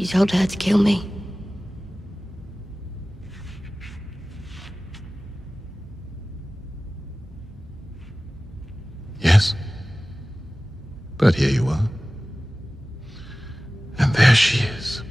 You told her to kill me. Yes. But here you are. And there she is.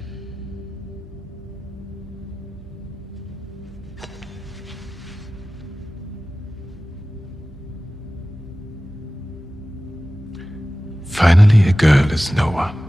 Finally, a girl is no one.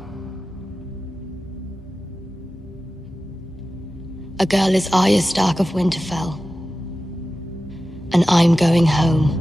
A girl is Arya Stark of Winterfell. And I'm going home.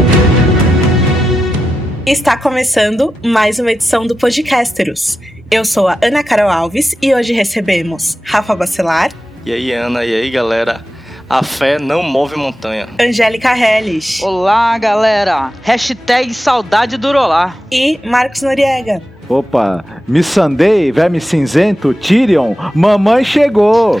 Está começando mais uma edição do Podcasteros. Eu sou a Ana Carol Alves e hoje recebemos Rafa Bacelar. E aí, Ana, e aí, galera? A fé não move montanha. Angélica Helles. Olá, galera! Hashtag saudade do Rolar. E Marcos Noriega. Opa, Missandei, verme cinzento, Tyrion, mamãe chegou!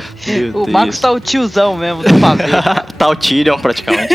O Marcos tá o tiozão mesmo do pavê. tá o Tyrion, praticamente.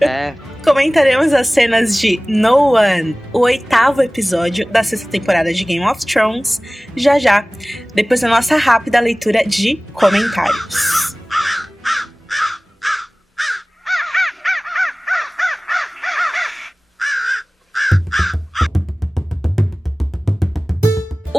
é. Comentaremos as cenas de No One, o oitavo episódio da sexta temporada de Game of Thrones, já já, depois da nossa rápida leitura de comentários.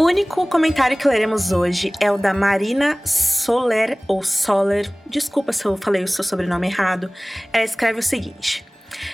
O único comentário que leremos hoje é o da Marina Soler, ou Soler, desculpa se eu falei o seu sobrenome errado. Ela escreve o seguinte.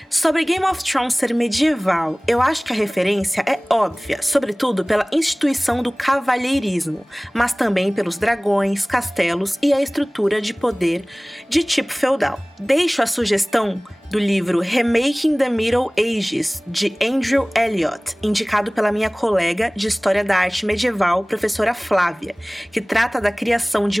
Sobre Game of Thrones ser medieval, eu acho que a referência é óbvia, sobretudo pela instituição do cavalheirismo, mas também pelos dragões, castelos e a estrutura de poder de tipo feudal. Deixo a sugestão do livro Remaking the Middle Ages, de Andrew Elliott, indicado pela minha colega de História da Arte Medieval, professora Flávia, que trata da criação de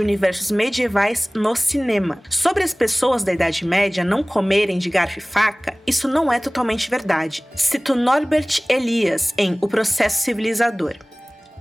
universos medievais no cinema. Sobre as pessoas da Idade Média não comerem de garfo e faca, isso não é totalmente verdade. Cito Norbert Elias em O Processo Civilizador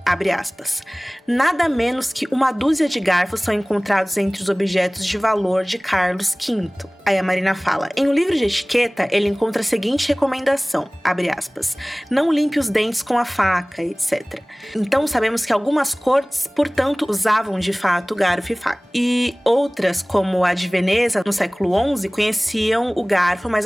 abre aspas, nada menos que uma dúzia de garfos são encontrados entre os objetos de valor de Carlos V. Aí a Marina fala, em um livro de etiqueta, ele encontra a seguinte recomendação, abre aspas, não limpe os dentes com a faca, etc. Então sabemos que algumas cortes, portanto, usavam de fato garfo e faca. E outras, como a de Veneza, no século XI, conheciam o garfo, mas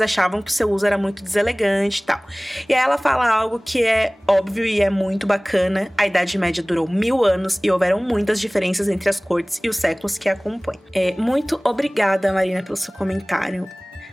achavam que o seu uso era muito deselegante e tal. E aí ela fala algo que é óbvio e é muito bacana, a idade Idade Média durou mil anos e houveram muitas diferenças entre as cortes e os séculos que a compõem. É, muito obrigada, Marina, pelo seu comentário.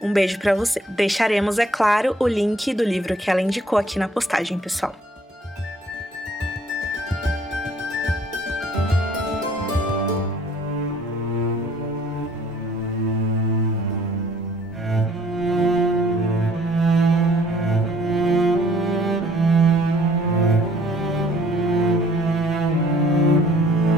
Um beijo para você. Deixaremos, é claro, o link do livro que ela indicou aqui na postagem, pessoal.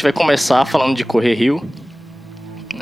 Gente vai começar falando de Correr Rio.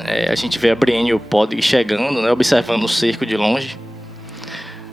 É, a gente vê a Brienne e o Podrick chegando, né, observando o cerco de longe.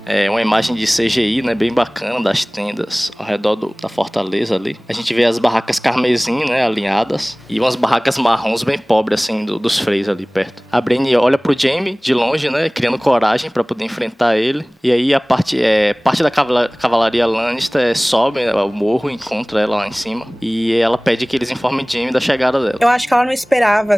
É uma imagem de CGI, né, bem bacana das tendas ao redor do, da fortaleza ali. A gente vê as barracas carmesim, né, alinhadas e umas barracas marrons bem pobres assim do, dos freios ali perto. A Brienne olha pro Jaime de longe, né, criando coragem para poder enfrentar ele. E aí a parte é parte da cavalaria Lannister sobe né, o morro, encontra ela lá em cima e ela pede que eles informem Jaime da chegada dela. Eu acho que ela não esperava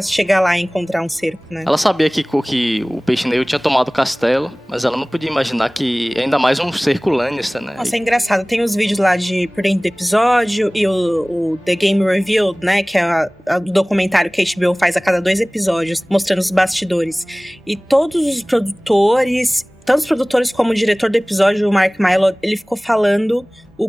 chegar lá e encontrar um cerco, né? Ela sabia que, que o peixe negro tinha tomado o castelo, mas ela não podia imaginar que ainda mais um cerco Lannister, né? Nossa, é engraçado. Tem os vídeos lá de por dentro do episódio e o, o The Game Revealed, né? Que é o documentário que a HBO faz a cada dois episódios, mostrando os bastidores. E todos os produtores tanto os produtores como o diretor do episódio, o Mark Milo, ele ficou falando o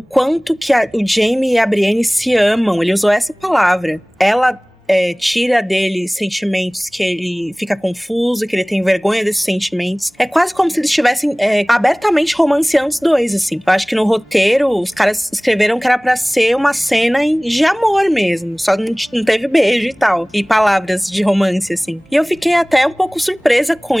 quanto que a, o Jamie e a Brienne se amam. Ele usou essa palavra. Ela é, tira dele sentimentos que ele fica confuso, que ele tem vergonha desses sentimentos. É quase como se eles estivessem é, abertamente romanceando os dois, assim. Eu acho que no roteiro os caras escreveram que era para ser uma cena de amor mesmo, só não, não teve beijo e tal, e palavras de romance, assim. E eu fiquei até um pouco surpresa com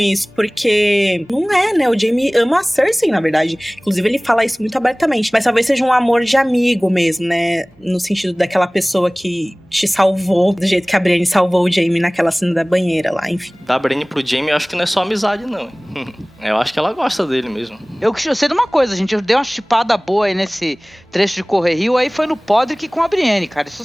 isso, porque não é, né? O Jamie ama a Cersei, na verdade. Inclusive, ele fala isso muito abertamente, mas talvez seja um amor de amigo mesmo, né? No sentido daquela pessoa que te salvou, do jeito que a Brienne salvou o Jamie naquela cena da banheira lá, enfim. Da Brienne pro Jamie, eu acho que não é só amizade, não. eu acho que ela gosta dele mesmo. Eu, eu sei de uma coisa, gente, eu dei uma chipada boa aí nesse trecho de Correr Rio, aí foi no Podrick com a Brienne, cara, isso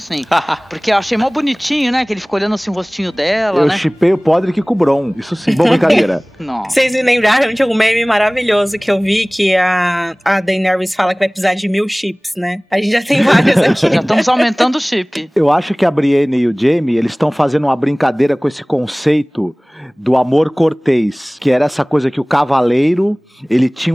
sim. Porque eu achei mó bonitinho, né, que ele ficou olhando assim o rostinho dela, Eu né? chipei o Podrick com o Bron. Isso sim, boa brincadeira. Vocês me lembraram de um meme maravilhoso que eu vi que a, a Daenerys fala que vai precisar de mil chips, né? A gente já tem vários aqui. Já estamos aumentando o chip. Eu acho que a Brienne e o Jamie, eles estão fazendo uma brincadeira com esse conceito do amor cortês, que era essa coisa que o cavaleiro, ele tinha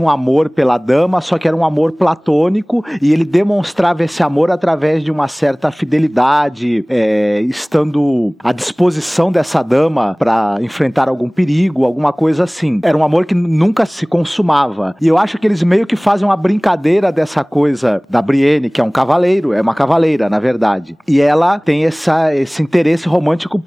um amor pela dama, só que era um amor platônico, e ele demonstrava esse amor através de uma certa fidelidade, é, estando à disposição dessa dama para enfrentar algum perigo, alguma coisa assim. Era um amor que nunca se consumava. E eu acho que eles meio que fazem uma brincadeira dessa coisa da Brienne, que é um cavaleiro, é uma cavaleira, na verdade. E ela tem essa, esse interesse romântico,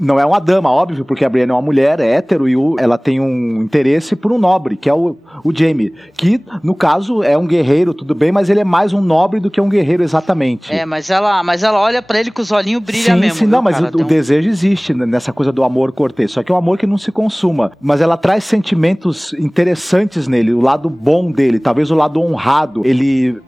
não é uma dama, óbvio, porque a Brienne é uma mulher, é hétero, e o- ela tem um interesse por um nobre, que é o, o Jaime, que, no caso, é um guerreiro, tudo bem, mas ele é mais um nobre do que um guerreiro exatamente. É, mas ela, mas ela olha pra ele com os olhinhos brilham Sim, mesmo. sim, viu, não, mas cara? o, o um- desejo existe né, nessa coisa do amor cortês, só que é um amor que não se consuma. Mas ela traz sentimentos interessantes nele, o lado bom dele, talvez o lado honrado. Ele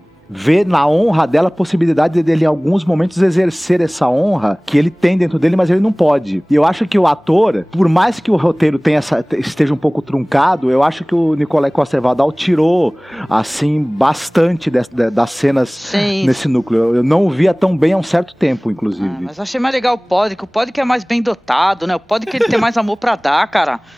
vê na honra dela a possibilidade dele em alguns momentos exercer essa honra que ele tem dentro dele, mas ele não pode. E eu acho que o ator, por mais que o roteiro tenha essa, esteja um pouco truncado, eu acho que o Nicolai Coster-Waldau tirou assim bastante das, das cenas Sim. nesse núcleo. Eu- não o via tão bem há um certo tempo, inclusive. Ah, mas achei mais legal o Podrick. O Podrick é mais bem dotado, né? O Podrick ele tem mais amor pra dar, cara.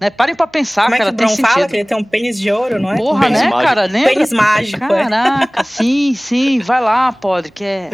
Né? Parem pra pensar, Como é que cara. o Bron fala que ele tem um pênis de ouro, não é? Porra, Pênis né, mágico. cara? Lembra? Pênis mágico, é. Caraca, sim, sim. Vai lá, Podrick. É.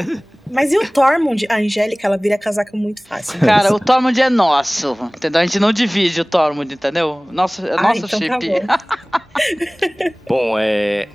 Mas e o Tormund? A Angélica, ela vira casaca muito fácil. Cara, o Tormund é nosso, entendeu? A gente não divide o Tormund, entendeu? Nosso, é Ah, nosso então tá chip. bom. Bom, é.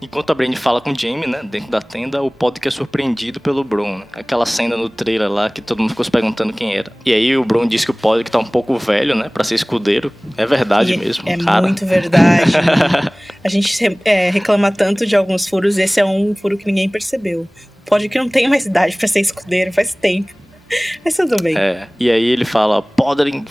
Enquanto a Brienne fala com o Jaime, né, dentro da tenda, o Podrick é surpreendido pelo Bron. Né? Aquela cena no trailer lá que todo mundo ficou se perguntando quem era. E aí o Bron diz que o Podrick tá um pouco velho, né, pra ser escudeiro. É verdade E mesmo, É cara. muito verdade. a gente é, reclama tanto de alguns furos, esse é um furo que ninguém percebeu. Pode que não tenha mais idade pra ser escudeiro, faz tempo. Mas tudo bem. É. E aí ele fala, Podrick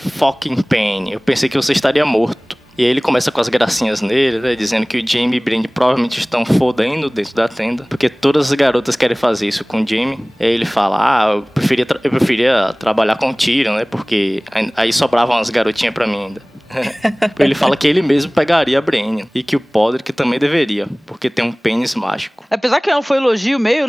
fucking pain. Eu pensei que você estaria morto. E aí ele começa com as gracinhas nele, né, dizendo que o Jamie e Brienne provavelmente estão fodendo dentro da tenda, porque todas as garotas querem fazer isso com o Jamie. E aí ele fala, ah, eu preferia, eu preferia trabalhar com o Tyrion, né, porque aí- sobravam as garotinhas pra mim ainda. ele fala que ele mesmo pegaria a Brienne e que o Podrick também deveria, porque tem um pênis mágico. Apesar que não foi elogio meio,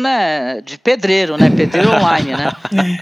né, de pedreiro, né? Pedreiro online, né?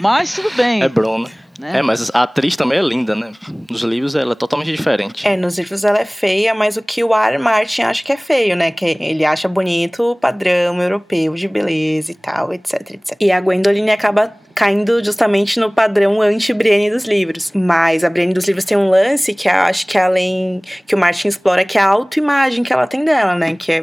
Mas tudo bem. É Bron, né? É, mas a atriz também é linda, né? Nos livros ela é totalmente diferente. É, nos livros ela é feia, mas o que o R. Martin acha que é feio, né? Que ele acha bonito o padrão europeu de beleza e tal, etc, etc. E a Gwendoline acaba caindo justamente no padrão anti-Brienne dos livros. Mas a Brienne dos livros tem um lance que eu acho que além que o Martin explora, que é a autoimagem que ela tem dela, né? Que é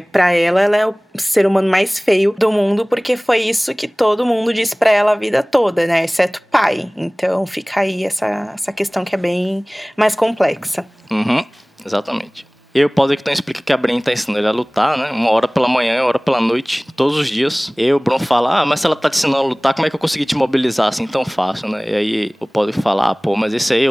para ela, ela é o ser humano mais feio do mundo, porque foi isso que todo mundo disse pra ela a vida toda, né? Exceto o pai. Então fica aí essa, essa questão que é bem mais complexa. Uhum, exatamente. E o Podrick então explica que a Brienne tá ensinando ele a lutar, né? Uma hora pela manhã, uma hora pela noite, todos os dias. E o Bron fala, ah, mas se ela tá te ensinando a lutar, como é que eu consegui te mobilizar assim tão fácil, né? E aí o Podrick fala, ah, pô, mas esse aí é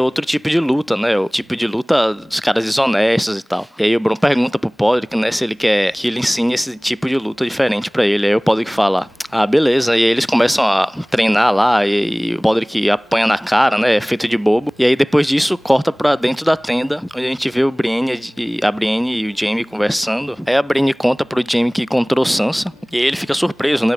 outro tipo de luta, né? O tipo de luta dos caras desonestos e tal. E aí o Bron pergunta pro Podrick, né, se ele quer que ele ensine esse tipo de luta diferente pra ele. Aí o Podrick fala, ah, beleza. E aí eles começam a treinar lá e, e o Podrick apanha na cara, né? É feito de bobo. E aí depois disso corta pra dentro da tenda, onde a gente vê o Brienne e a Brienne e o Jaime conversando. Aí a Brienne conta pro Jaime que encontrou Sansa. E aí ele fica surpreso, né?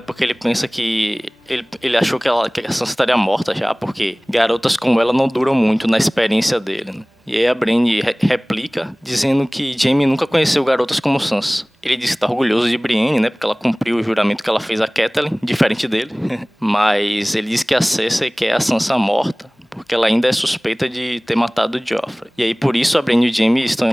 Porque ele pensa que ele, ele achou que, ela, que a Sansa estaria morta já, porque garotas como ela não duram muito na experiência dele, né? E aí a Brienne re- replica, dizendo que Jaime nunca conheceu garotas como Sansa. Ele diz que tá orgulhoso de Brienne, né? Porque ela cumpriu o juramento que ela fez a Catelyn, diferente dele. Mas ele diz que a Cersei quer a Sansa morta. Porque ela ainda é suspeita de ter matado o Joffrey. E aí por isso a Brienne e o Jaime estão em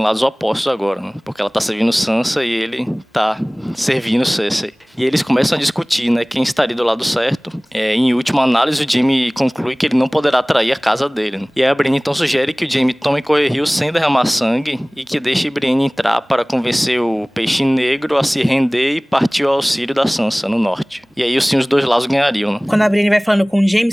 lados opostos agora, né? Porque ela tá servindo Sansa e ele tá servindo Cersei. E eles começam a discutir, né, quem estaria do lado certo. É, em última análise, o Jaime conclui que ele não poderá trair a casa dele. Né? E aí a Brienne então sugere que o Jaime tome Correrio sem derramar sangue e que deixe Brienne entrar para convencer o Peixe Negro a se render e partir ao auxílio da Sansa no norte. E aí sim os dois lados ganhariam, né? Quando a Brienne vai falando com o Jaime,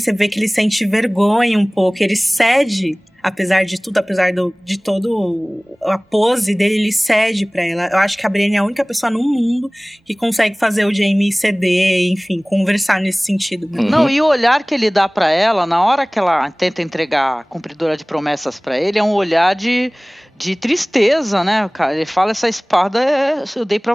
você vê que ele sente vergonha um pouco, ele cede apesar de tudo, apesar do, de todo a pose dele, ele cede para ela. Eu acho que a Brienne é a única pessoa no mundo que consegue fazer o Jaime ceder, enfim, conversar nesse sentido. Uhum. Não, e o olhar que ele dá para ela, na hora que ela tenta entregar a cumpridora de promessas para ele, é um olhar de de tristeza, né, cara? Ele fala essa espada é, eu dei para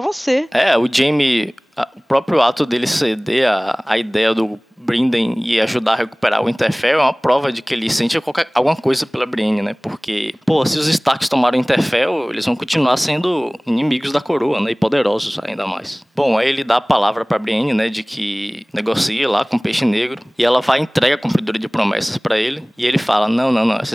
você. É, o Jamie, o próprio ato dele ceder a, a ideia do Brinden e ajudar a recuperar o Interfell é uma prova de que ele sente qualquer, alguma coisa pela Brienne, né? Porque, pô, se os Starks tomaram o Interfell, eles vão continuar sendo inimigos da coroa, né? E poderosos ainda mais. Bom, aí ele dá a palavra pra Brienne, né? De que negocia lá com o Peixe Negro. E ela vai entrega a cumpridora de promessas para ele. E ele fala, não, não, não, essa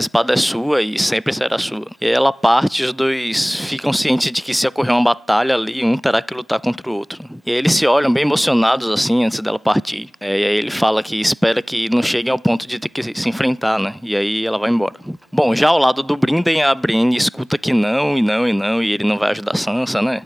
espada é sua e sempre será sua. E aí ela parte os dois ficam cientes de que se ocorrer uma batalha ali, um terá que lutar contra o outro. E aí eles se olham bem emocionados, assim, antes dela partir. É, e aí ele fala que espera que não cheguem ao ponto de ter que se enfrentar, né? E aí ela vai embora. Bom, já ao lado do Brinden, a Brienne escuta que não, e não, e não, e ele não vai ajudar Sansa, né?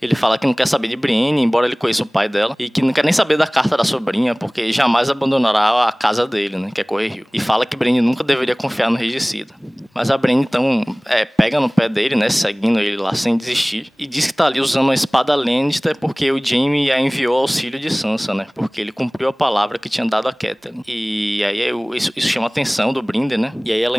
Ele fala que não quer saber de Brienne, embora ele conheça o pai dela, e que não quer nem saber da carta da sobrinha, porque jamais abandonará a casa dele, né, que é Correr Rio. E fala que Brienne nunca deveria confiar no regicida. Mas a Brienne então é, pega no pé dele, né, seguindo ele lá sem desistir, e diz que tá ali usando uma espada Lannister porque o Jaime a enviou auxílio de Sansa, né, porque ele cumpriu a palavra que tinha dado a Catelyn. E aí isso, isso chama a atenção do Brinden, né, e aí ela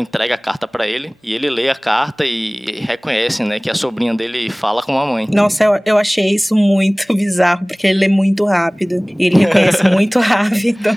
entrega a carta para ele, e ele lê a carta e reconhece, né, que a sobrinha dele fala com a mãe. Nossa, eu, eu achei isso muito bizarro, porque ele lê muito rápido. E ele reconhece muito rápido.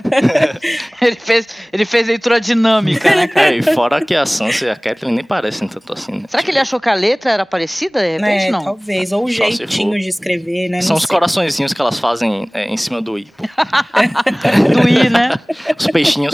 ele, fez, ele fez leitura dinâmica, né, cara? É, e fora que a Sansa e a Kathleen nem parecem tanto assim. Né? Será que ele achou que a letra era parecida? De repente, é, não. Talvez. Ou o Só jeitinho de escrever, né? São não os sei. coraçõezinhos que elas fazem é, em cima do I. do I, né? Os peixinhos.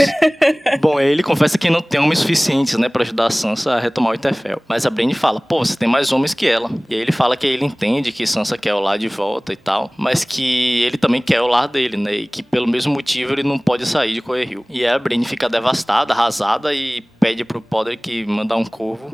Bom, ele confessa que não tem homens suficientes, né, pra ajudar a Sansa a retomar o Interfell. Mas a Brienne fala, pô, você tem mais homens que ela. E aí ele fala que ele entende que Sansa quer o lar de volta e tal, mas que ele também quer o lar dele, né? E que pelo mesmo motivo ele não pode sair de Rio. E a Brienne fica devastada, arrasada e pede pro Podrick mandar um corvo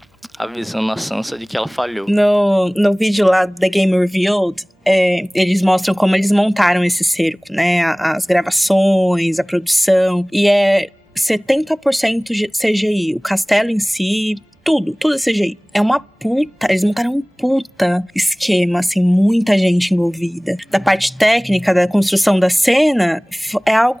avisando a Sansa de que ela falhou. No, no vídeo lá da Game Revealed, é, eles mostram como eles montaram esse cerco, né? As gravações, a produção. E é 70% CGI. O castelo em si, tudo, tudo é CGI é uma puta, eles montaram um puta esquema, assim, muita gente envolvida. Da parte técnica, da construção da cena, é algo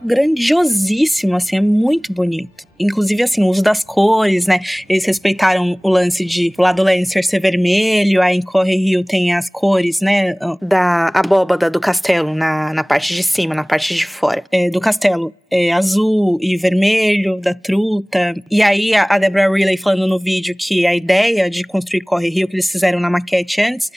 grandiosíssimo, assim, é muito bonito. Inclusive, assim, o uso das cores, né? Eles respeitaram o lance de o lado Lancer ser vermelho, aí em Corre Rio tem as cores, né? Da abóbada do castelo na, na parte de cima, na parte de fora. É, do castelo é azul e vermelho, da truta. E aí a, a Deborah Riley falando no vídeo que a ideia de construir Corre Rio que eles fizeram na maquete antes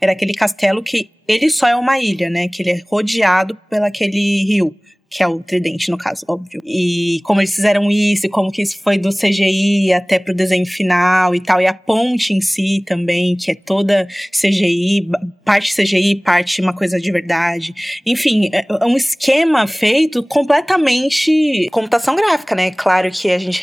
era aquele castelo que ele só é uma ilha, né? Que ele é rodeado pelaquele rio que é o tridente no caso, óbvio. E como eles fizeram isso, e como que isso foi do CGI até pro desenho final e tal, e a ponte em si também, que é toda CGI, parte CGI, parte uma coisa de verdade. Enfim, é, é um esquema feito completamente computação gráfica, né? Claro que a gente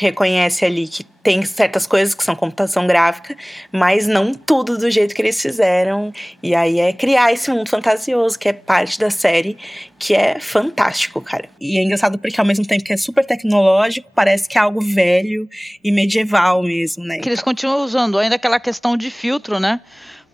reconhece ali que tem certas coisas que são computação gráfica, mas não tudo do jeito que eles fizeram. E aí é criar esse mundo fantasioso, que é parte da série, que é fantástico, cara. E é engraçado porque ao mesmo tempo que é super tecnológico, parece que é algo velho e medieval mesmo, né? Que eles continuam usando ainda aquela questão de filtro, né?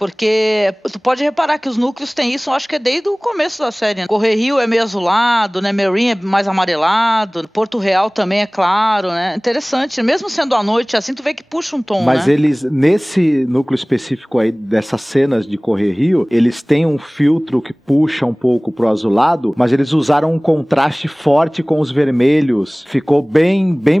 Porque tu pode reparar que os núcleos têm isso, acho que é desde o começo da série. Né? Correr Rio é meio azulado, né? Merin é mais amarelado, Porto Real também é claro, né? Interessante. Mesmo sendo à noite, assim, tu vê que puxa um tom, Mas né? eles, nesse núcleo específico aí, dessas cenas de Correr Rio, eles têm um filtro que puxa um pouco pro azulado, mas eles usaram um contraste forte com os vermelhos. Ficou bem, bem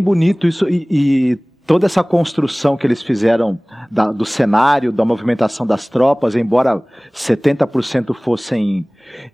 bonito isso e, e toda essa construção que eles fizeram da, do cenário, da movimentação das tropas, embora 70% fossem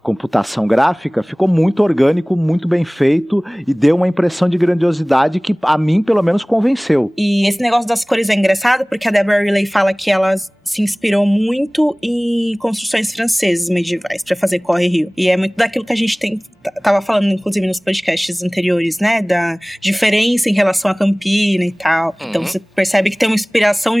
computação gráfica, ficou muito orgânico, muito bem feito e deu uma impressão de grandiosidade que a mim, pelo menos, convenceu. E esse negócio das cores é engraçado porque a Deborah Riley fala que ela se inspirou muito em construções francesas medievais para fazer Corre Rio. E é muito daquilo que a gente tem tava falando inclusive nos podcasts anteriores, né, da diferença em relação à Campina e tal. Então, uhum. Então você percebe que tem uma inspiração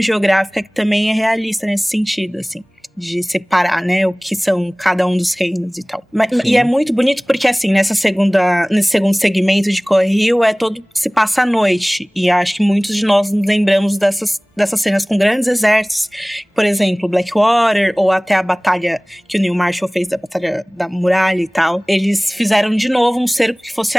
geográfica que também é realista nesse sentido, assim de separar, né, o que são cada um dos reinos e tal. Mas, e é muito bonito porque, assim, nessa segunda, nesse segundo segmento de Correio é todo se passa à noite. E acho que muitos de nós nos lembramos dessas, dessas cenas com grandes exércitos. Por exemplo, Blackwater, ou até a batalha que o Neil Marshall fez da Batalha da Muralha e tal. Eles fizeram de novo um cerco que fosse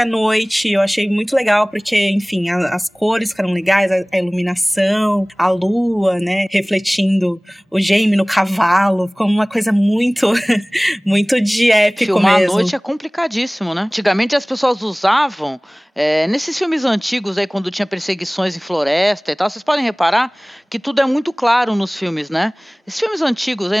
à noite. Eu achei muito legal porque, enfim, a, as cores ficaram legais, a, a iluminação, a lua, né, refletindo o Jaime no cavalo como uma coisa muito, muito de épico Filmar mesmo. à noite é complicadíssimo, né? Antigamente as pessoas usavam, é, nesses filmes antigos aí, quando tinha perseguições em floresta e tal, vocês podem reparar que tudo é muito claro nos filmes, né? Esses filmes antigos, aí,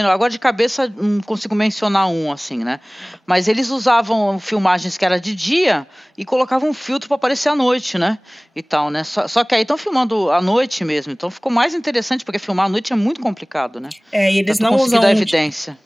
agora de cabeça não consigo mencionar um, assim, né? Mas eles usavam filmagens que era de dia e colocavam um filtro para aparecer à noite, né? E tal, né? Só, só que aí estão filmando à noite mesmo, então ficou mais interessante, porque filmar à noite é muito complicado, né? É, e eles não usam usam. evidência.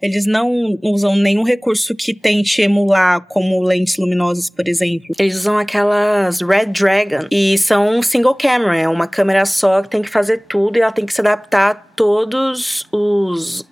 Eles não usam nenhum recurso que tente emular, como lentes luminosas, por exemplo. Eles usam aquelas Red Dragon e são single camera, é uma câmera só que tem que fazer tudo e ela tem que se adaptar a todos os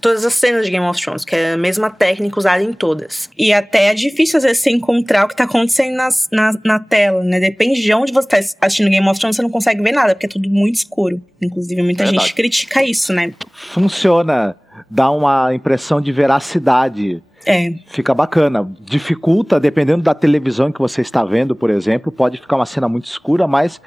todas as cenas de Game of Thrones, que é a mesma técnica usada em todas. E até é difícil, às vezes, você encontrar o que tá acontecendo nas, na, na tela, né? Depende de onde você tá assistindo Game of Thrones, você não consegue ver nada, porque é tudo muito escuro. Inclusive, muita Verdade. gente critica isso, né? Funciona. Dá uma impressão de veracidade é. Fica bacana. Dificulta, dependendo da televisão que você está vendo, por exemplo, pode ficar uma cena muito escura, mas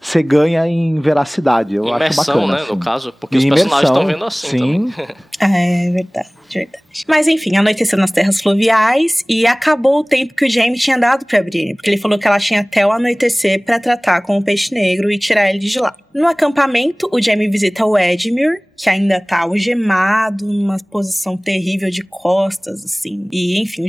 você ganha em veracidade. Eu imersão, acho bacana. né? Assim. No caso, porque imersão, os personagens estão vendo assim sim. também. é verdade, verdade. Mas enfim, anoiteceu nas terras fluviais e acabou o tempo que o Jamie tinha dado pra Brienne, porque ele falou que ela tinha até o anoitecer para tratar com o peixe negro e tirar ele de lá. No acampamento, o Jamie visita o Edmure, que ainda tá algemado, numa posição terrível de costas, assim. E, enfim, o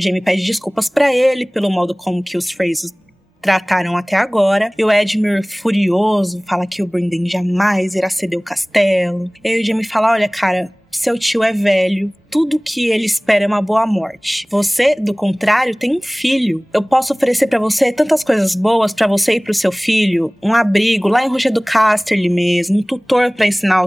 Jamie pede desculpas para ele pelo modo como que os Frasers trataram até agora. E o Edmure, furioso, fala que o Brendan jamais irá ceder o castelo. E aí o Jamie fala: Olha, cara, seu tio é velho, tudo que ele espera é uma boa morte. Você, do contrário, tem um filho. Eu posso oferecer para você tantas coisas boas para você e pro seu filho, um abrigo lá em Roger do Casterly mesmo, um tutor para ensinar o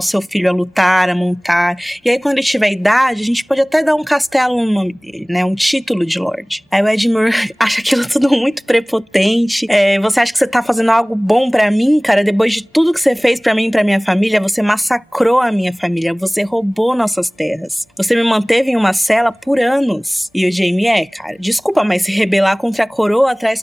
seu filho a lutar, a montar. E aí quando ele tiver idade, a gente pode até dar um castelo no nome dele, né, um título de lord. Aí o Edmure acha aquilo tudo muito prepotente. É, você acha que você tá fazendo algo bom para mim, cara? Depois de tudo que você fez para mim e para minha família, você massacrou a minha família, você roubou nossas terras. Você me manteve em uma cela por anos. E o Jamie é, cara, desculpa, mas se rebelar contra a coroa traz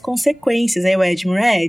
consequências. Aí o Edmure é,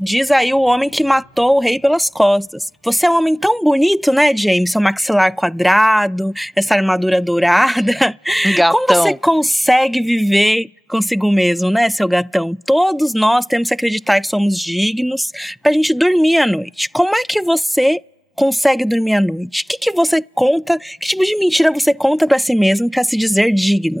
diz aí o homem que matou o rei pelas costas. Você é um homem tão bonito, né, Jamie? Seu maxilar quadrado, essa armadura dourada. Gatão. Como você consegue viver consigo mesmo, né, seu gatão? Todos nós temos que acreditar que somos dignos pra gente dormir à noite. Como é que você consegue dormir à noite? O que, que você conta? Que tipo de mentira você conta para si mesmo para se dizer digno,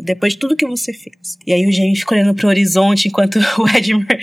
depois de tudo que você fez? E aí o Jamie fica olhando pro horizonte enquanto o Edmure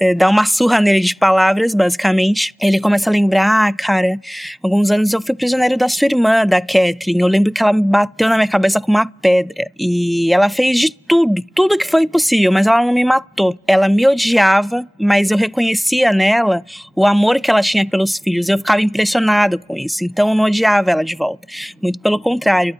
é, dá uma surra nele de palavras, basicamente. Ele começa a lembrar, ah, cara, alguns anos eu fui prisioneiro da sua irmã, da Kathleen. Eu lembro que ela me bateu na minha cabeça com uma pedra. E ela fez de tudo, tudo que foi possível, mas ela não me matou. Ela me odiava, mas eu reconhecia nela o amor que ela tinha pelos filhos. Eu ficava impressionado com isso. Então eu não odiava ela de volta. Muito pelo contrário.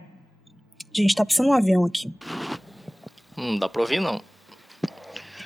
Gente, tá passando um avião aqui. Não dá pra ouvir, não.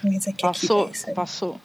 Mas aqui, passou, aqui passou.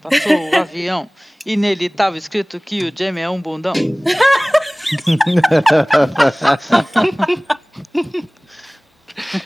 Passou o avião e nele tava escrito que o Jamie é um bundão.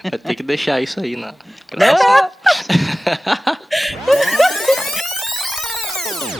Vai ter que deixar isso aí na.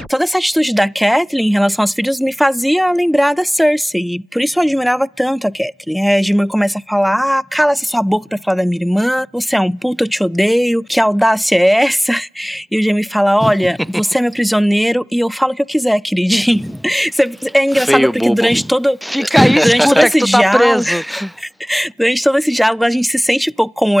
toda essa atitude da Kathleen em relação aos filhos me fazia lembrar da Cersei. E por isso eu admirava tanto a Kathleen. A Edmure começa a falar: ah, cala essa sua boca pra falar da minha irmã, você é um puto, eu te odeio, que audácia é essa? E o Jamie fala: olha, você é meu prisioneiro e eu falo o que eu quiser, queridinho. É engraçado Feio porque bobo. durante todo. Fica aí, Durante todo esse tá diálogo, preso. Durante todo esse diálogo, a gente se sente um pouco como o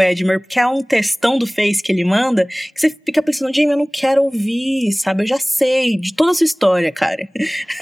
Edmure, porque é um textão do Face que ele manda, que você fica pensando, Jamie, eu não quero ouvir, sabe? Eu já sei de toda a sua história, cara.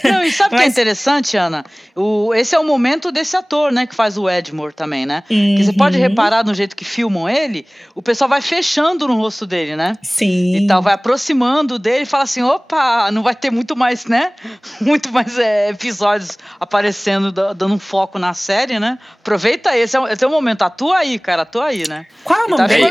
Não, e sabe o que é Mas- interessante, Ana? O, esse é o momento desse ator, né, que faz o Edmure também, né? Que você pode Uhum. reparar no jeito que filmam ele, o pessoal vai fechando no rosto dele, né? Sim. E tal, vai aproximando dele e fala assim: opa, não vai ter muito mais, né? Muito mais é, episódios aparecendo, da- dando um foco na série, né? Aproveita esse, é o- esse é o momento. Atua aí, cara, atua aí, né? Qual é o nome tá- dele?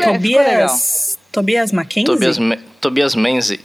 Tobias. Tobias Mackenzie? Tobias, Tobias Menzies.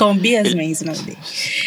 Tobias Menzies, o nome dele.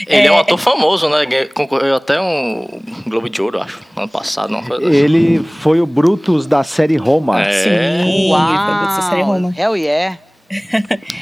Ele é, um ator famoso, né? Concorreu até um Globo de Ouro, acho, ano passado. Não foi? Ele foi o Brutus da série Roma. É. Sim, ele foi dessa série Roma. Hell yeah.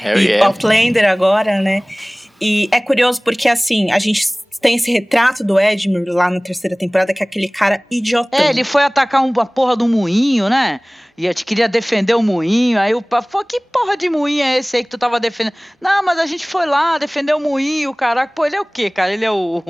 Harry e é. Outlander agora, né? E é curioso porque, assim, a gente tem esse retrato do Edmure lá na terceira temporada, que é aquele cara idiotão. É, ele foi atacar um, a porra do moinho, né? E a gente queria defender o moinho. Aí o papo falou: que porra de moinho é esse aí que tu tava defendendo? Não, mas a gente foi lá defender o moinho, caraca. Pô, ele é o quê, cara? Ele é o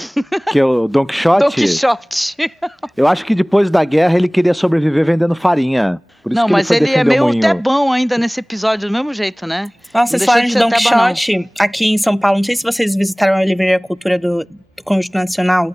Que é o Don Quixote. Don Quixote. Eu acho que depois da guerra ele queria sobreviver vendendo farinha. Por isso Não, que mas foi ele, é meio até bom ainda nesse episódio, do mesmo jeito, né? Nossa, vocês falaram de Don banal. Quixote aqui em São Paulo. Não sei se vocês visitaram a Livraria Cultura do, do Conjunto Nacional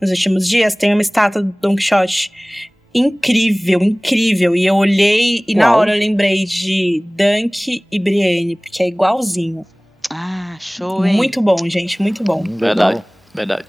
nos últimos dias. Tem uma estátua do Don Quixote incrível, incrível. E eu olhei e na Uau. hora eu lembrei de Dunk e Brienne, porque é igualzinho. Ah, show, hein? Muito bom, gente, muito bom. Hum, Verdade, verdade.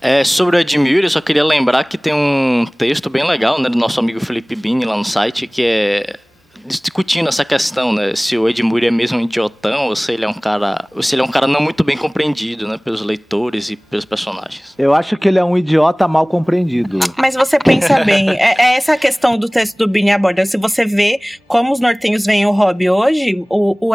É, sobre o Edmure, eu só queria lembrar que tem um texto bem legal, né, do nosso amigo Felipe Bini lá no site, que é discutindo essa questão, né, se o Edmure é mesmo um idiotão ou se ele é um cara, ou se ele é um cara não muito bem compreendido, né, pelos leitores e pelos personagens. Eu acho que ele é um idiota mal compreendido. Mas você pensa bem, é, é essa a questão do texto do Bini aborda. Se você vê como os nortenhos veem o hobby hoje, o, o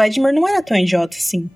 Edmure não era tão idiota assim.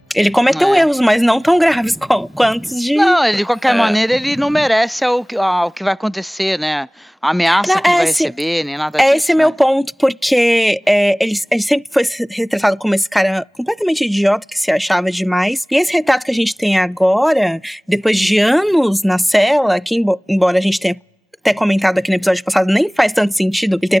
Ele cometeu É. erros, mas não tão graves quantos de. Não, ele, de qualquer É. maneira, ele não merece o que, ah, o que vai acontecer, né? A ameaça Não, que ele vai esse- receber, nem nada É disso. esse né? meu ponto, porque é, ele, ele sempre foi retratado como esse cara completamente idiota que se achava demais. E esse retrato que a gente tem agora, depois de anos na cela, que embo- embora a gente tenha até comentado aqui no episódio passado, nem faz tanto sentido ele ter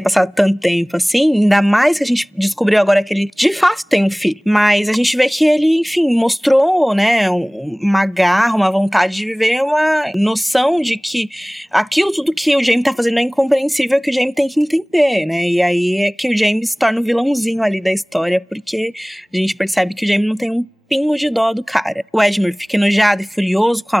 passado tanto tempo assim, ainda mais que a gente descobriu agora que ele de fato tem um filho. Mas a gente vê que ele, enfim, mostrou, né, um- uma garra, uma vontade de viver uma noção de que aquilo tudo que o James tá fazendo é incompreensível que o James tem que entender, né? E aí é que o James se torna o vilãozinho ali da história, porque a gente percebe que o James não tem um pingo de dó do cara. O Edmure fica enojado e furioso com a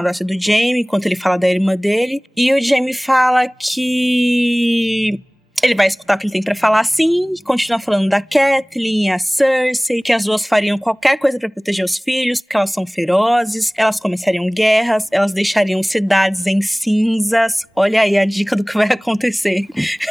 audácia do Jamie, enquanto ele fala da irmã dele. E o Jamie fala que ele vai escutar o que ele tem pra falar sim, e continua falando da Kathleen e a Cersei, que as duas fariam qualquer coisa pra proteger os filhos, porque elas são ferozes, elas começariam guerras, elas deixariam cidades em cinzas. Olha aí a dica do que vai acontecer.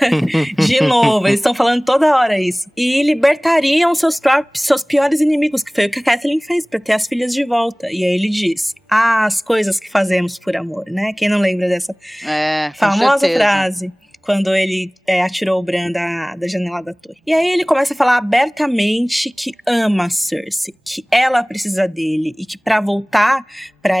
De novo, eles estão falando toda hora isso. E libertariam seus próprios, seus piores inimigos, que foi o que a Kathleen fez pra ter as filhas de volta. E aí ele diz: "Ah, as coisas que fazemos por amor", né? Quem não lembra dessa É, famosa frase quando ele é, atirou o Bran da, da janela da torre. E aí ele começa a falar abertamente que ama a Cersei, que ela precisa dele e que pra voltar pra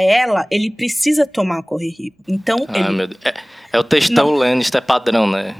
ela ele precisa tomar o Corre Rio. Então Ah, ele meu Deus. É, é o textão Lannister padrão, né?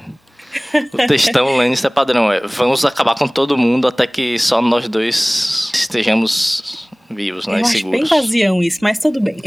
O textão Lannister padrão é vamos acabar com todo mundo até que só nós dois estejamos vivos, né? eu e acho bem seguros. vazião isso, mas tudo bem.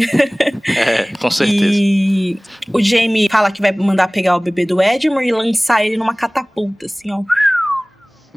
É, com certeza. E o Jamie fala que vai mandar pegar o bebê do Edmure e lançar ele numa catapulta, assim, ó.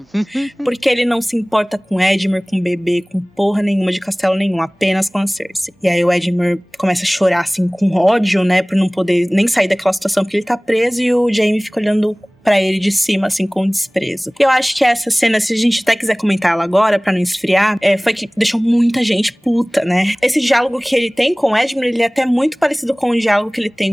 Porque ele não se importa com Edmure, com bebê, com porra nenhuma de castelo nenhum, apenas com a Cersei. E aí o Edmure começa a chorar, assim, com ódio, né, por não poder nem sair daquela situação porque ele tá preso e o Jamie fica olhando para ele de cima, assim, com desprezo. Eu acho que essa cena, se a gente até quiser comentar ela agora, para não esfriar, é, foi que deixou muita gente puta, né? Esse diálogo que ele tem com o Edmure, ele é até muito parecido com o diálogo que ele tem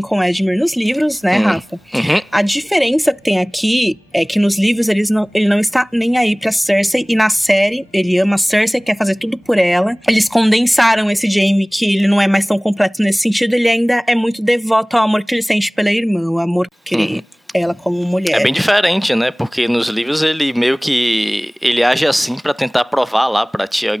com o Edmure nos livros, né, Uhum. Rafa? Uhum. A diferença que tem aqui é que nos livros eles não, ele não está nem aí pra Cersei e na série ele ama a Cersei, quer fazer tudo por ela. Eles condensaram esse Jaime que ele não é mais tão completo nesse sentido, ele ainda é muito devoto ao amor que ele sente pela irmã, o amor que ele, ela como mulher. É bem diferente, né? Porque nos livros ele meio que ele age assim pra tentar provar lá pra tia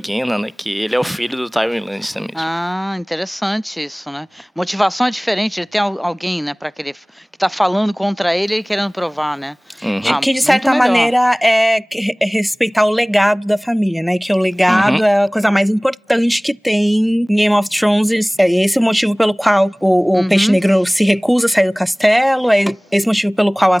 Gena, né, que ele é o filho do Tywin Lannister mesmo. Ah, interessante isso, né? Motivação é diferente, ele tem al- alguém, né, para querer que tá falando contra ele e querendo provar, né? Uhum. Ah, que de certa maneira é é respeitar o legado da família, né? Que o legado Uhum. é a coisa mais importante que tem em Game of Thrones. É esse o motivo pelo qual o, o Uhum. Peixe Negro se recusa a sair do castelo. É esse motivo pelo qual a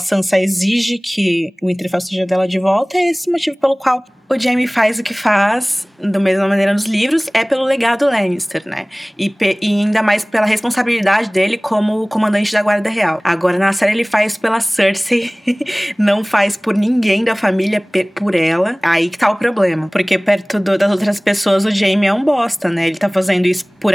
Sansa exige que o Winterfell seja dela de volta. É esse motivo pelo qual o Jaime faz o que faz, da mesma maneira nos livros, é pelo legado Lannister, né? E, e ainda mais pela responsabilidade dele como comandante da Guarda Real. Agora, na série, ele faz pela Cersei, não faz por ninguém da família, por ela. Aí que tá o problema. Porque perto do- das outras pessoas, o Jaime é um bosta, né? Ele tá fazendo isso por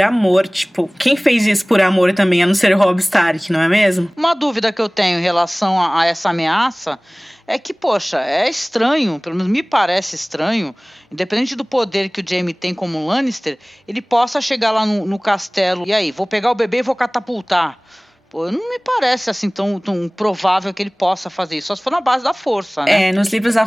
amor. Tipo, quem fez isso por amor também, a não ser Robb Stark, não é mesmo? Uma dúvida que eu tenho em relação a, a essa ameaça é que, poxa, é estranho, pelo menos me parece estranho, independente do poder que o Jaime tem como Lannister, ele possa chegar lá no, no castelo e aí, vou pegar o bebê e vou catapultar. Pô, não me parece assim tão, tão provável que ele possa fazer isso, só se for na base da força, né? É, nos livros a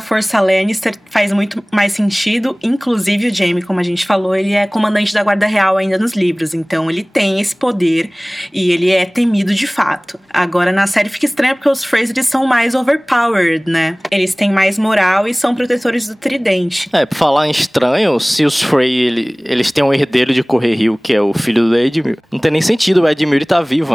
Força Lannister faz muito mais sentido. Inclusive o Jaime, como a gente falou, ele é comandante da Guarda Real ainda nos livros. Então ele tem esse poder e ele é temido de fato. Agora na série fica estranho porque os Freys são mais overpowered, né? Eles têm mais moral e são protetores do tridente. É, por falar em estranho, se os Frey ele- eles têm um herdeiro de Correr Rio, que é o filho do Edmure, não tem nem sentido o Edmure estar vivo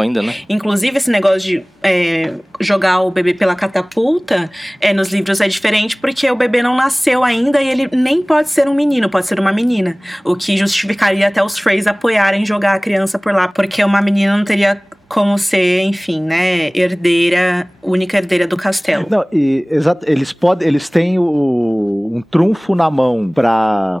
ainda, né? Inclusive, esse negócio de é, jogar o bebê pela catapulta é, nos livros é diferente porque o bebê não nasceu ainda e ele nem pode ser um menino, pode ser uma menina. O que justificaria até os Freys apoiarem jogar a criança por lá, porque uma menina não teria como ser, enfim, né, herdeira, única herdeira do castelo. Não, e exato, eles podem, eles têm o- um trunfo na mão pra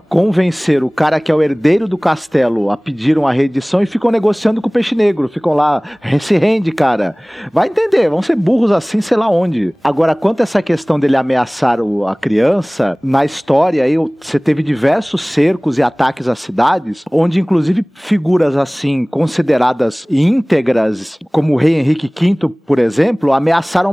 convencer o cara que é o herdeiro do castelo a pedir uma reedição e ficam negociando com o peixe negro, ficam lá, se rende, cara. Vai entender, vão ser burros assim, sei lá onde. Agora, quanto a essa questão dele ameaçar o- a criança, na história aí você teve diversos cercos e ataques às cidades, onde inclusive figuras assim consideradas íntegras, como o rei Henrique V, por exemplo, ameaçaram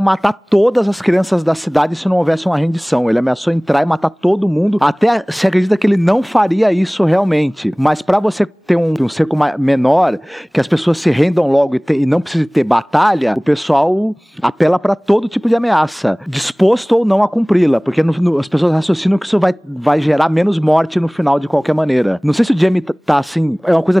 matar todas as crianças da cidade se não houvesse uma rendição. Ele ameaçou entrar e matar todo mundo. Até se acredita que ele não faria isso realmente. Mas para você ter um, um cerco menor, que as pessoas se rendam logo e, te- e não precise ter batalha, o pessoal apela para todo tipo de ameaça, disposto ou não a cumpri-la, porque no- no- as pessoas raciocinam que isso vai, vai gerar menos morte no final de qualquer maneira. Não sei se o Jamie tá- tá assim, é uma coisa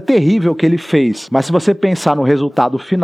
terrível que ele fez, mas se você pensar no resultado final,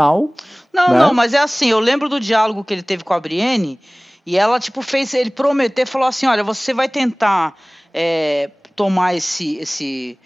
Não, né? não, mas é assim, eu lembro do diálogo que ele teve com a Brienne, e ela, tipo, fez ele prometer, falou assim, olha, você vai tentar é, tomar esse, esse,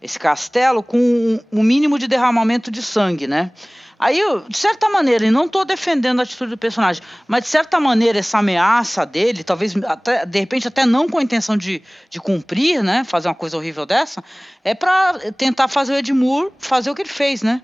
esse castelo com um, um mínimo de derramamento de sangue, né? Aí, eu, de certa maneira, e não estou defendendo a atitude do personagem, mas de certa maneira essa ameaça dele, talvez até, de repente até não com a intenção de, de cumprir, né, fazer uma coisa horrível dessa, é para tentar fazer o Edmure fazer o que ele fez, né?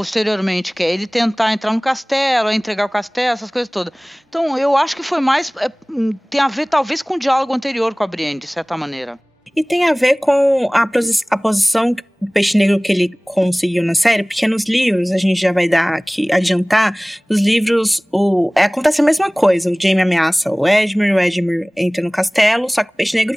Posteriormente, que é ele tentar entrar no castelo, entregar o castelo, essas coisas todas. Então, eu acho que foi mais. é, hum, tem a ver, talvez, com o diálogo anterior com a Brienne, de certa maneira. E tem a ver com a, a posição do peixe negro que ele conseguiu na série, porque nos livros, a gente já vai dar aqui, adiantar, nos livros o, é, acontece a mesma coisa. O Jaime ameaça o Edmure, o Edmure entra no castelo, só que o peixe negro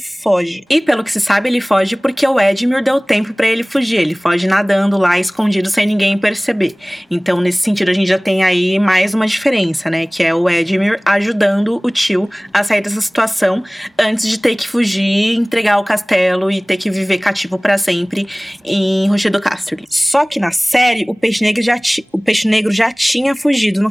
foge. E pelo que se sabe, ele foge porque o Edmure deu tempo pra ele fugir. Ele foge nadando lá, escondido, sem ninguém perceber. Então, nesse sentido, a gente já tem aí mais uma diferença, né? Que é o Edmure ajudando o tio a sair dessa situação antes de ter que fugir, entregar o castelo e ter que viver cativo pra sempre em Rochedo Casterly. Só que na série, o peixe, negro já o peixe negro já tinha fugido no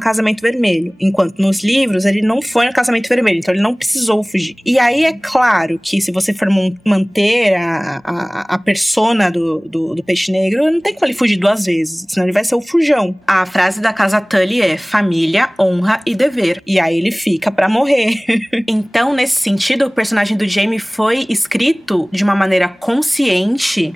casamento vermelho. Enquanto nos livros, ele não foi no casamento vermelho, então ele não precisou fugir. E aí é claro que se você for manter a, a, a persona do, do, do, peixe negro, não tem como ele fugir duas vezes, senão ele vai ser o fujão. A frase da casa Tully é família, honra e dever. E aí ele fica para morrer. então, nesse sentido, o personagem do Jamie foi escrito de uma maneira consciente,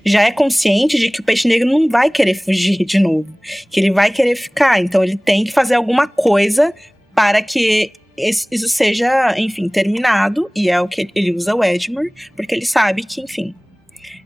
já é consciente de que o peixe negro não vai querer fugir de novo, que ele vai querer ficar. Então ele tem que fazer alguma coisa para que isso seja, enfim, terminado. E é o que ele usa o Edmure, porque ele sabe que, enfim,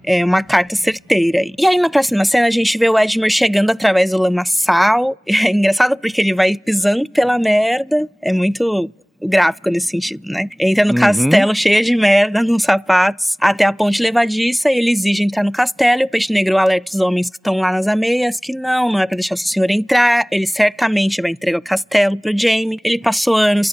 é uma carta certeira. E aí, na próxima cena, a gente vê o Edmure chegando através do lamaçal. É engraçado porque ele vai pisando pela merda. É muito gráfico nesse sentido, né? Entra no uhum. castelo cheia de merda nos sapatos, até a ponte levadiça, e ele exige entrar no castelo, e o peixe negro alerta os homens que estão lá nas ameias que não, não é para deixar o seu senhor entrar, ele certamente vai entregar o castelo pro Jaime. Ele passou anos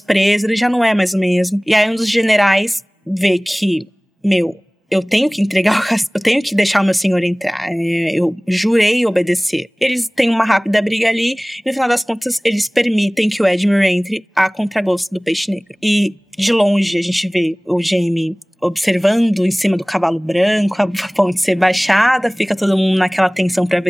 preso, ele já não é mais o mesmo. E aí um dos generais vê que, meu, eu tenho que entregar o eu tenho que deixar o meu senhor entrar. É, eu jurei obedecer. Eles têm uma rápida briga ali, e no final das contas, eles permitem que o Edmure entre a contragosto do peixe negro. E de longe a gente vê o Jaime observando em cima do cavalo branco, a ponte ser baixada, fica todo mundo naquela tensão para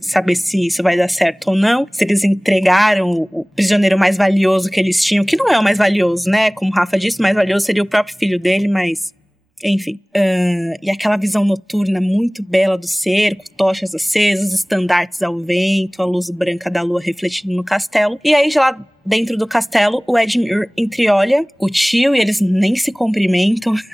saber se isso vai dar certo ou não, se eles entregaram o, prisioneiro mais valioso que eles tinham, que não é o mais valioso, né? Como o Rafa disse, o mais valioso seria o próprio filho dele, mas enfim. Uh, e aquela visão noturna muito bela do cerco, tochas acesas, estandartes ao vento, a luz branca da lua refletindo no castelo. E aí, lá dentro do castelo, o Edmure entreolha o tio e eles nem se cumprimentam.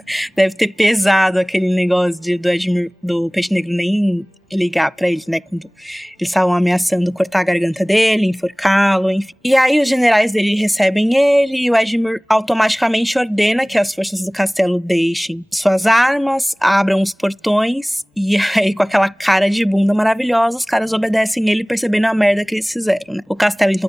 Deve ter pesado aquele negócio de, do Edmure, do Peixe Negro nem ligar para ele, né? Quando eles estavam ameaçando cortar a garganta dele, enforcá-lo, enfim. E aí os generais dele recebem ele e o Edmure automaticamente ordena que as forças do castelo deixem suas armas, abram os portões e aí com aquela cara de bunda maravilhosa, os caras obedecem ele percebendo a merda que eles fizeram, né? O castelo então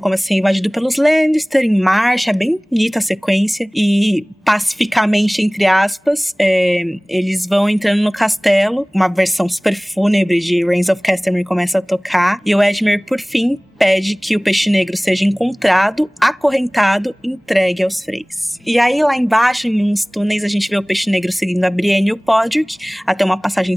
começa a ser invadido pelos Lannister em marcha, é bem bonita a sequência e pacificamente, entre aspas, é, eles vão entrando no castelo, uma versão super fúnebre de Reigns of Castamere começa a tocar. E o Edmure, por fim, pede que o peixe negro seja encontrado, acorrentado e entregue aos freis. E aí, lá embaixo, em uns túneis, a gente vê o peixe negro seguindo a Brienne e o Podrick até uma passagem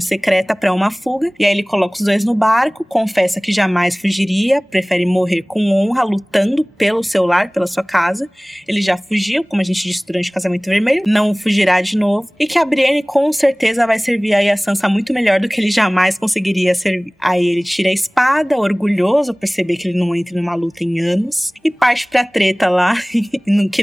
secreta para uma fuga. E aí ele coloca os dois no barco, confessa que jamais fugiria, prefere morrer com honra, lutando pelo seu lar, pela sua casa. Ele já fugiu, como a gente disse durante o casamento vermelho, não fugirá de novo. E que a Brienne com certeza vai servir aí a Sansa muito melhor do que ele jamais conseguiria servir. Aí ele tira a espada, orgulhoso, perceber que ele não entra numa luta em anos, e parte pra treta lá, que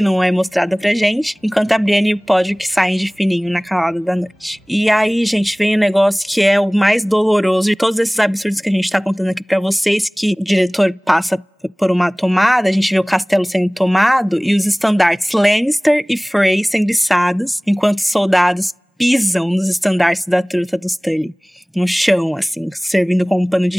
não é mostrada pra gente, enquanto a Brienne e o Podrick saem de fininho na calada da noite. E aí, gente, vem o um negócio que é o mais doloroso de todos esses absurdos que a gente tá contando aqui para vocês, que o diretor passa por uma tomada, a gente vê o castelo sendo tomado e os estandartes Lannister e Frey sendo içados, enquanto soldados pisam nos estandartes da truta dos Tully no chão, assim, servindo como um pano de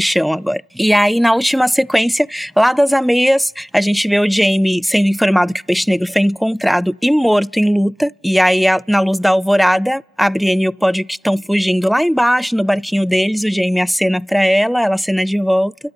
chão agora. E aí, na última sequência, lá das ameias, a gente vê o Jamie sendo informado que o peixe negro foi encontrado e morto em luta. E aí, na luz da alvorada, a Brienne e o Podrick estão fugindo lá embaixo, no barquinho deles. O Jamie acena para ela, ela acena de volta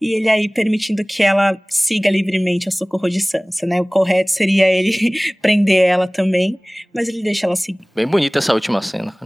e ele aí permitindo que ela siga livremente ao socorro de Sansa, né? O correto seria ele prender ela também, mas ele deixa ela seguir. Bem bonita essa última cena,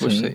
Gostei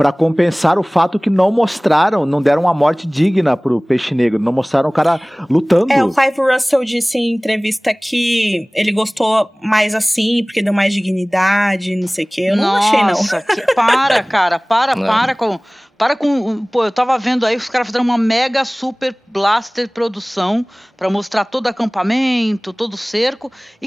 para compensar o fato que não mostraram, não deram uma morte digna pro peixe negro, não mostraram o cara lutando. É, o Clive Russell disse em entrevista que ele gostou mais assim, porque deu mais dignidade, não sei o quê. Eu não Nossa, achei, não. Que, para, cara, para, não. para com. Para com. Pô, eu tava vendo aí os caras fizeram uma mega super blaster produção para mostrar todo o acampamento, todo o cerco. E,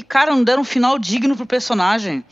cara, não deram um final digno pro personagem.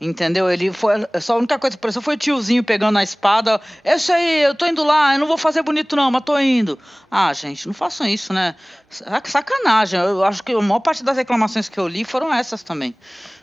Entendeu? Ele foi. Só a única coisa que apareceu foi o tiozinho pegando a espada. Esse aí, eu tô indo lá, eu não vou fazer bonito, não, mas tô indo. Ah, gente, não façam isso, né? Sacanagem. Eu acho que a maior parte das reclamações que eu li foram essas também.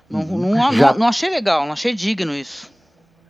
Não, não, Já... não, não achei legal, não achei digno isso.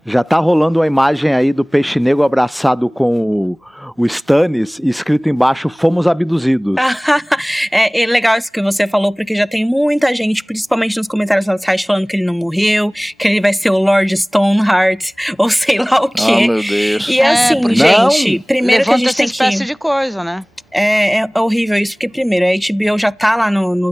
Já tá rolando uma imagem aí do peixe negro abraçado com o o Stannis e escrito embaixo fomos abduzidos. é, é, legal isso que você falou, porque já tem muita gente, principalmente nos comentários do site, falando que ele não morreu, que ele vai ser o Lord Stoneheart, ou sei lá o quê. Oh, meu Deus. E assim, é, gente, não, primeiro que a gente essa tem espécie que... de coisa, né? É, é, horrível isso, porque primeiro, a HBO já tá lá no, no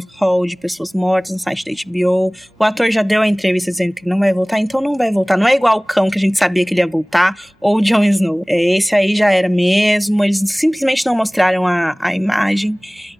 hall de pessoas mortas, no site da HBO. O ator já deu a entrevista dizendo que não vai voltar, então não vai voltar. Não é igual o cão que a gente sabia que ele ia voltar, ou o Jon Snow. É, esse aí já era mesmo, eles simplesmente não mostraram a, a imagem.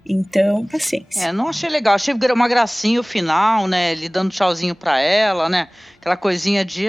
Então, paciência. É, não achei legal. Achei uma gracinha o final, né? Ele dando tchauzinho pra ela, né? Aquela coisinha de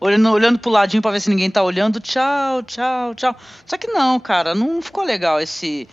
olhando, olhando pro ladinho pra ver se ninguém tá olhando. Tchau, tchau, tchau. Só que não, cara, não ficou legal esse.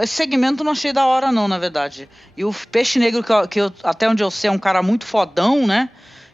Esse segmento não achei da hora, não, na verdade. E o Peixe Negro, que, eu, que eu, até onde eu sei, é um cara muito fodão, né?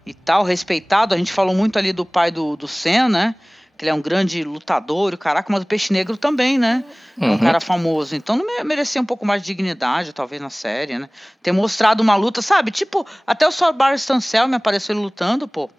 E tal, respeitado. A gente falou muito ali do pai do, do Sen, né? Que ele é um grande lutador, o caraca, mas o Peixe Negro também, né? É um uhum. cara famoso. Então não merecia um pouco mais de dignidade, talvez, na série, né? Ter mostrado uma luta, sabe? Tipo, até o Sorbar Stancel me apareceu ele lutando, pô.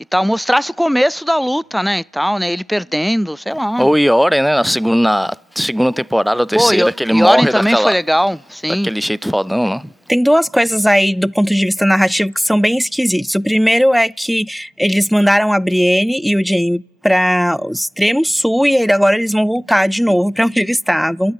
E tal. Mostrasse o começo da luta, né? E tal, né? Ele perdendo, sei lá. Ou Yoren, né? Na segunda, na segunda temporada, ou terceira, pô, que ele Yoren morre também daquela, foi legal, sim. Daquele jeito fodão, né? Tem duas coisas aí do ponto de vista narrativo que são bem esquisitos. O primeiro é que eles mandaram a Brienne e o Jaime para o extremo sul e aí agora eles vão voltar de novo para onde eles estavam.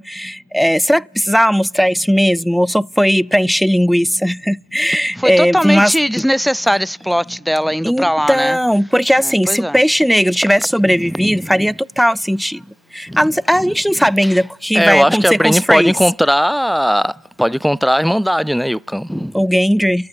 É, será que precisava mostrar isso mesmo ou só foi para encher linguiça? Foi é, totalmente desnecessário esse plot dela indo então, para lá, né? Então, porque assim, é, se é. o peixe negro tivesse sobrevivido, faria total sentido. A, a gente não sabe ainda o que é, vai eu acontecer acho que a pode encontrar pode encontrar a Irmandade, né, e o cão. Ou Gendry.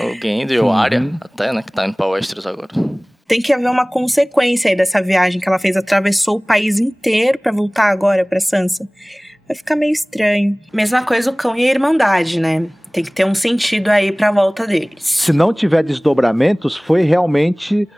ou Gendry, ou Arya, até, né, que tá indo pra Westeros agora tem que haver uma consequência aí dessa viagem que ela fez. Atravessou o país inteiro para voltar agora para Sansa. Vai ficar meio estranho. Mesma coisa o cão e a Irmandade, né? Tem que ter um sentido aí pra volta deles. Se não tiver desdobramentos, foi realmente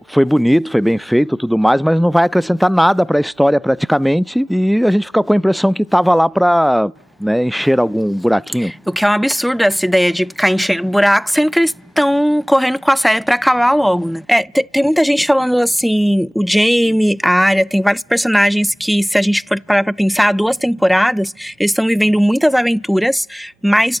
foi bonito, foi bem feito, tudo mais, mas não vai acrescentar nada para a história praticamente e a gente fica com a impressão que tava lá para né, encher algum buraquinho. O que é um absurdo essa ideia de ficar enchendo buraco, sendo que eles estão correndo com a série para acabar logo, né? É, tem, tem, muita gente falando assim, o Jamie, a Arya, tem vários personagens que, se a gente for parar pra pensar, duas temporadas, eles estão vivendo muitas aventuras, mas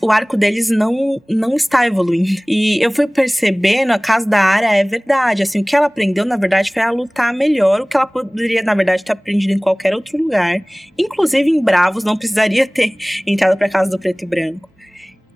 o arco deles não, não está evoluindo. E eu fui percebendo, a casa da Arya é verdade, assim, o que ela aprendeu, na verdade, foi a lutar melhor, o que ela poderia, na verdade, ter aprendido em qualquer outro lugar. Inclusive em Bravos, não precisaria ter entrado pra casa do preto e branco.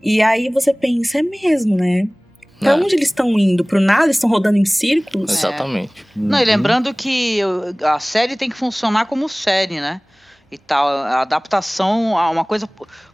E aí você pensa, é mesmo, né? Pra é. onde eles estão indo? Pro nada? Eles estão rodando em círculos? É. Exatamente. Não, e lembrando que a série tem que funcionar como série, né? E tal. A adaptação a uma coisa.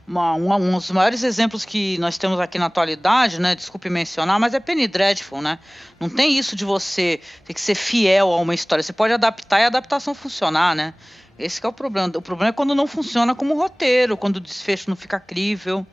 Uma, uma, um dos maiores exemplos que nós temos aqui na atualidade, né? Desculpe mencionar, mas é Penny Dreadful, né? Não tem isso de você ter que ser fiel a uma história. Você pode adaptar e a adaptação funcionar, né? Esse é o problema. O problema é quando não funciona como roteiro, quando o desfecho não fica crível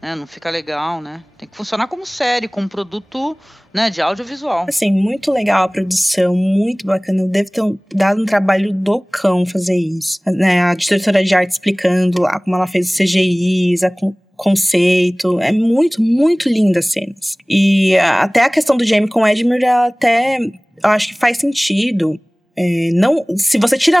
né? Não fica legal, né? Tem que funcionar como série, como produto né, de audiovisual. Assim, muito legal a produção, muito bacana. Deve ter dado um trabalho do cão fazer isso. Né? A diretora de arte explicando lá como ela fez os CGIs, a conceito. É muito, muito linda as cenas. E até a questão do Jamie com o Edmure, até eu acho que faz sentido é, não, se você tira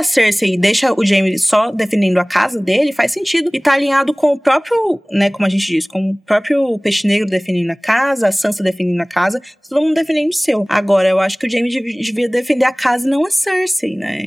a Cersei e deixa o Jaime só defendendo a casa dele, faz sentido. E tá alinhado com o próprio, né, como a gente diz, com o próprio Peixe Negro defendendo a casa, a Sansa defendendo a casa, todo mundo defendendo o seu. Agora, eu acho que o Jaime devia defender a casa e não a Cersei, né?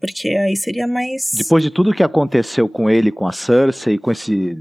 Porque aí seria mais. Depois de tudo que aconteceu com ele, com a Cersei, com esse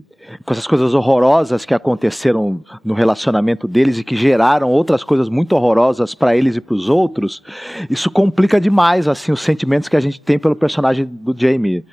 com essas coisas horrorosas que aconteceram no relacionamento deles e que geraram outras coisas muito horrorosas para eles e para os outros, isso complica demais assim os sentimentos que a gente tem pelo personagem do Jamie.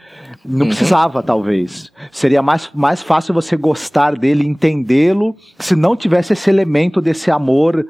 Não uhum. precisava, talvez. Seria mais, mais fácil você gostar dele, entendê-lo, se não tivesse esse elemento desse amor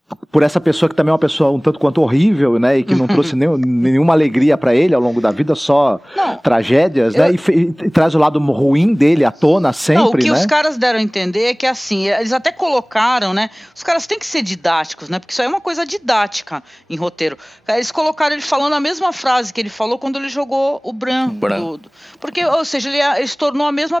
por essa pessoa que também é uma pessoa um tanto quanto horrível, né, e que não trouxe nenhum, nenhuma alegria para ele ao longo da vida, só não, tragédias, né, eu... né, e, e, traz o lado ruim dele à tona sempre, não, o que né? os caras deram a entender é que assim, eles até colocaram, né, os caras têm que ser didáticos, né, porque isso aí é uma coisa didática em roteiro. Eles colocaram ele falando a mesma frase que ele falou quando ele jogou o Bran, Bran. Do, porque, ou seja, ele, ele se tornou a mesma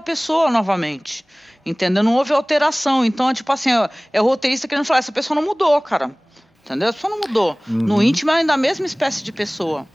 pessoa novamente. Entendeu? Não houve alteração. Então, é tipo assim, é o roteirista querendo falar, essa pessoa não mudou, cara. Entendeu? A pessoa não mudou. Uhum. No íntimo é ainda a mesma espécie de pessoa.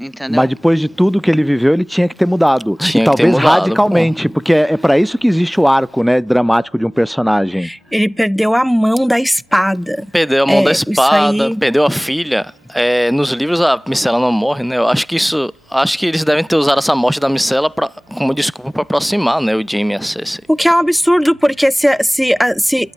Entendeu? Mas depois de tudo que ele viveu, ele tinha que ter mudado. Tinha e que talvez ter mudado, radicalmente, porque é, é para isso que existe o arco, né, dramático de um personagem. Ele perdeu a mão da espada. Perdeu a mão É, da espada, aí- perdeu a filha. É, nos livros a Micela não morre, né? Eu acho que isso. Acho que eles devem ter usado essa morte da Micela pra, como desculpa pra aproximar, né? O Jamie e a Cersei. O que é um absurdo, porque se, se, se.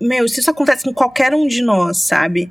Meu, se isso acontece com qualquer um de nós, sabe?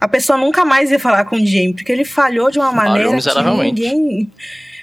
A pessoa nunca mais ia falar com o Jamie, porque ele falhou de uma maneira que ninguém.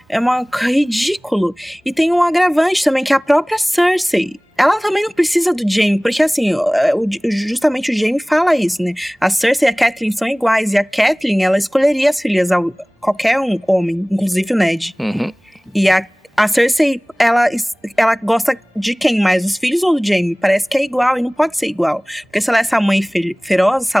É uma ridículo. E tem um agravante também, que é a própria Cersei. Ela também não precisa do Jamie, porque assim, o- justamente o Jamie fala isso, né? A Cersei e a Catelyn são iguais, e a Catelyn, ela escolheria as filhas ao qualquer um homem, inclusive o Ned. Uhum. E a, a Cersei, ela, ela gosta de quem mais? Dos filhos ou do Jaime? Parece que é igual e não pode ser igual. Porque se ela é essa mãe fe- feroz, essa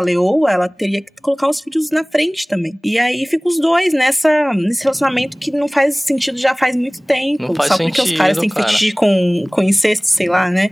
leoa, ela teria que colocar os filhos na frente também. E aí fica os dois nessa, nesse relacionamento que não faz sentido já faz muito tempo. Não faz só porque os sentido, caras têm cara. fetiche com, com incesto, sei lá, né?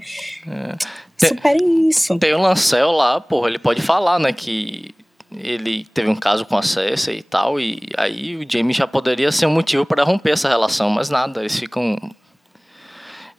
Tem- Superem isso. Tem o Lancel lá, porra, ele pode falar, né, que ele teve um caso com a Cersei e tal, e aí o Jamie já poderia ser um motivo para romper essa relação, mas nada, eles ficam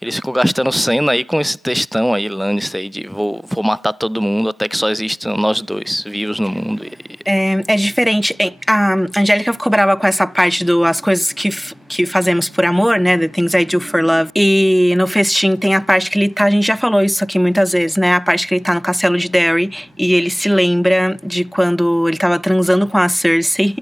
eles ficam gastando cena aí com esse textão aí, Lannister, aí de vou, vou matar todo mundo até que só existam nós dois vivos no mundo. E, É, é diferente. É, A Angélica ficou brava com essa parte do as coisas que, que fazemos por amor, né? The things I do for love. E no festim tem a parte que ele tá. A gente já falou isso aqui muitas vezes, né? A parte que ele tá no castelo de Derry e ele se lembra de quando ele tava transando com a Cersei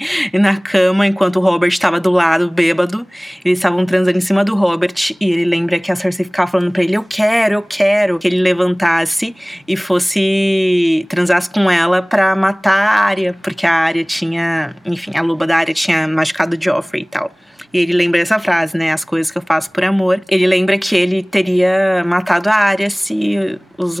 na cama enquanto o Robert tava do lado, bêbado. Eles estavam transando em cima do Robert e ele lembra que a Cersei ficava falando pra ele: Eu quero, eu quero que ele levantasse e fosse transasse com ela pra matar a Arya, porque a Arya tinha, enfim, a loba da Arya tinha machucado o Joffrey e tal. E ele lembra essa frase, né? As coisas que eu faço por amor. Ele lembra que ele teria matado a Arya se os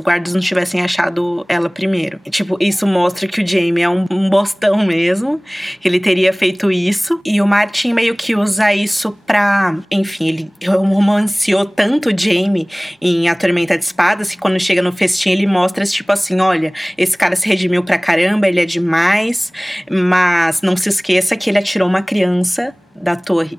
guardas não tivessem achado ela primeiro. E, tipo, isso mostra que o Jaime é um, um bostão mesmo. Ele teria feito isso. E o Martin meio que usa isso pra. Enfim, ele romanceou tanto o Jaime em A Tormenta de Espadas que quando chega no festim ele mostra tipo assim: olha, esse cara se redimiu pra caramba, ele é demais, mas não se esqueça que ele atirou uma criança da torre,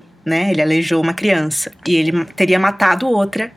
né? Ele aleijou uma criança. E ele teria matado outra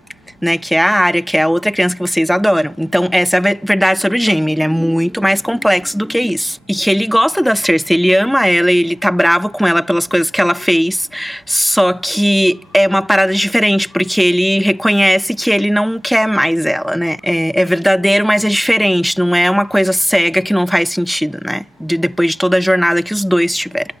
né, que é a área, que é a outra criança que vocês adoram. Então, essa é a ve- verdade sobre o Jaime. Ele é muito mais complexo do que isso. E que ele gosta da Cersei, ele ama ela ele tá bravo com ela pelas coisas que ela fez. Só que é uma parada diferente, porque ele reconhece que ele não quer mais ela, né? É, é verdadeiro, mas é diferente. Não é uma coisa cega que não faz sentido, né? De, depois de toda a jornada que os dois tiveram.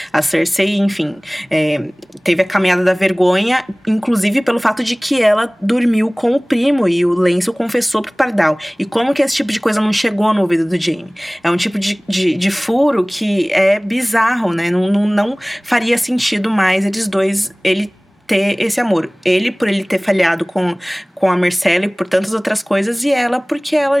A Cersei, enfim, é, teve a caminhada da vergonha, inclusive pelo fato de que ela dormiu com o primo e o Lenço confessou pro Pardal. E como que esse tipo de coisa não chegou no ouvido do Jaime? É um tipo de, de, de furo que é bizarro, né? Não, não, não faria sentido mais eles dois, ele ter esse amor. Ele por ele ter falhado com, com a Marcella e por tantas outras coisas, e ela porque ela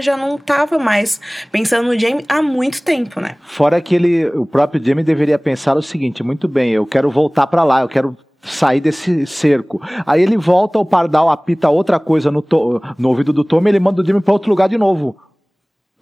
já não tava mais pensando no Jaime há muito tempo, né? Fora que ele, o próprio Jamie deveria pensar o seguinte: muito bem, eu quero voltar pra lá, eu quero sair desse cerco. Aí ele volta, o Pardal apita outra coisa no, to- no ouvido do Tommy, ele manda o Jamie pra outro lugar de novo.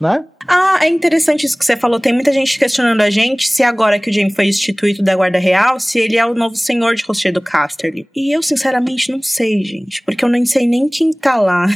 Né? Ah, é interessante isso que você falou. Tem muita gente questionando a gente se agora que o Jaime foi instituído da Guarda Real, se ele é o novo senhor de Rochedo Casterly. E eu, sinceramente, não sei, gente. Porque eu não sei nem quem tá lá.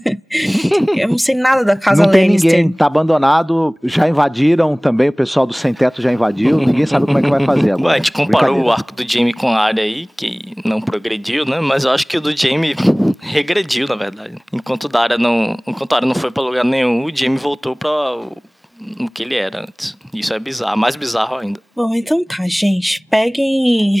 eu não sei nada da casa Não tem Lannister. ninguém, tá abandonado, já invadiram também, o pessoal do Sem Teto já invadiu, ninguém sabe como é que vai fazer agora. Ué, a gente comparou o arco do Jamie com a área aí, que não progrediu, né? Mas eu acho que o do Jamie regrediu, na verdade. Enquanto a área não, enquanto a área não foi pra lugar nenhum, o Jamie voltou para o que ele era antes. Isso é bizarro, mais bizarro ainda. Bom, então tá, gente. Peguem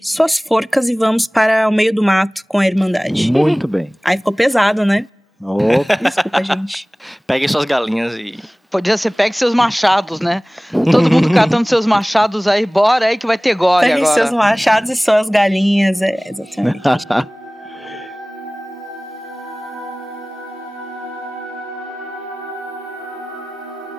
suas forcas e vamos para o meio do mato com a Irmandade. Muito bem. Aí ficou pesado, né? Opa. Desculpa, gente. Peguem suas galinhas e Podia ser pegue seus machados, né? Todo mundo catando seus machados aí, bora aí que vai ter gore Peguem agora. seus machados e suas galinhas. É, exatamente.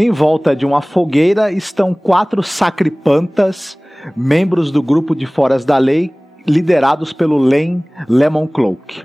Em volta de uma fogueira estão quatro sacripantas membros do grupo de Foras da Lei, liderados pelo Len Lemon Cloak.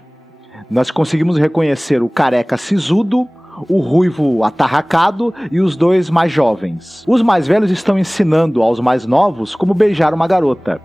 Nós conseguimos reconhecer o careca sisudo, o ruivo atarracado e os dois mais jovens. Os mais velhos estão ensinando aos mais novos como beijar uma garota.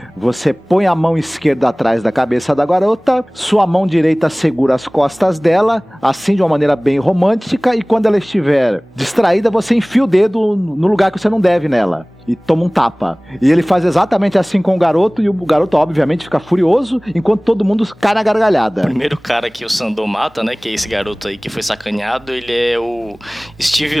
Você põe a mão esquerda atrás da cabeça da garota, sua mão direita segura as costas dela, assim de uma maneira bem romântica, e quando ela estiver distraída, você enfia o dedo no lugar que você não deve nela e toma um tapa. E ele faz exatamente assim com o garoto, e o garoto, obviamente, fica furioso, enquanto todo mundo cai na gargalhada. O primeiro cara que o Sandor mata, né, que é esse garoto aí que foi sacaneado, ele é o Steve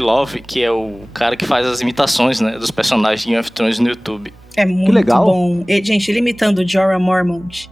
Love, que é o cara que faz as imitações, né, dos personagens de Game of Thrones no YouTube. É muito legal. bom. E, gente, ele imitando Jorah Mormont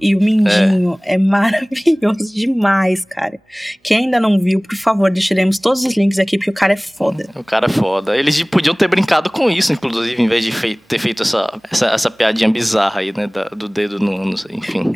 e o Mindinho é. maravilhoso demais, cara. Quem ainda não viu, por favor, deixaremos todos os links aqui, porque o cara é foda. O cara é foda. Eles podiam ter brincado com isso, inclusive, em vez de fei ter feito essa, essa, essa, piadinha bizarra aí, né? Da, do dedo no. no enfim.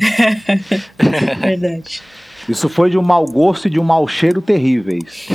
Verdade. Isso foi de um mau gosto e de um mau cheiro terríveis.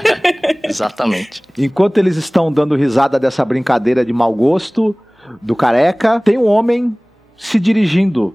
Exatamente. Enquanto eles estão dando risada dessa brincadeira de mau gosto do careca, tem um homem se dirigindo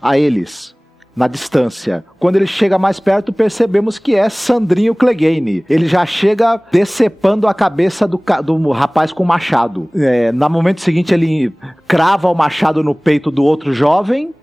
a eles na distância. Quando ele chega mais perto, percebemos que é Sandrinho Clegane. Ele já chega decepando a cabeça do, do rapaz com o machado. É, no momento seguinte, ele crava o machado no peito do outro jovem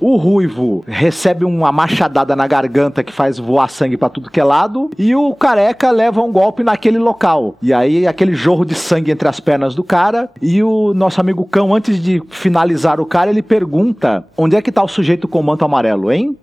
o ruivo recebe uma machadada na garganta que faz voar sangue para tudo que é lado. E o careca leva um golpe naquele local. E aí, aquele jorro de sangue entre as pernas do cara. E o nosso amigo cão, antes de finalizar o cara, ele pergunta: onde é que tá o sujeito com o manto amarelo, hein?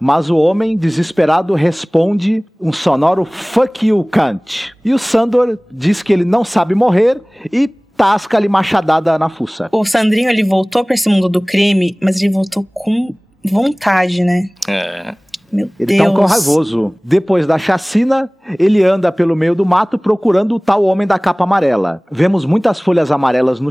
Mas o homem, desesperado, responde um sonoro fuck you, Kant. E o Sandor diz que ele não sabe morrer e tasca ali machadada na fuça. O Sandrinho, ele voltou pra esse mundo do crime, mas ele voltou com vontade, né? É. Meu Ele Deus. tá um cão raivoso. Depois da chacina, ele anda pelo meio do mato procurando o tal homem da capa amarela. Vemos muitas folhas amarelas no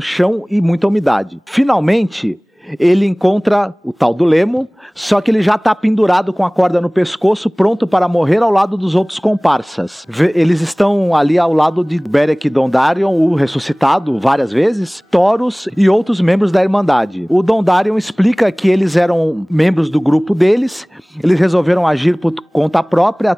chão e muita umidade. Finalmente, ele encontra o tal do Lemo, só que ele já está pendurado com a corda no pescoço, pronto para morrer ao lado dos outros comparsas. Eles estão ali ao lado de Beric Dondarion, o ressuscitado várias vezes, Taurus e outros membros da Irmandade. O Dondarion explica que eles eram membros do grupo deles, eles resolveram agir por conta própria,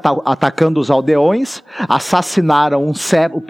atacando os aldeões, assassinaram um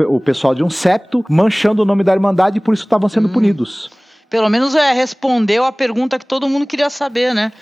o pessoal de um septo, manchando o nome da Irmandade e por isso estavam sendo hum. punidos pelo menos é, respondeu a pergunta que todo mundo queria saber, né?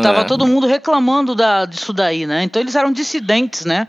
Tava é. todo mundo reclamando da, disso daí, né? Então eles eram dissidentes, né?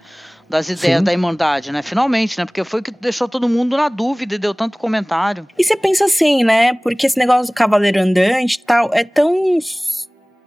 Das ideias Sim. da Irmandade, né? Finalmente, né? Porque foi o que deixou todo mundo na dúvida e deu tanto comentário. E você pensa assim, né? Porque esse negócio do cavaleiro andante e tal é tão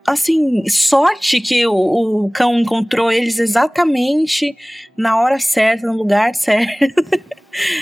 assim, sorte que o, o, cão encontrou eles exatamente na hora certa, no lugar certo.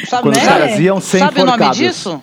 Sabe, Quando né? os caras iam sem Sabe o nome disso?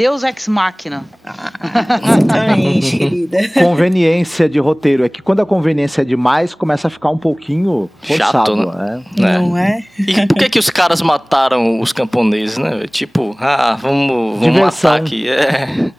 Deus ex machina. Ah, exatamente, querida. Conveniência de roteiro. É que quando a conveniência é demais, começa a ficar um pouquinho forçado, Chato, né? né? Não é? E por que que os caras mataram os camponeses, né? Tipo, ah, vamos, vamos matar aqui. É...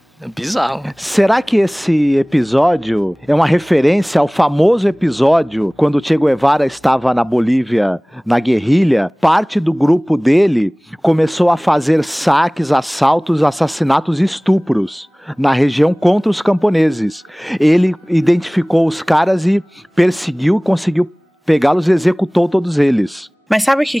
É bizarro. Será que esse episódio é uma referência ao famoso episódio quando o Che Guevara estava na Bolívia na guerrilha? Parte do grupo dele começou a fazer saques, assaltos, assassinatos e estupros na região contra os camponeses. Ele identificou os caras e perseguiu, conseguiu pegá-los e executou todos eles. Mas sabe o que,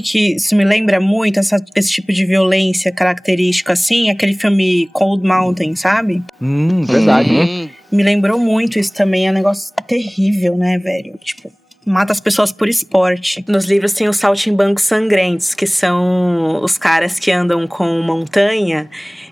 que isso me lembra muito, essa, esse tipo de violência característica assim? Aquele filme Cold Mountain, sabe? Hum, verdade. Uhum. Me lembrou muito isso também, é um negócio terrível, né, velho? Tipo, mata as pessoas por esporte. Nos livros tem os saltimbancos sangrentos, que são os caras que andam com montanha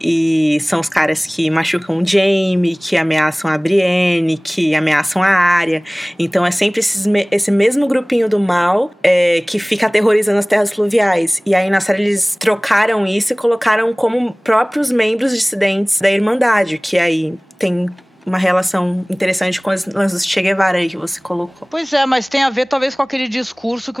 e são os caras que machucam o Jamie, que ameaçam a Brienne, que ameaçam a área. Então é sempre esses, esse mesmo grupinho do mal é, que fica aterrorizando as terras fluviais. E aí na série eles trocaram isso e colocaram como próprios membros dissidentes da Irmandade, que aí tem uma relação interessante com as lances de Che Guevara aí que você colocou. Pois é, mas tem a ver talvez com aquele discurso que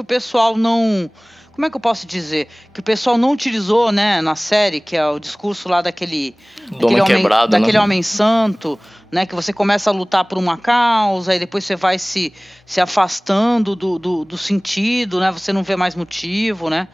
o pessoal não como é que eu posso dizer? Que o pessoal não utilizou, né, na série, que é o discurso lá daquele. daquele homem, quebrado, daquele né? homem santo, né? Que você começa a lutar por uma causa e depois você vai se, se afastando do, do, do sentido, né? Você não vê mais motivo, né?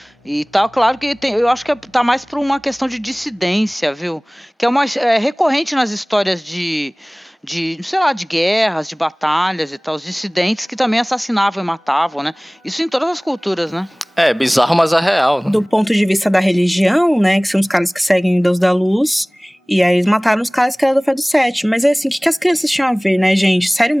E tal, claro que tem, eu acho que é, tá mais por uma questão de dissidência, viu? Que é uma é recorrente nas histórias de, de, sei lá, de guerras, de batalhas e tal, os dissidentes que também assassinavam e matavam, né? Isso em todas as culturas, né? É, bizarro, mas é real. Né? Do ponto de vista da religião, né, que são os caras que seguem o Deus da Luz, e aí eles mataram os caras que eram do fé do sete. Mas é assim, o que, que as crianças tinham a ver, né, gente? Sério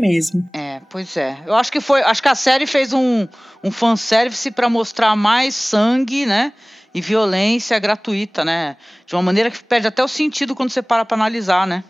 mesmo. É, pois é. Eu acho que foi. Acho que a série fez um, um fanservice para mostrar mais sangue, né? E violência gratuita, né? De uma maneira que perde até o sentido quando você para pra analisar, né?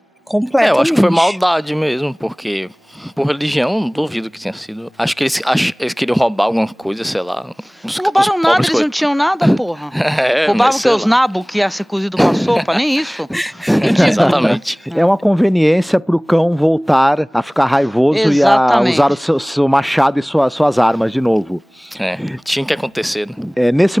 Completamente. É, eu acho que foi maldade mesmo, porque por religião, não duvido que tenha sido. Acho que eles, acho, eles queriam roubar alguma coisa, sei lá. Os, não roubaram nada, eles não tinham nada, porra. é, Roubavam que os nabos que ia ser cozido com a sopa, nem isso. Exatamente. É uma conveniência pro cão voltar a ficar raivoso Exatamente. e a usar o seu, seu machado e sua, suas armas de novo. É, tinha que acontecer. Né? É, nesse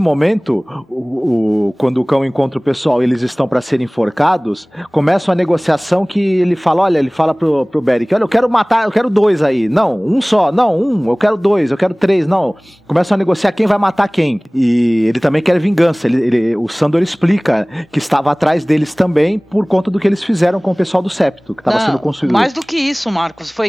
momento, o, o, quando o cão encontra o pessoal eles estão para serem enforcados, começa uma negociação que ele fala: olha, ele fala pro, pro Beric: olha, eu quero matar, eu quero dois aí. Não, um só. Não, um, eu quero dois, eu quero três. Não. Começam a negociar quem vai matar quem. E ele também quer vingança. Ele, ele, o Sandor explica que estava atrás deles também por conta do que eles fizeram com o pessoal do Septo, que estava sendo construído. Mais do que isso, Marcos. Foi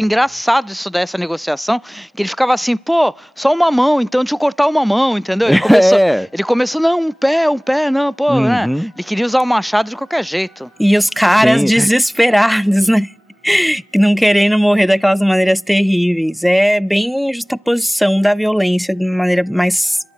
engraçado isso dessa negociação, que ele ficava assim: pô, só uma mão, então então deixa eu cortar uma mão, entendeu? Ele começou, é. ele começou não, um pé, um pé, não, pô, né? uhum. né? Ele queria usar o machado de qualquer jeito. E os caras Sim. desesperados, né? que não querendo morrer daquelas maneiras terríveis. É bem justaposição da violência de uma maneira mais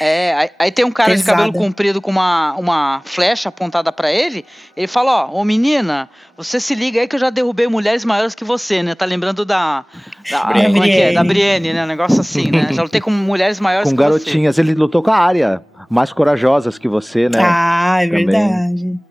é, aí, aí, tem um cara Pesada. de cabelo comprido com uma, uma flecha apontada para ele. Ele fala: Ó, ô menina, você se liga aí que eu já derrubei mulheres maiores que você, né? Tá lembrando da. Da Brienne, como é que é? Da Brienne, né? Um negócio assim, né? Já lutei com mulheres maiores com que garotinhas. você. Com garotinhas. Ele lutou com a área mais corajosas que você, né? Ah, é Também. verdade.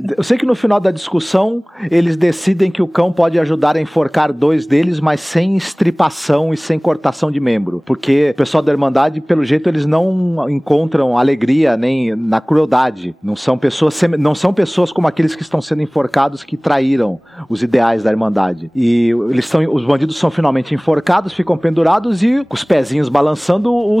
Eu sei que no final da discussão eles decidem que o cão pode ajudar a enforcar dois deles, mas sem estripação e sem cortação de membro. Porque o pessoal da Irmandade, pelo jeito, eles não encontram alegria nem na crueldade. Não são pessoas, não são pessoas como aqueles que estão sendo enforcados que traíram os ideais da Irmandade. E eles são, os bandidos são finalmente enforcados, ficam pendurados e com os pezinhos balançando, o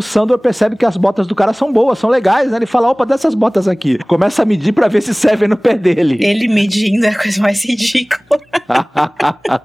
Sandor percebe que as botas do cara são boas, são legais, né? Ele fala: opa, dessas botas aqui. Começa a medir para ver se servem no pé dele. Ele medindo é a coisa mais ridícula.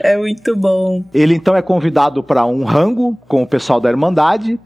é muito bom. Ele então é convidado para um rango com o pessoal da Irmandade.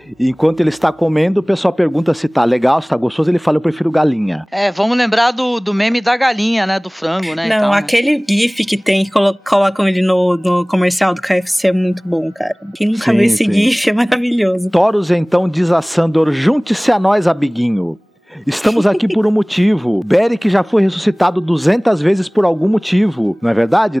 E enquanto ele está comendo, o pessoal pergunta se tá legal, se tá gostoso. Ele fala, eu prefiro galinha. É, vamos lembrar do, do meme da galinha, né? Do frango, né? Não, então, aquele GIF que tem, que colocam ele no, no comercial do KFC é muito bom, cara. Quem nunca sim, viu esse sim. GIF é maravilhoso. Toros então diz a Sandor: junte-se a nós, amiguinho. Estamos aqui por um motivo. Beric já foi ressuscitado 200 vezes por algum motivo, não é verdade?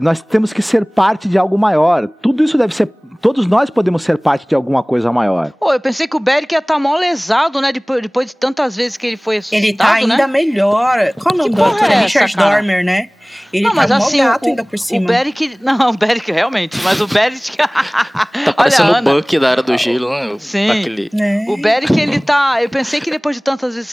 Nós temos que ser parte de algo maior. Tudo isso deve ser todos nós podemos ser parte de alguma coisa maior. Pô, eu pensei que o Beric ia estar tá mó lesado, né? Depois, depois de tantas vezes que ele foi ressuscitado, Ele tá ainda né? melhor. Qual o nome do? É Richard Dormer, né? Ele não, mas tá assim, gato o, ainda por cima. O Beric. Não, o Beric realmente, mas o Beric. tá parecendo o Buck da Era do Gelo, né? Sim. Aquele... É. O Beric, ele tá. Eu pensei que depois de tantas vezes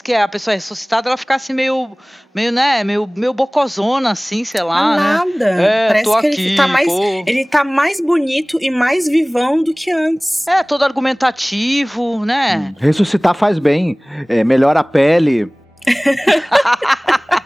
que a pessoa é ressuscitada, ela ficasse meio. meio, né? Meio, meio bocozona, assim, sei lá. Né? Nada. Né? É, Parece tô que aqui, ele tá mais. Pô. Ele tá mais bonito e mais vivão do que antes. É, todo argumentativo, né? Hum. Ressuscitar faz bem. É, melhora a pele.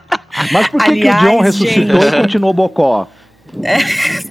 Mas por que, Aliás, que o John ressuscitou gente... e continuou bocó? É,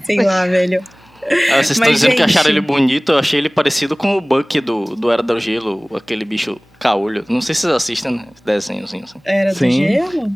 sei lá, velho. Ah, vocês estão dizendo gente... que acharam ele bonito, eu achei ele parecido com o Buck do, do Era do Gelo, aquele bicho caolho. Não sei se vocês assistem né, desenhozinho assim. Era Sim. do Gelo?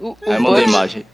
O, é, mandei imagem.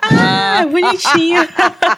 Ah, bonitinho.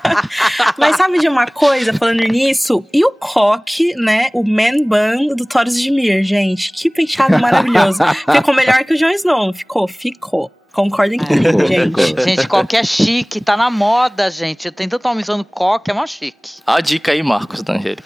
Mas sabe de uma coisa, falando nisso? E o coque, né? O man bun do Thoros de Mir, gente. Que penteado maravilhoso. Ficou melhor que o Jon Snow. Ficou, ficou. Concordem comigo, gente. Gente, qualquer chique, tá na moda, gente. Tem tanto homem usando coque, é uma chique. A dica aí, Marcos D'Angeli.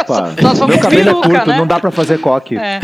Opa, meu cabelo é curto, né? não dá pra fazer coque. É.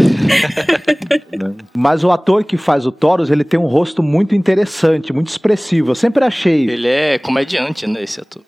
Mas o ator que faz o Taurus, ele tem um rosto muito interessante, muito expressivo. Eu sempre achei. Ele é comediante, né, esse ator.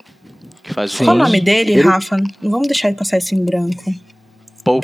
Que faz Qual o nome dele, ele... Rafa? Não vamos deixar ele passar isso em branco. Paul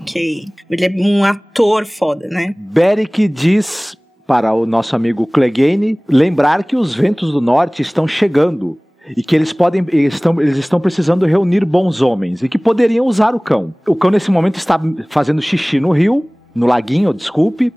Kay. Ele é um ator foda, né? Beric diz para o nosso amigo Clegane lembrar que os ventos do norte estão chegando e que eles podem estão, eles estão precisando reunir bons homens e que poderiam usar o cão. O cão nesse momento está fazendo xixi no rio, no laguinho, desculpe,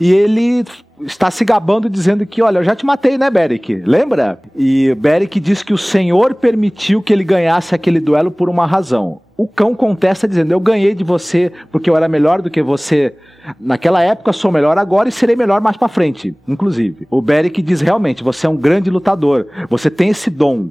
e ele está se gabando dizendo que, olha, eu já te matei, né, Beric? Lembra? E Beric diz que o Senhor permitiu que ele ganhasse aquele duelo por uma razão. O cão contesta dizendo: Eu ganhei de você porque eu era melhor do que você naquela época, sou melhor agora e serei melhor mais para frente, inclusive. O Beric diz: Realmente, você é um grande lutador, você tem esse dom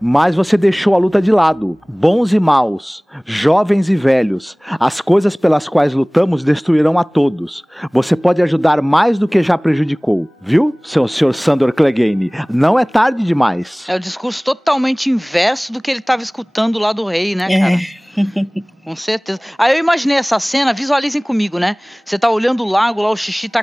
mas você deixou a luta de lado. Bons e maus, jovens e velhos, as coisas pelas quais lutamos destruirão a todos. Você pode ajudar mais do que já prejudicou, viu, seu senhor Sandor Clegane? Não é tarde demais. É o discurso totalmente inverso do que ele estava escutando lá do rei, né, cara? É. Com certeza. Aí eu imaginei essa cena, visualizem comigo, né? Você tá olhando o lago, lá o xixi tá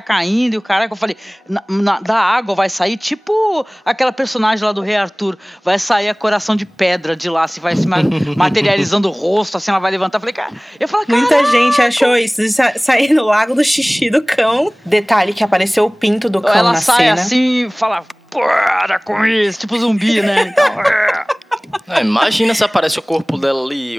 caindo e o caraca, eu falei, na, na, da água vai sair tipo aquela personagem lá do Rei Arthur, vai sair a coração de pedra de lá, se vai se materializando o rosto, assim ela vai levantar. Eu falei, cara, eu falei, Muita gente achou isso, de sair no lago do xixi do cão. Detalhe que apareceu o pinto do cão ela na sai cena. assim e fala, para com isso, tipo zumbi, né? Então, é. É, imagina se aparece o corpo dela ali e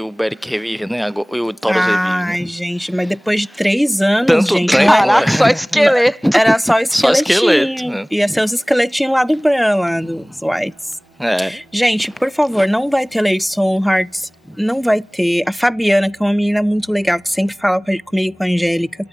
o Beric revive, né? E o Thoros revive. Ai, né? gente, mas depois de três anos, Tanto gente. tempo, Caraca, só esqueleto. Era só esqueletinho. Só esqueleto, né? Ia ser os esqueletinhos lá do Bran, lá dos Whites. É. Gente, por favor, não vai ter Leison Hearts. Não vai ter. A Fabiana, que é uma menina muito legal, que sempre fala comigo com a Angélica.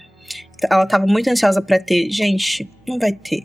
Ela tava muito ansiosa para ter. Gente, não vai ter.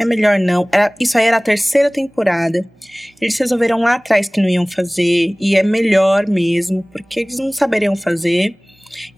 É melhor não. Era, isso aí era a terceira temporada. Eles resolveram lá atrás que não iam fazer. E é melhor mesmo, porque eles não saberiam fazer.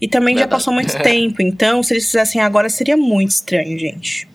E também Verdade. já passou muito tempo. Então, se eles fizessem agora, seria muito estranho, gente.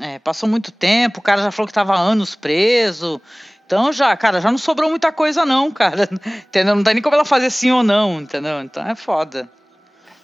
É, passou muito tempo. O cara já falou que tava anos preso. Então já, cara, já não sobrou muita coisa não, cara. Entendeu? Não tem nem como ela fazer sim ou não, entendeu? Então é foda.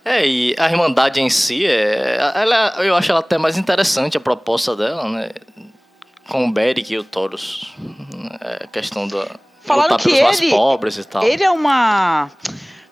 É, e a Irmandade em si, é, ela, eu acho ela até mais interessante a proposta dela, né? Com o Beric e o Taurus. É, a questão da. Falaram que pelos ele, mais pobres e tal. Ele é uma.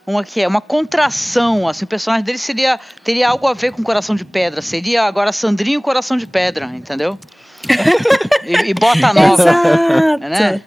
Uma que é uma contração, assim, o personagem dele seria teria algo a ver com Coração de Pedra, seria agora Sandrinho Coração de Pedra, entendeu? e, e bota nova, Exato. né?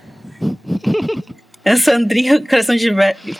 É Sandrinho Coração de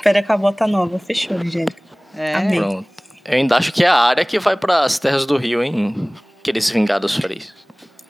Pedra com a bota nova, fechou, Angélica. É. Amém. Pronto. Eu ainda acho que é a área que vai para as terras do Rio, hein? Querer se vingar dos freis.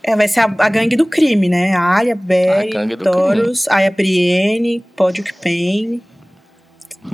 É, vai ser a, a gangue do crime, né? A gangue do Taurus, Aya Brienne, Podrick Payne.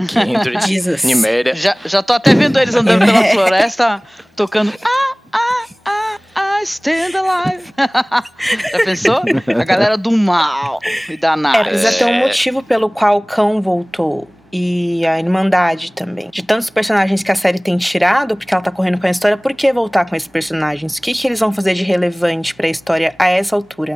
Kindred, Jesus. Niméria. Já, já tô até vendo eles andando pela floresta, tocando Ah, ah, ah, ah, stand alive. Já pensou? A galera do mal e da É, nada. precisa ter um motivo pelo qual o cão voltou. E a Irmandade também. De tantos personagens que a série tem tirado, porque ela tá correndo com a história, por que voltar com esses personagens? O que, que eles vão fazer de relevante pra história a essa altura,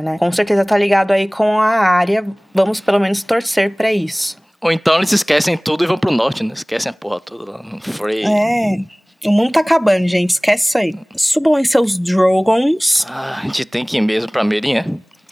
né? Com certeza tá ligado aí com a área. Vamos pelo menos torcer pra isso. Ou então eles esquecem tudo e vão pro norte, né? Esquecem a porra toda lá no Frey. É. O mundo tá acabando, gente. Esquece isso aí. Subam em seus Drogons. Ah, a gente tem que ir mesmo pra Merin, é?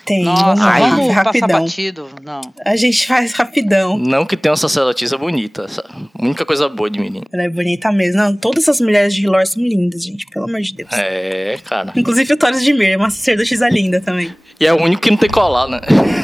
Tem. Nossa, vamos lá, vamos passar rapidão. batido. Não. A gente faz rapidão. Não que tenha uma sacerdotisa bonita. essa- A única coisa boa de Merin. Ela é bonita mesmo. Não, todas as mulheres de Lore são lindas, gente. Pelo amor de Deus. É, cara. Inclusive o Taurus de Mir, é uma sacerdotisa linda também. E é o único que não tem colar, né?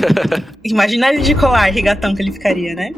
Imagina ele de colar, regatão que ele ficaria, né?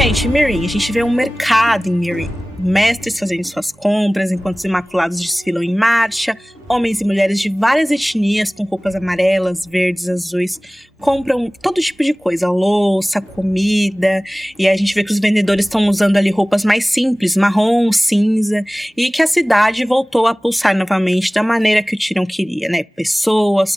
Gente, Mirin, a gente vê um mercado em Mirin. Mestres fazendo suas compras enquanto os imaculados desfilam em marcha. Homens e mulheres de várias etnias com roupas amarelas, verdes, azuis compram todo tipo de coisa, louça, comida. E a gente vê que os vendedores estão usando ali roupas mais simples, marrom, cinza, e que a cidade voltou a pulsar novamente da maneira que o Tyrion queria, né? Pessoas,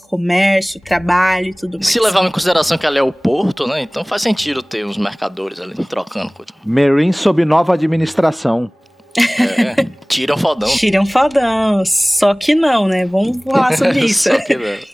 comércio, trabalho e tudo mais. Se levar em consideração que ali é o porto, né? Então faz sentido ter uns mercadores ali trocando coisa. Merin sob nova administração. É, tiram fodão. Tyrion fodão, só que não, né? Vamos falar sobre isso.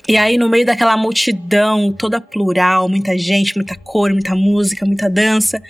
E aí, no meio daquela multidão toda plural, muita gente, muita cor, muita música, muita dança,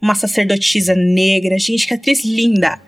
uma sacerdotisa negra. Gente, que atriz linda.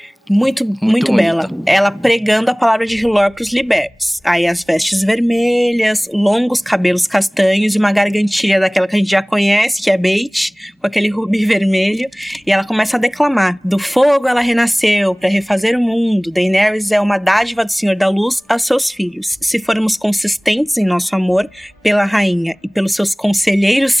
Muito, muito, Muito bela. Ela pregando a palavra de Hilor pros libertos. Aí as vestes vermelhas, longos cabelos castanhos e uma gargantilha daquela que a gente já conhece, que é Bait, com aquele rubi vermelho. E ela começa a declamar: Do fogo ela renasceu para refazer o mundo. Daenerys é uma dádiva do Senhor da Luz aos seus filhos. Se formos consistentes em nosso amor pela rainha e pelos seus conselheiros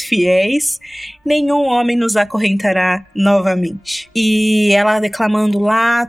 fiéis, nenhum homem nos acorrentará novamente. E ela declamando lá,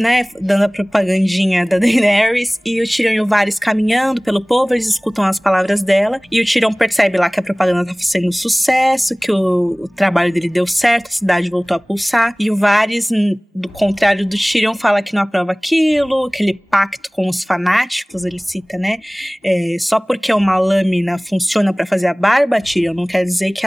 né, dando a propagandinha da Daenerys, e o Tyrion e o Varys caminhando pelo povo, eles escutam as palavras dela, e o Tyrion percebe lá que a propaganda tá sendo um sucesso, que o, o trabalho dele deu certo, a cidade voltou a pulsar, e o Varys, do contrário do Tyrion, fala que não aprova aquilo, aquele pacto com os fanáticos, ele cita, né, é, só porque uma lâmina funciona pra fazer a barba, Tyrion, não quer dizer que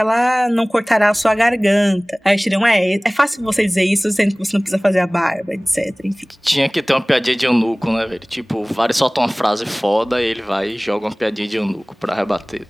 ela não cortará a sua garganta. Aí Tyrion, é, é fácil você dizer isso sendo que você não precisa fazer a barba, etc. Enfim. Tinha que ter uma piadinha de eunuco, né, velho? Tipo, o Varys solta uma frase foda e ele vai e joga uma piadinha de eunuco pra rebater.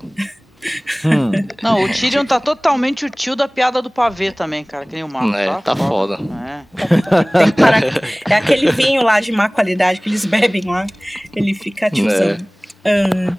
Hum. Não, o Tyrion tá totalmente o tio da piada do pavê também, cara, que nem o Marcos. É, tá foda. É. Tem que parar. É aquele vinho lá de má qualidade que eles bebem lá. Ele fica tiozão. Ahn,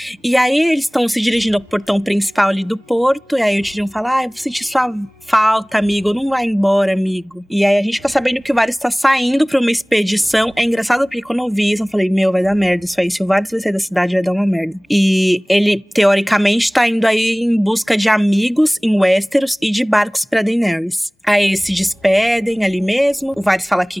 e aí eles estão se dirigindo ao portão principal ali do porto. E aí o Tyrion fala: Ah, eu vou sentir sua falta, amigo. Não vai embora, amigo. E aí a gente fica sabendo que o Varys tá saindo pra uma expedição. É engraçado porque quando eu vi isso, eu falei: Meu, vai dar merda isso aí. Se o Varys vai sair da cidade, vai dar uma merda. E ele, teoricamente, tá indo aí em busca de amigos em Westeros e de barcos pra Daenerys. Aí eles se despedem ali mesmo. O Varys fala que,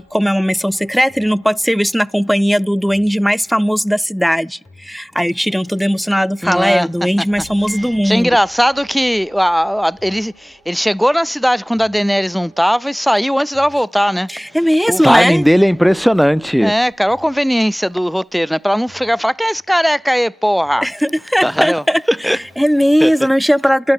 como é uma missão secreta, ele não pode ser visto na companhia do duende mais famoso da cidade. Aí o Tyrion todo emocionado fala: É, o duende mais famoso do mundo. Achei engraçado que a- a- ele, ele chegou na cidade quando a Daenerys não tava e saiu antes dela voltar, né? É O mesmo, timing né? dele é impressionante. É, cara, olha a conveniência do roteiro, né? Pra ela não ficar falar, quem é esse careca aí, porra? É mesmo, não tinha parado pra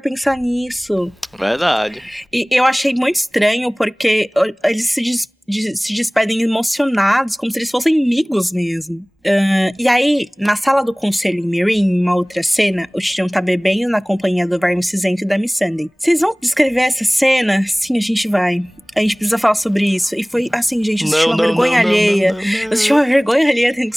pensar nisso. Verdade. E eu achei muito estranho porque eles se, des- de- se despedem emocionados, como se eles fossem amigos mesmo. Ah, e aí, na sala do conselho em em uma outra cena, o Tyrion tá bebendo na companhia do Varys Cinzento e da Missandei. Vocês vão descrever essa cena? Sim, a gente vai. A gente precisa falar sobre isso. E foi assim, gente, eu senti uma vergonha alheia. Eu senti uma vergonha alheia tendo que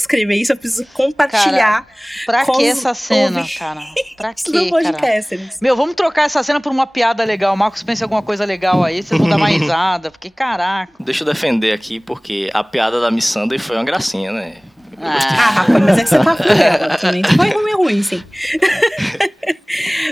escrever isso. Eu preciso compartilhar Pra Com que os essa cena, cara? Pra no que, cara? podcast. eles- Meu, vamos trocar essa cena por uma piada legal. O Marcos pensa em alguma coisa legal aí, vocês vão dar mais risada. Porque, caraca. Deixa eu defender aqui, porque a piada da Miss Sunday foi uma gracinha, né? Eu Ah, Ah, Rafa, mas é que você tá com ela também. Foi ruim, ruim, sim.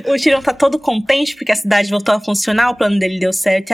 o Tyrion tá todo contente porque a cidade voltou a funcionar, o plano dele deu certo.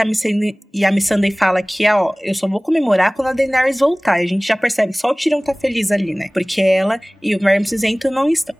E a Missandei, fala que, ó, eu só vou comemorar quando a Daenerys voltar. A gente já percebe só o Tyrion tá feliz ali, né? Porque ela e o Merry Cinzento não estão.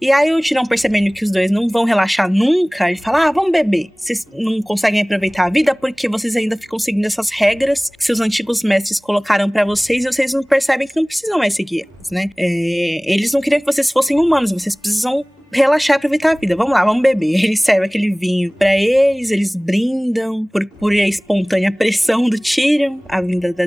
E aí o Tyrion percebendo que os dois não vão relaxar nunca, ele fala: Ah, vamos beber. Vocês não conseguem aproveitar a vida porque vocês ainda ficam seguindo essas regras que seus antigos mestres colocaram pra vocês e vocês não percebem que não precisam mais seguir elas, né? É, eles não queriam que vocês fossem humanos, vocês precisam relaxar e aproveitar a vida. Vamos lá, vamos beber. Ele serve aquele vinho pra eles, eles brindam por pura e espontânea pressão do Tyrion, a vinda da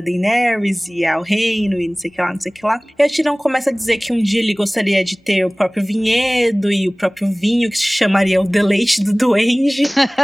Daenerys e ao reino e não sei o que lá, não sei o que lá. E o Tyrion começa a dizer que um dia ele gostaria de ter o próprio vinhedo e o próprio vinho que se chamaria o deleite do duende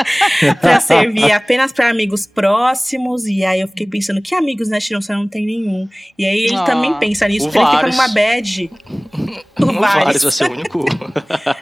pra servir apenas pra amigos próximos. E aí eu fiquei pensando, que amigos, né, Tyrion? Você não tem nenhum. E aí ele Ah, também pensa nisso, o porque ele fica numa bad. O O Varys Varys. vai ser o único.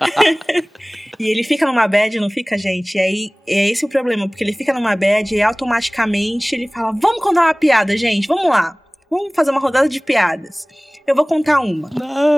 E ele fica numa bad, não fica, gente? E aí é esse o problema, porque ele fica numa bad e automaticamente ele fala: Vamos contar uma piada, gente, vamos lá. Vamos fazer uma rodada de piadas. Eu vou contar uma.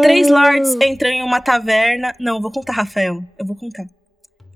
Três lords entram em uma taverna. Não, eu vou contar, Rafael. Eu vou contar.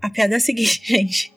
A piada é a seguinte, gente.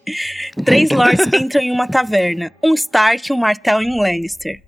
Três lords entram em uma taverna. Um Stark, um Martell e um Lannister.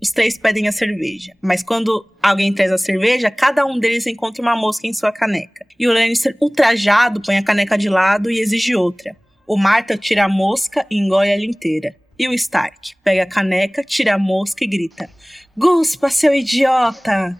Os três pedem a cerveja. Mas quando alguém traz a cerveja, cada um deles encontra uma mosca em sua caneca. E o Lannister, ultrajado, põe a caneca de lado e exige outra. O Martell tira a mosca e engole ela inteira. E o Stark pega a caneca, tira a mosca e grita: Guspa, seu idiota!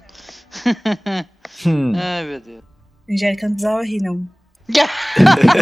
Hum. Ai, meu Deus. Angélica não precisava rir, não.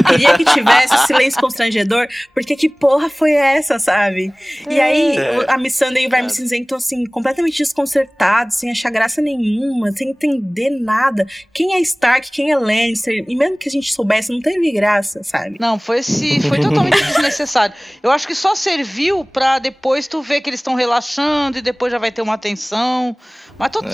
Queria que tivesse silêncio constrangedor, porque que porra foi essa, sabe? E aí, É. a Miss Sunday e o Verme Cinzento, assim, completamente desconcertados, sem achar graça nenhuma, sem entender nada. Quem é Stark, quem é Lannister, e mesmo que a gente soubesse, não teve graça, sabe? Não, foi esse, foi totalmente desnecessário. Eu acho que só serviu pra depois tu ver que eles estão relaxando e depois já vai ter uma tensão. Mas todo,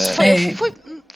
foi, É. foi,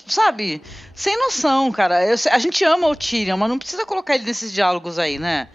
sabe, sem noção, cara. Eu a gente ama o Tyrion, mas não precisa colocar ele nesses diálogos aí, né?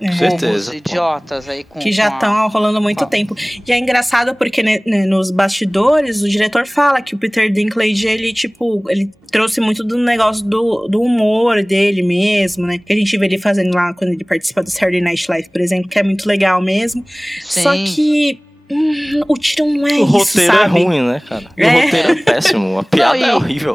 É. Certeza, idiotas aí com que já com a- estão rolando há muito Ah. tempo. E é engraçado porque né, né, nos bastidores o diretor fala que o Peter Dinklage ele tipo ele trouxe muito do negócio do, do humor dele mesmo, né? Que a gente vê ele fazendo lá quando ele participa do Saturday Night Live, por exemplo, que é muito legal mesmo. Só Sim. que hum, o Tyrion não é O isso, roteiro é sabe? ruim, né, cara? O É. roteiro é péssimo, a piada Não, é horrível.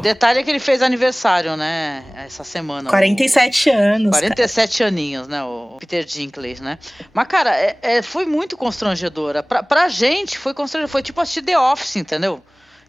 Detalhe é que ele fez aniversário, né? Essa semana. o- 47 anos. cara. 47 aninhos, né? O Peter Dinklage, né? Mas, cara, é, é- foi muito constrangedora. Pra, pra gente, foi constrangedora. Foi tipo assistir The Office, entendeu?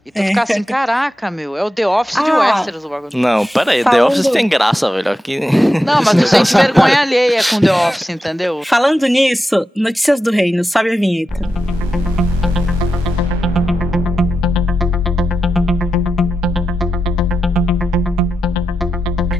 E tu É. ficar assim, caraca, meu, é o The Office de Ah. Westeros o bagulho. Não, pera aí, The Falando- Office tem graça, velho. Aqui... Não, mas tu sente vergonha alheia com The Office, entendeu? Falando nisso, notícias do reino, sobe a vinheta.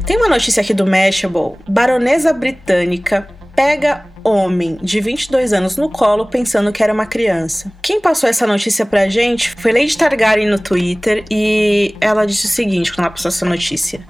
Tem uma notícia aqui do Mashable. Baronesa britânica pega homem de 22 anos no colo pensando que era uma criança. Quem passou essa notícia pra gente foi Lady Targaryen no Twitter e ela disse o seguinte quando ela passou essa notícia.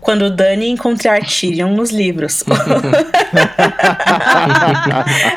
Quando Dani encontrar Tyrion nos livros.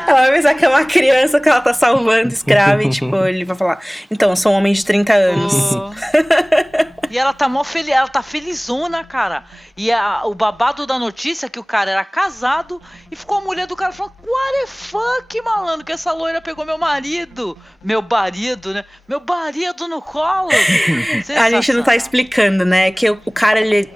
ela vai pensar que é uma criança que ela tá salvando escrava e tipo, ele vai falar, então, eu sou um homem de 30 anos. E ela tá mó feliz, ela tá felizona, cara. E a- o babado da notícia é que o cara era casado e ficou a mulher do cara falando: What the fuck, malandro, que essa loira pegou meu marido. Meu marido, né? Meu marido no colo. A gente não tá explicando, né? Que o, o cara, ele,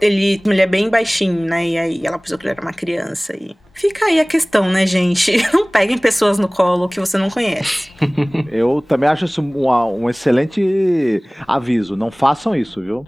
ele, ele é bem baixinho, né? E aí ela pensou que ele era uma criança. E fica aí a questão, né, gente? Não peguem pessoas no colo que você não conhece. Eu também acho isso um, um excelente aviso. Não façam isso, viu?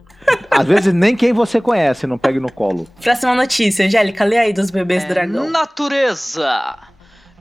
Às vezes nem quem você conhece não pegue no colo. Próxima notícia, Angélica, lê aí dos bebês É, dragão. Natureza.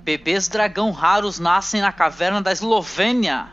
Bebês dragão raros nascem na caverna da Eslovênia.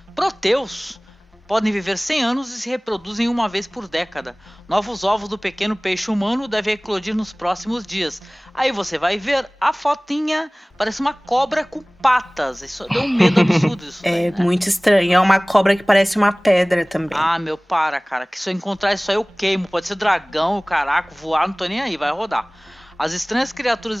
Proteus. Podem viver 100 anos e se reproduzem uma vez por década. Novos ovos do pequeno peixe humano devem eclodir nos próximos dias. Aí você vai ver a fotinha, parece uma cobra com patas. Isso deu um medo absurdo isso. daí, É né? muito estranho. É uma cobra que parece uma pedra também. Ah, meu, para, cara. Que se eu encontrar isso aí, eu queimo. Pode ser dragão, caraca, voar, não tô nem aí, vai rodar. As estranhas criaturas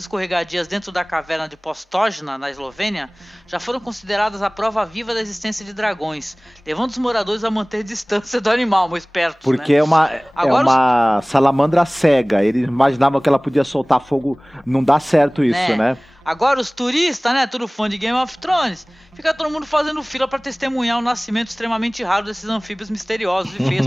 escorregadias dentro da caverna de Postógena, na Eslovênia, já foram consideradas a prova viva da existência de dragões, levando os moradores a manter distância do animal, mas espertos, Porque né? é uma, é Agora uma salamandra cega. Eles imaginavam que ela podia soltar fogo. Não dá certo isso, Né? né? Agora os turistas, né, tudo fã de Game of Thrones, fica todo mundo fazendo fila pra testemunhar o nascimento extremamente raro desses anfíbios misteriosos e feios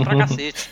pra cacete,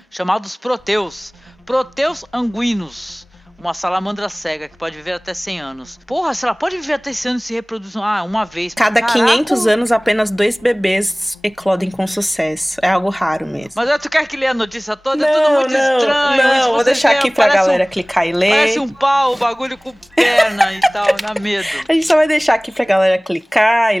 chamados proteus. Proteus anguinos. Uma salamandra cega que pode viver até 100 anos. Porra, se ela pode viver até 100 anos e se reproduzir ah, uma vez. Cada Caraca. 500 anos, apenas dois bebês eclodem com sucesso. É algo raro mesmo. Mas tu quer que lê a notícia toda? é tudo não, muito não, estranho. não. Vou deixar aqui pra galera um- clicar e ler. Parece um pau, o bagulho com perna e tal, dá medo. A gente só vai deixar aqui pra galera clicar e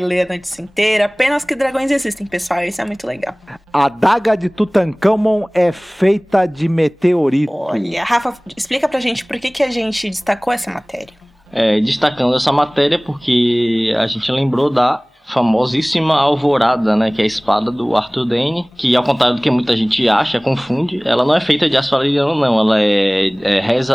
ler a notícia inteira. Apenas que dragões existem, pessoal. Isso é muito legal. A daga de Tutankhamon é feita de meteorito. Olha, Rafa, explica pra gente por que, que a gente destacou essa matéria. É, destacando essa matéria porque a gente lembrou da famosíssima Alvorada, né, que é a espada do Arthur Dane, que ao contrário do que muita gente acha, confunde, ela não é feita de aço valeriano não, ela é, é reza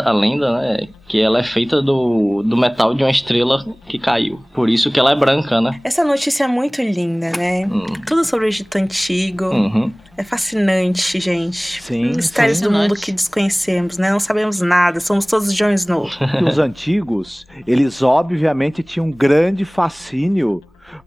a lenda, né, que ela é feita do, do metal de uma estrela que caiu, por isso que ela é branca, né. Essa notícia é muito linda, né? Hum. Tudo sobre o Egito Antigo. Uhum. É fascinante, gente. Sim, Mistérios do mundo que desconhecemos, né? Não sabemos nada. Somos todos Jon Snow. os antigos, eles obviamente tinham um grande fascínio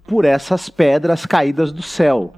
por essas pedras caídas do céu.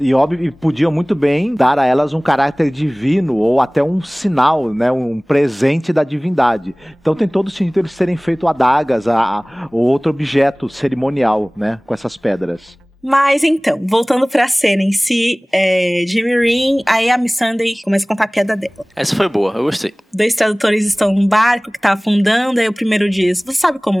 E, óbvio, podiam muito bem dar a elas um caráter divino ou até um sinal, né, um presente da divindade. Então tem todo sentido eles terem feito adagas a- ou outro objeto cerimonial né, com essas pedras. Mas então, voltando pra cena em si, é, Jimmy Rin, aí a Miss Sunday começa a contar a piada dela. Essa foi boa, eu gostei. Dois tradutores estão num barco que tá afundando, aí o primeiro diz, você sabe como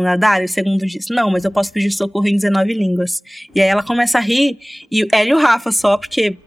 nadar? E o segundo diz, não, mas eu posso pedir socorro em 19 línguas. E aí ela começa a rir, e ela e o Rafa só, porque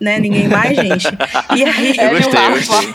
né? Ninguém mais, gente. E aí. Eu gostei, eu gostei.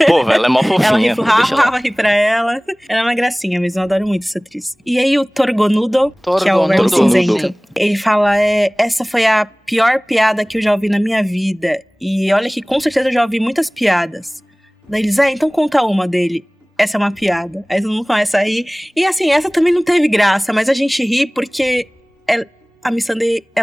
Pô, velho, ela é mó fofinha. Ela ri pro Rafa, o Rafa ri pra ela. Ela é uma gracinha mesmo, eu adoro muito essa atriz. E aí o Torgonudo, Torgonudo. que é o verbo cinzento, ele fala: é, essa foi a pior piada que eu já ouvi na minha vida. E olha que com certeza eu já ouvi muitas piadas. Daí eles, é, então conta uma dele essa é uma piada. Aí todo mundo começa a rir. E assim, essa também não teve graça, mas a gente ri porque é, a Missandei é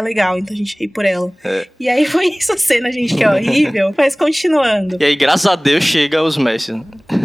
legal, então a gente ri por ela. É. E aí foi isso a cena, gente, que é horrível, mas continuando. E aí, graças a Deus, chega os mestres.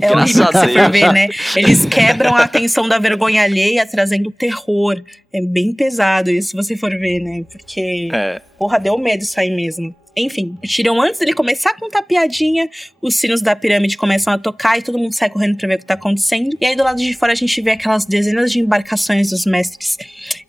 É Graças horrível a Deus. ver, né? Eles quebram a atenção da vergonha alheia, trazendo terror. É bem pesado isso, se você for ver, né? Porque, é. porra, deu medo isso aí mesmo. Enfim, o Tyrion, antes dele começar a contar piadinha, os sinos da pirâmide começam a tocar e todo mundo sai correndo pra ver o que tá acontecendo. E aí do lado de fora a gente vê aquelas dezenas de embarcações dos mestres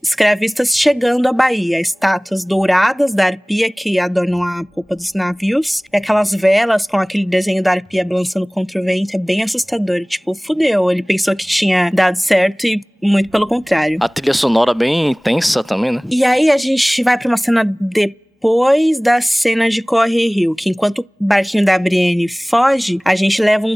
escravistas chegando à Bahia. Estátuas douradas da arpia que adornam a polpa dos navios. E aquelas velas com aquele desenho da arpia balançando contra o vento. É bem assustador. Tipo, fudeu. Ele pensou que tinha dado certo e muito pelo contrário. A trilha sonora bem intensa também, né? E aí a gente vai para uma cena de depois da cena de Corre Rio, que enquanto o barquinho da Brienne foge, a gente leva um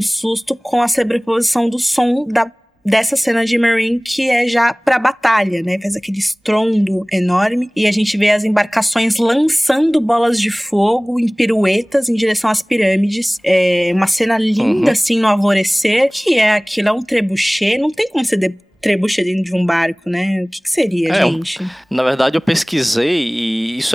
susto com a sobreposição do som da dessa cena de Marine que é já pra batalha, né? Faz aquele estrondo enorme e a gente vê as embarcações lançando bolas de fogo em piruetas em direção às pirâmides. É uma cena linda, uhum. assim, no alvorecer, que é aquilo, é um trebuchet, não tem como você trebucha dentro de um barco, né? O que, que seria, é, gente? Na verdade, eu pesquisei e isso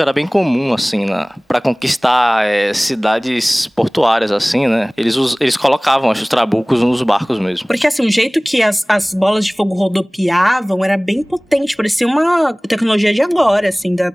era bem comum, assim, na, para conquistar é, cidades portuárias, assim, né? Eles, eles colocavam, acho, os trabucos nos barcos mesmo. Porque, assim, o jeito que as, as bolas de fogo rodopiavam era bem potente, parecia uma tecnologia de agora, assim, da,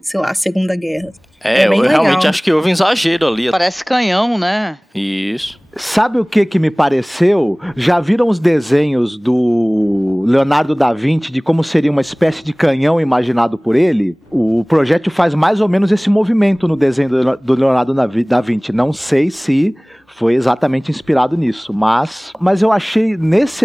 sei lá, Segunda Guerra. É, é eu legal. realmente acho que houve um exagero ali. Parece canhão, né? Isso. Sabe o que que me pareceu? Já viram os desenhos do Leonardo da Vinci de como seria uma espécie de canhão imaginado por ele? O projétil faz mais ou menos esse movimento no desenho do Leonardo da Vinci. Não sei se foi exatamente inspirado nisso. Mas, mas eu achei nesse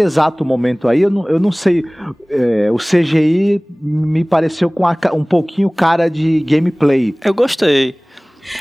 exato momento aí, eu não, eu não sei, é, o CGI me pareceu com a, um pouquinho cara de gameplay. Eu gostei.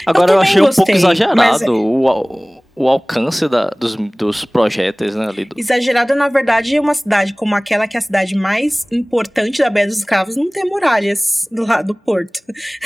Agora eu, eu achei gostei, um pouco exagerado mas... o, o alcance da, dos, dos projéteis, né? Ali do... Exagerado, na verdade, uma cidade como aquela, que é a cidade mais importante da Baía dos Escravos, não tem muralhas do lado do porto.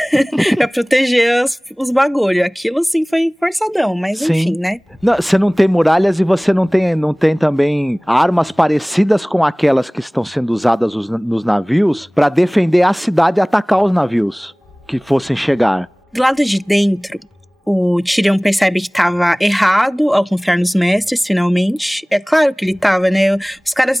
pra proteger os, os bagulho. Aquilo, sim, foi forçadão, mas sim. enfim, né? Não, você não tem muralhas e você não tem, não tem também armas parecidas com aquelas que estão sendo usadas nos, nos navios para defender a cidade e atacar os navios que fossem chegar. Do lado de dentro, o Tyrion percebe que estava errado ao confiar nos mestres, finalmente. É claro que ele estava, né? Os caras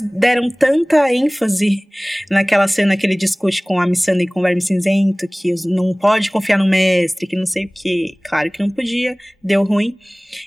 deram tanta ênfase naquela cena que ele discute com a Missandei e com o Verme Cinzento, que não pode confiar no mestre, que não sei o que. Claro que não podia, deu ruim.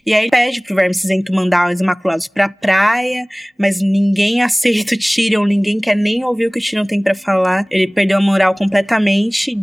E aí ele pede pro Verme Cinzento mandar os Imaculados pra praia, mas ninguém aceita o Tyrion, ninguém quer nem ouvir o que o Tyrion tem para falar. Ele perdeu a moral completamente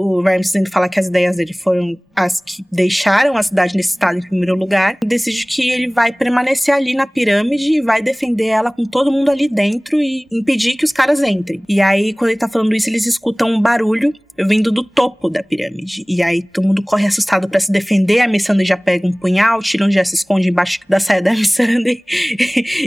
o Ramsay fala que as ideias dele foram as que deixaram a cidade nesse estado em primeiro lugar, decide que ele vai permanecer ali na pirâmide e vai defender ela com todo mundo ali dentro e impedir que os caras entrem. E aí, quando ele tá falando isso, eles escutam um barulho vindo do topo da pirâmide. E aí todo mundo corre assustado para se defender. A Missandei já pega um punhal, Tyrion já se esconde embaixo da saia da Missandei.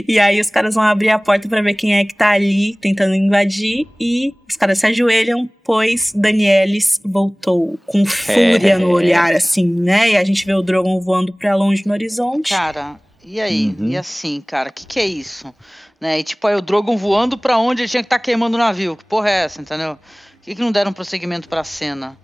e aí os caras vão abrir a porta para ver quem é que tá ali tentando invadir. E os caras se ajoelham, pois Danielis voltou com fúria no olhar, assim, né? E a gente vê o Drogon voando pra longe no horizonte. Cara, e aí? Uhum. E assim, cara, o que, que é isso? Né? E tipo, aí o Drogon voando pra onde ele tinha que estar tá queimando o navio. Que porra é essa, entendeu? Por que, que não deram prosseguimento pra cena?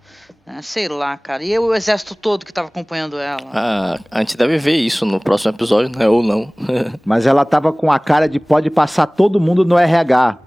É, sei lá, cara. E o exército todo que tava acompanhando ela? Ah, a gente deve ver isso no próximo episódio, né? Ou não. Mas ela tava com a cara de pode passar todo mundo no RH.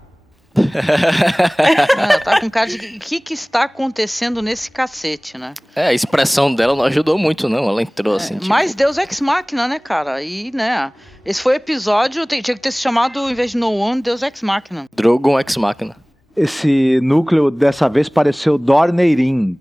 ela tá com cara de o que, que está acontecendo nesse cacete, né? É, a expressão dela não ajudou muito, não. Ela entrou é, assim. Tipo... Mas Deus Ex Machina, né, cara? E, né, esse foi o episódio, tinha que ter se chamado, em vez de No One, Deus Ex Machina. Drogon Ex Machina. Esse núcleo dessa vez pareceu Dorneirin.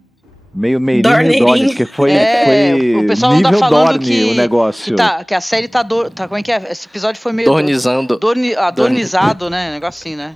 Meio Meirin e. Dorne, porque foi, É, foi o pessoal nível anda falando Dorne que, o negócio. Que, tá, que a série tá, do, tá. Como é que é? Esse episódio foi meio. Dornizando. Dorni, adornizado, né? Negócio assim, né?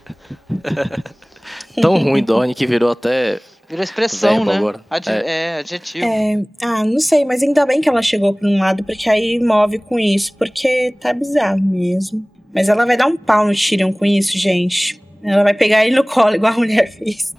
Tão ruim Dorne que virou até. Virou expressão, né? agora. Ad- é. adjetivo. É, ah, não sei, mas ainda bem que ela chegou por um lado, porque aí move com isso, porque tá bizarro mesmo. Mas ela vai dar um pau no Tyrion com isso, gente. Ela vai pegar ele no colo, igual a mulher fez.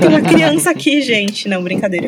Tem uma criança aqui, gente. Não, brincadeira.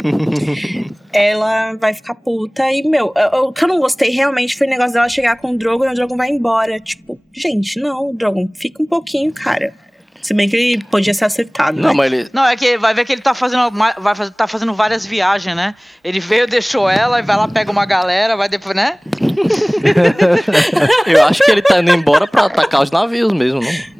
Ela vai ficar puta e, meu, eu- o que eu não gostei realmente foi o negócio dela chegar com o Drogon e o Drogon vai embora. Tipo, gente, não, Drogon, fica um pouquinho, cara. Se bem que ele podia ser acertado, Não, né? mas ele. Não, é que vai ver que ele tá fazendo, vai fazer, tá fazendo várias viagens, né? Ele veio, deixou ela, e vai lá, pega uma galera, vai depois, né? Eu acho que ele tá indo embora pra atacar os navios mesmo, não?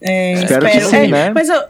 É, Espero que sim, É, né? Mas eu,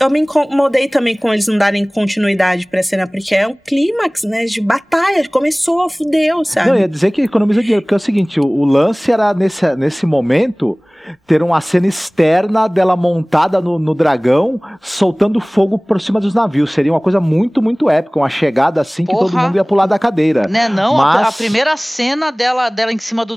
eu me incomodei também com eles não darem continuidade pra cena, porque é um clímax, né? De batalha. Começou, fudeu, sabe? Não, ia dizer que economiza dinheiro, porque é o seguinte, o, o lance era nesse, nesse momento ter uma cena externa dela montada no, no dragão, soltando fogo por cima dos navios. Seria uma coisa muito, muito épica, uma chegada assim que todo Porra. mundo ia pular da cadeira. Né, não, a- Mas- a, primeira cena dela, dela em cima do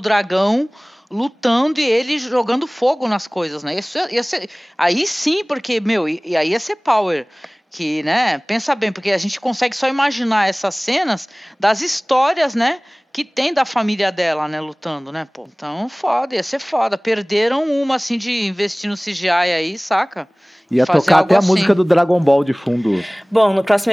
dragão, lutando e ele jogando fogo nas coisas, né? Isso ia, ser, aí sim, porque, meu, e, e aí ia ser power. Que, né, pensa bem, porque a gente consegue só imaginar essas cenas das histórias, né, que tem da família dela, né, lutando, né, pô. Então, foda, ia ser foda. Perderam uma, assim, de investir no CGI aí, saca? Ia Fazer tocar até a assim. música do Dragon Ball de fundo. Bom, no próximo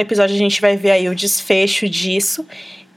episódio a gente vai ver aí o desfecho disso.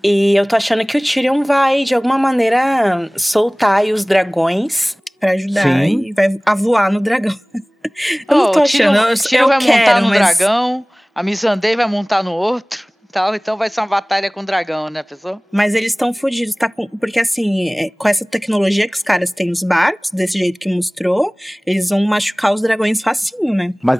E eu tô achando que o Tyrion vai, de alguma maneira, soltar aí os dragões pra ajudar Sim. e vai a voar no dragão. eu não Ó, tô o Tyrion- achando, eu, o Tyrion eu vai quero, montar no mas... dragão, a Missandei vai montar no outro, tal, então vai ser uma batalha com o dragão, né, pessoal? Mas eles estão fodidos, tá com, porque assim, é, com essa tecnologia que os caras têm nos barcos, desse jeito que mostrou, eles vão machucar os dragões facinho, né? Mas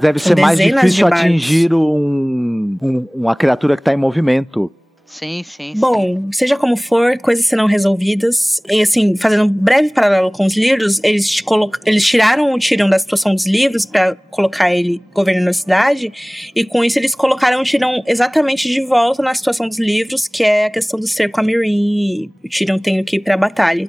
deve São ser mais difícil de atingir um, um- uma criatura que está em movimento. Sim, sim. sim. Bom, seja como for, coisas serão resolvidas. E assim, fazendo um breve paralelo com os livros, eles, eles tiraram o Tyrion da situação dos livros pra colocar ele governando a cidade. E com isso eles colocaram o Tyrion exatamente de volta na situação dos livros, que é a questão do ser com a e o Tyrion tendo que ir pra batalha e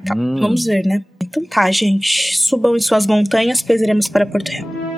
tal. Hum. Vamos ver, né? Então tá, gente. Subam em suas montanhas, pois iremos para Porto Real.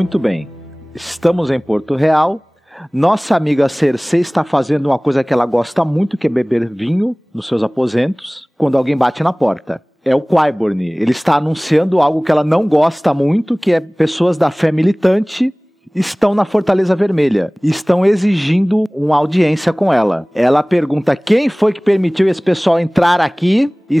Muito bem. Estamos em Porto Real. Nossa amiga Cersei está fazendo uma coisa que ela gosta muito, que é beber vinho nos seus aposentos, quando alguém bate na porta. É o Qyburn. Ele está anunciando algo que ela não gosta muito, que é pessoas da fé militante estão na Fortaleza Vermelha estão exigindo uma audiência com ela. Ela pergunta quem foi que permitiu esse pessoal entrar aqui e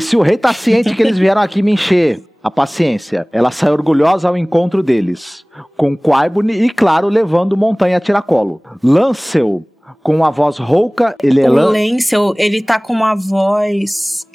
se o rei tá ciente que eles vieram aqui me encher. A paciência. Ela sai orgulhosa ao encontro deles, com Qyburn e, claro, levando Montanha a tiracolo. Lancel, com uma voz rouca, ele é O Lan... Lancel, ele tá com uma voz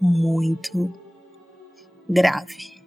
muito grave.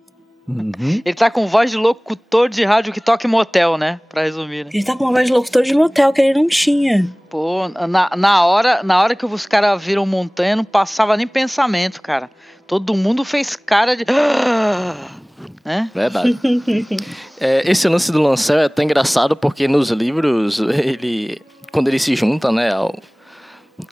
Uhum. Ele tá com voz de locutor de rádio que toca em motel, né? Pra resumir, né? Ele tá com uma voz de locutor de motel que ele não tinha. Pô, na, na, hora, na hora que os caras viram montanha, não passava nem pensamento, cara. Todo mundo fez cara de. né? Verdade. É, esse lance do Lancel é até engraçado porque nos livros, ele. Quando ele se junta, né, ao-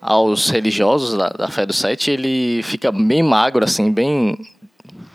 aos religiosos da, da fé do sete, ele fica bem magro, assim, bem.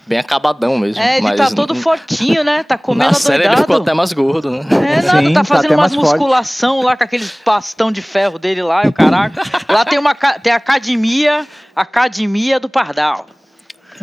bem acabadão mesmo. É, ele mas tá todo fortinho, né? Tá comendo Na série ele ficou até mais gordo, né? É, nada, Sim, tá tá fazendo até umas mais forte. musculação lá com aqueles bastão de ferro dele lá e o caraca. lá tem uma tem a academia, academia do Pardal.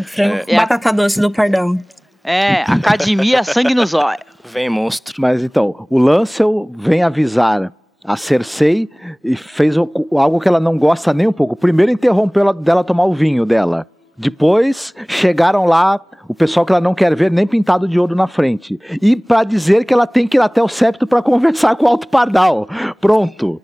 Frango É. batata doce do pardal. É, academia sangue nos olhos. Vem monstro. Mas então, o Lancel vem avisar a Cersei e fez o- algo que ela não gosta nem um pouco. Primeiro interrompeu ela, dela tomar o vinho dela. Depois chegaram lá o pessoal que ela não quer ver nem pintado de ouro na frente. E para dizer que ela tem que ir até o septo para conversar com o Alto Pardal. Pronto.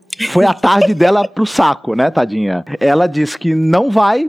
Foi a tarde dela pro saco, né, tadinha? Ela diz que não vai,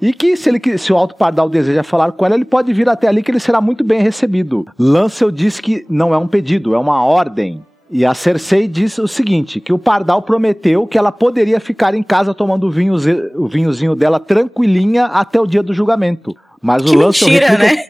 e que se, ele, se o Alto Pardal deseja falar com ela, ele pode vir até ali que ele será muito bem recebido. Lancel diz que não é um pedido, é uma ordem. E a Cersei diz o seguinte: que o Pardal prometeu que ela poderia ficar em casa tomando o, vinho, o vinhozinho dela tranquilinha até o dia do julgamento. Mas que o Lancel mentira, replica... né?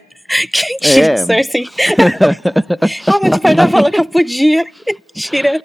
Que mentira, É. Cersei. ah, mas o Pardal falou que eu podia. Mentira.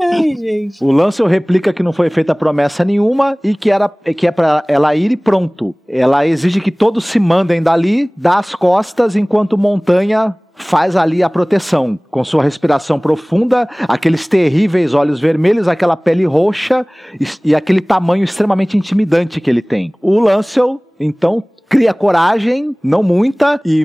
Ai, gente. O Lancel replica que não foi feita promessa nenhuma e que, era, que é para ela ir e pronto. Ela exige que todos se mandem dali, dá as costas, enquanto Montanha faz ali a proteção, com sua respiração profunda, aqueles terríveis olhos vermelhos, aquela pele roxa e, e aquele tamanho extremamente intimidante que ele tem. O Lancel, então, cria coragem, não muita, e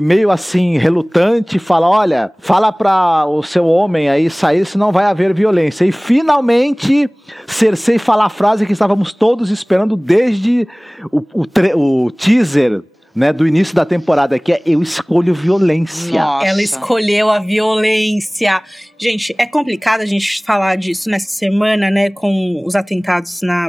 meio assim relutante, fala: olha, fala pra o seu homem aí sair, senão vai haver violência. E finalmente Cersei fala a frase que estávamos todos esperando desde o, o, o teaser. Né, do início da temporada, que é eu escolho violência. Nossa. Ela escolheu a violência. Gente, é complicado a gente falar disso nessa semana, né? Com os atentados na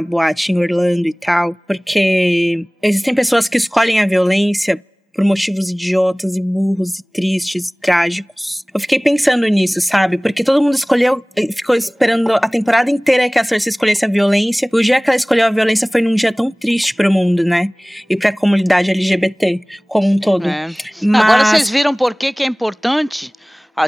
boate em Orlando e tal. Porque existem pessoas que escolhem a violência por motivos idiotas e burros e tristes e trágicos. Eu fiquei pensando nisso, sabe? Porque todo mundo escolheu, ficou esperando a temporada inteira que a Cersei escolhesse a violência. O dia que ela escolheu a violência foi num dia tão triste pro mundo, né? E pra comunidade LGBT como um todo. É. Mas- Agora vocês viram por que, que é importante a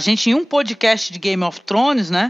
gente, em um podcast de Game of Thrones, né?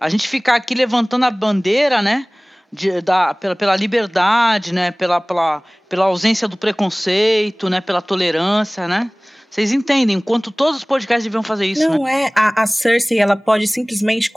A gente ficar aqui levantando a bandeira, né? de- da, pela, pela liberdade, né? Pela, pela, pela ausência do preconceito, né? Pela tolerância, né? Vocês entendem? Enquanto todos os podcasts deviam fazer isso, né? Não é, a, a Cersei, ela pode simplesmente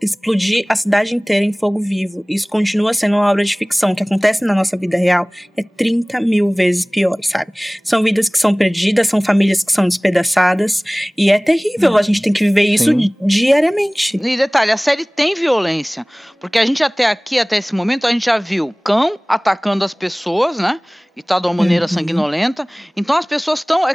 explodir a cidade inteira em fogo vivo. Isso continua sendo uma obra de ficção. O que acontece na nossa vida real é 30 mil vezes pior, sabe? São vidas que são perdidas, são famílias que são despedaçadas. E é terrível, a gente tem que viver isso Sim. di- diariamente. E detalhe, a série tem violência. Porque a gente até aqui, até esse momento, a gente já viu cão atacando as pessoas, né? E tá de uma maneira sanguinolenta. Então as pessoas estão. É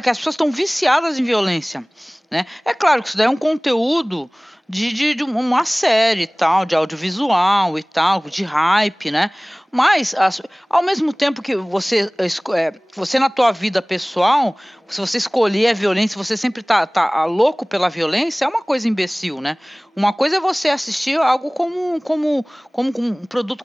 que as pessoas estão viciadas em violência. Né? É claro que isso daí é um conteúdo de, de, de uma série e tal, de audiovisual e tal, de hype, né? Mas, as- ao mesmo tempo que você, é, você na tua vida pessoal, se você escolher a violência, você sempre tá, tá ah, louco pela violência, é uma coisa imbecil, né? Uma coisa é você assistir algo como, como, como um produto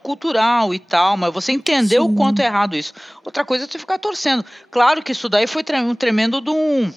cultural e tal, mas você entender o Sim. quanto é errado isso. Outra coisa é você ficar torcendo. Claro que isso daí foi um tremendo de um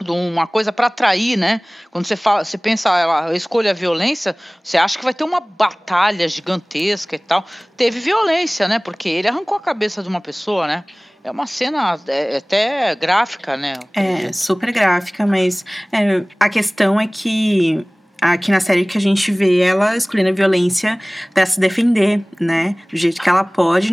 de uma coisa para atrair, né? Quando você fala, você pensa, ela escolha a violência, você acha que vai ter uma batalha gigantesca e tal. Teve violência, né? Porque ele arrancou a cabeça de uma pessoa, né? É uma cena é, é até gráfica, né? É, super gráfica, mas é, a questão é que aqui na série que a gente vê ela escolhendo a violência para se defender, né? Do jeito que ela pode,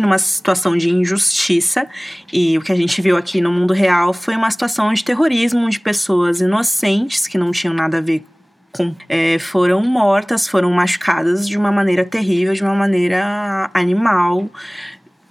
numa situação de injustiça. E o que a gente viu aqui no mundo real foi uma situação de terrorismo de pessoas inocentes que não tinham nada a ver com. é, foram mortas, foram machucadas de uma maneira terrível, de uma maneira animal.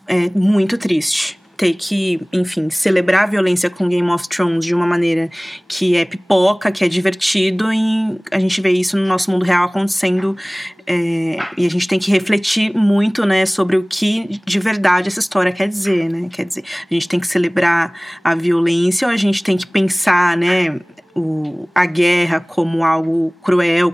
É muito triste ter que, enfim, celebrar a violência com Game of Thrones de uma maneira que é pipoca, que é divertido, e a gente vê isso no nosso mundo real acontecendo, é, e a gente tem que refletir muito, né, sobre o que de verdade essa história quer dizer, né, quer dizer, a gente tem que celebrar a violência ou a gente tem que pensar, né, o, a guerra como algo cruel,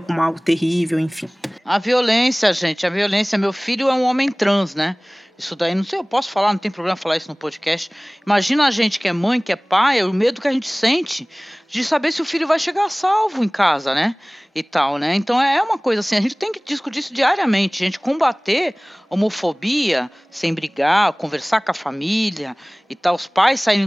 como algo terrível, enfim. A violência, gente, a violência. Meu filho é um homem trans, né? Isso daí, não sei, eu posso falar, não tem problema falar isso no podcast. Imagina a gente que é mãe, que é pai, o medo que a gente sente de saber se o filho vai chegar salvo em casa, né? E tal, né? Então é uma coisa assim, a gente tem que discutir isso diariamente, a gente combater homofobia sem brigar, conversar com a família e tal, os pais saírem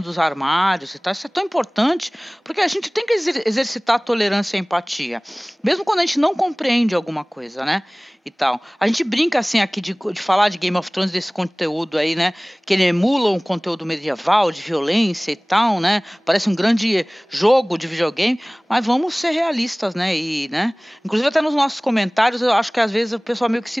dos armários e tal. Isso é tão importante, porque a gente tem que exer- exercitar a tolerância e a empatia, mesmo quando a gente não compreende alguma coisa, né? E tal. A gente brinca assim aqui de, de falar de Game of Thrones desse conteúdo aí, né? Que ele emula um conteúdo medieval de violência e tal, né? Parece um grande jogo de videogame, mas vamos ser realistas, né? E, né? Inclusive até nos nossos comentários, eu acho que às vezes o pessoal meio que se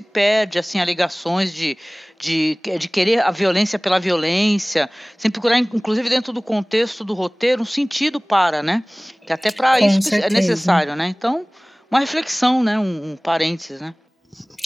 perde, assim, alegações de, de, de querer a violência pela violência, sem procurar, inclusive dentro do contexto do roteiro, um sentido para, né? Que até para isso certeza. é necessário, né? Então, uma reflexão, né? Um, um parênteses, né?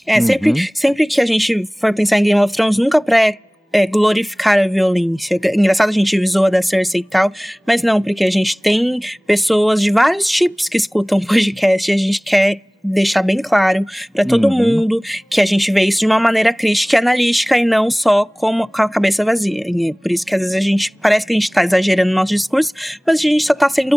É, sempre, uhum. sempre que a gente for pensar em Game of Thrones, nunca pré é, glorificar a violência. Engraçado a gente visou a da Cersei e tal, mas não, porque a gente tem pessoas de vários tipos que escutam podcast e a gente quer deixar bem claro para todo uhum. mundo que a gente vê isso de uma maneira crítica e analítica e não só como, com a cabeça vazia. E é por isso que às vezes a gente parece que a gente está exagerando no nosso discurso, mas a gente só está sendo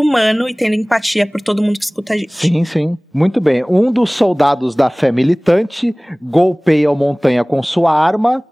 humano e tendo empatia por todo mundo que escuta a gente. Sim, sim. Muito bem. Um dos soldados da fé militante golpeia a montanha com sua arma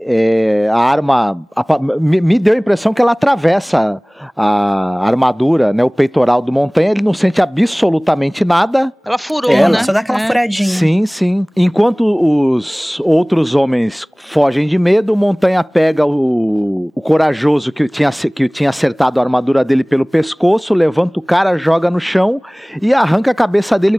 é, a arma a, me, me, deu a impressão que ela atravessa a armadura, né, o peitoral do Montanha, ele não sente absolutamente nada. Ela furou, ela, né? Só dá aquela é. furadinha. Sim, sim. Enquanto os outros homens fogem de medo, o Montanha pega o, o corajoso que tinha, que tinha acertado a armadura dele pelo pescoço, levanta o cara, joga no chão e arranca a cabeça dele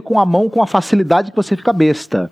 com a mão com a facilidade que você fica besta.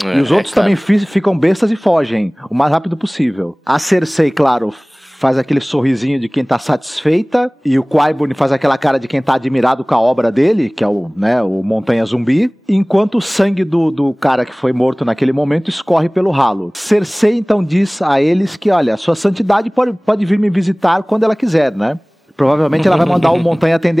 É, e os outros é, também ficam bestas e fogem o mais rápido possível. A Cersei, claro, faz aquele sorrisinho de quem tá satisfeita, e o Qyburn faz aquela cara de quem tá admirado com a obra dele, que é o, né, o Montanha Zumbi, enquanto o sangue do, do cara que foi morto naquele momento escorre pelo ralo. Cersei então diz a eles que, olha, sua santidade pode, pode vir me visitar quando ela quiser, né? Provavelmente ela vai mandar o Montanha atender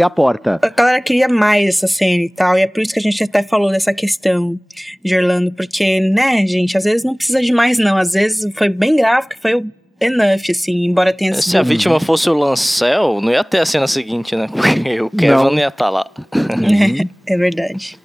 a porta. A galera queria mais essa cena e tal, e é por isso que a gente até falou dessa questão de Orlando, porque, né, gente, às vezes não precisa de mais, não. Às vezes foi bem gráfico, foi enough, assim, embora tenha sido... Se a vítima fosse o Lancel, não ia ter a cena seguinte, né? Porque o Kevin não, não ia estar tá lá. é, é verdade.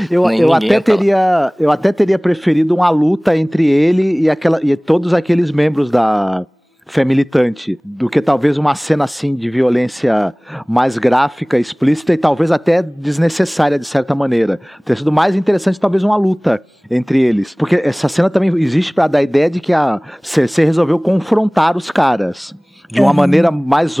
Eu, eu, até teria, eu até teria preferido uma luta entre ele e, aquela, e todos aqueles membros da, fé militante do que talvez uma cena assim de violência mais gráfica, explícita e talvez até desnecessária de certa maneira. Ter sido mais interessante talvez uma luta entre eles, porque essa cena também existe para dar a ideia de que a Cersei resolveu confrontar os caras de uma uhum. maneira mais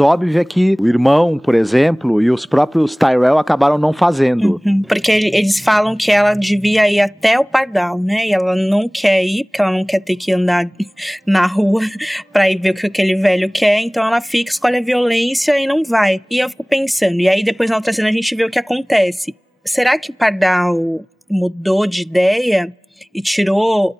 óbvia que o irmão, por exemplo, e os próprios Tyrell acabaram não fazendo. Uhum. Porque eles falam que ela devia ir até o Pardal, né? E ela não quer ir, porque ela não quer ter que andar na rua pra ir ver o que aquele velho quer. Então ela fica, escolhe a violência e não vai. E eu fico pensando, e aí depois na outra cena a gente vê o que acontece. Será que o Pardal mudou de ideia e tirou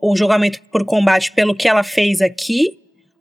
o julgamento por combate pelo que ela fez aqui?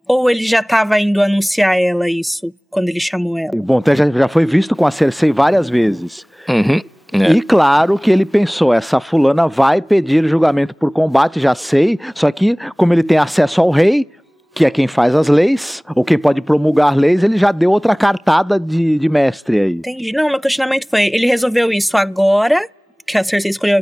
Ou ele já estava indo anunciar ela isso quando ele chamou ela? Bom, até já, já foi visto com a Cersei várias vezes. Uhum. É. E claro que ele pensou, essa fulana vai pedir julgamento por combate, já sei, só que como ele tem acesso ao rei, que é quem faz as leis, ou quem pode promulgar leis, ele já deu outra cartada de, de mestre aí. Entendi. Não, meu questionamento foi, ele resolveu isso agora, que a Cersei escolheu a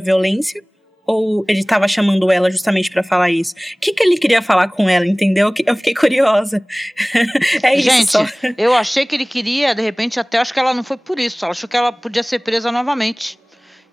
violência, ou ele estava chamando ela justamente para falar isso? O que, que ele queria falar com ela, entendeu? Eu fiquei curiosa. é isso. Gente, só. eu achei que ele queria, de repente, até acho que ela não foi por isso. Ela achou que ela podia ser presa novamente.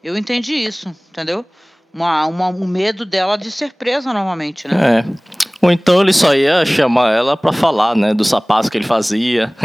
Eu entendi isso, entendeu? Uma, uma, um medo dela de ser presa novamente, né? É. Ou então ele só ia chamar ela para falar, né? Do sapato que ele fazia.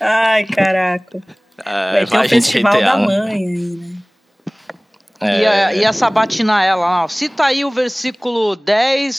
Ai, caraca. É, vai ter o festival da né? mãe aí, né? É... Ia, ia sabatinar ela. Não. Cita aí o versículo 10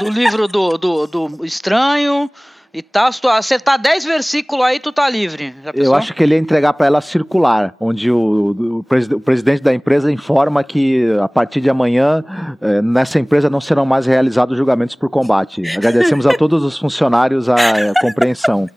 do livro do, do, do Estranho e tal. Se tu acertar 10 versículos aí, tu tá livre. Eu acho que ele ia entregar para ela circular, onde o, o, o, presidente da empresa informa que a partir de amanhã eh, nessa empresa não serão mais realizados julgamentos por combate. Agradecemos a todos os funcionários a, a compreensão.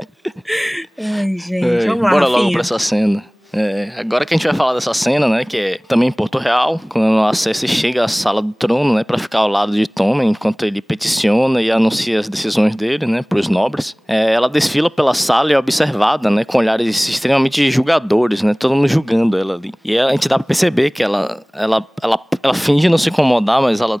Ai, gente, vamos lá. Bora logo pra essa cena. É, agora que a gente vai falar dessa cena, né, que é também em Porto Real, quando a Cersei chega à sala do trono, né, para ficar ao lado de Tommen, enquanto ele peticiona e anuncia as decisões dele, né, para os nobres. É, ela desfila pela sala e é observada, né, com olhares extremamente julgadores, né, todo mundo julgando ela ali. E a gente dá para perceber que ela, ela, ela, ela finge não se incomodar, mas ela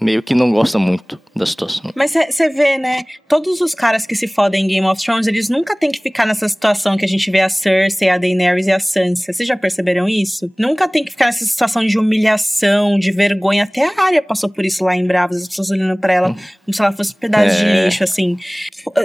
meio que não gosta muito da situação. Mas você vê, né? Todos os caras que se fodem em Game of Thrones, eles nunca tem que ficar nessa situação que a gente vê a Cersei, a Daenerys e a Sansa. Vocês já perceberam isso? Nunca tem que ficar nessa situação de humilhação, de vergonha. Até a Arya passou por isso lá em Bravos, as pessoas olhando para ela como se ela fosse um pedaço é. de lixo, assim.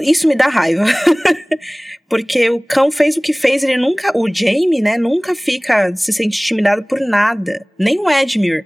Isso me dá raiva. Porque o cão fez o que fez, ele nunca. O Jamie, né, nunca fica. se sente intimidado por nada. Nem o Edmure.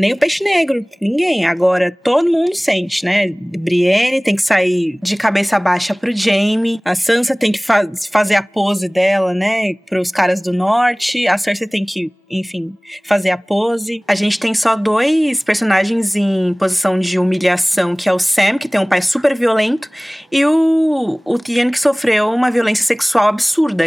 Nem o peixe negro, ninguém. Agora todo mundo sente, né? Brienne tem que sair de cabeça baixa pro Jaime, a Sansa tem que fa fazer a pose dela, né? Pros caras do norte, a Cersei tem que, enfim, fazer a pose. A gente tem só dois personagens em posição de humilhação, que é o Sam, que tem um pai super violento, e o, o Tian, que sofreu uma violência sexual absurda,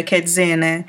quer dizer, né?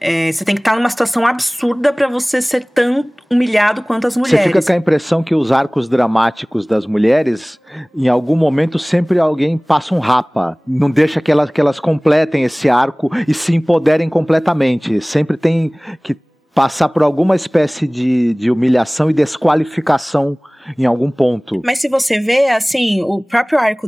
É, você tem que estar numa situação absurda para você ser tão humilhado quanto as mulheres. Você fica com a impressão que os arcos dramáticos das mulheres, em algum momento, sempre alguém passa um rapa. Não deixa que elas, que elas completem esse arco e se empoderem completamente. Sempre tem que passar por alguma espécie de, de humilhação e desqualificação em algum ponto. Mas se você vê, assim, o próprio arco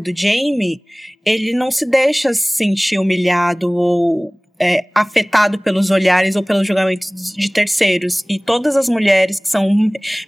do Jamie, ele não se deixa sentir humilhado ou é, afetado pelos olhares ou pelos julgamentos de terceiros. E todas as mulheres que são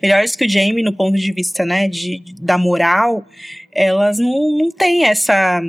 melhores que o Jamie no ponto de vista, né, de, de da moral, elas não, não têm essa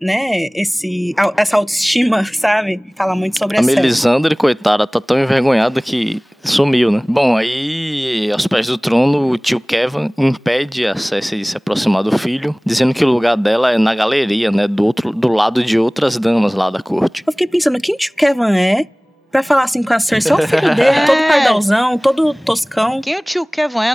né, esse, essa autoestima, sabe? Fala muito sobre a Melisandre, coitada, tá tão envergonhada que sumiu, né? Bom, aí, aos pés do trono, o tio Kevin impede a Cersei de se aproximar do filho, dizendo que o lugar dela é na galeria, né, do, outro, do lado de outras damas lá da corte. Eu fiquei pensando, quem o tio Kevin é? Pra falar assim com a Cersei, só o filho dele, todo pardalzão, todo toscão. Quem o tio Kevin é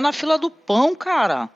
na fila do pão, cara?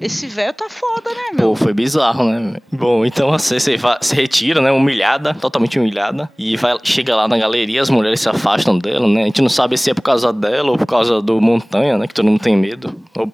Esse velho tá foda, né, meu? Pô, foi bizarro, né? Bom, então a Cersei se retira, né? Humilhada, totalmente humilhada. E vai, chega lá na galeria, as mulheres se afastam dela, né? A gente não sabe se é por causa dela ou por causa do Montanha, né? Que todo mundo tem medo. Ou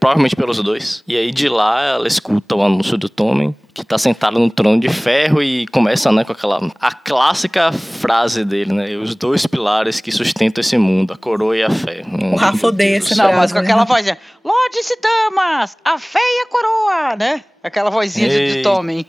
provavelmente pelos dois. E aí de lá ela escuta o anúncio do Tommen que tá sentado no trono de ferro e começa, né, com aquela a clássica frase dele, né, os dois pilares que sustentam esse mundo, a coroa e a fé. O Rafa odeia essa Não, mas com aquela voz, Lordes e damas, a fé e a coroa, né? Aquela vozinha Eita. de Tommen.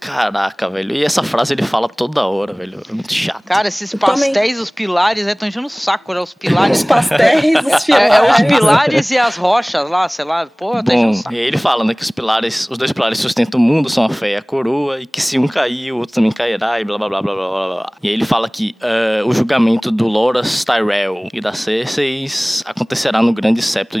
Caraca, velho. E essa frase ele fala toda hora, velho. É muito chato. Cara, esses pastéis, os pilares, estão né, enchendo o saco, né? Os pilares. os pastéis, os pilares. É, é, os pilares e as rochas lá, sei lá. Pô, tá enchendo o saco. E aí ele fala, né, que os pilares, os dois pilares sustentam o mundo, são a fé e a coroa, e que se um cair, o outro também cairá, e blá blá blá blá blá blá. blá. E aí ele fala que uh, o julgamento do Loras Tyrell e da Cersei acontecerá no grande septo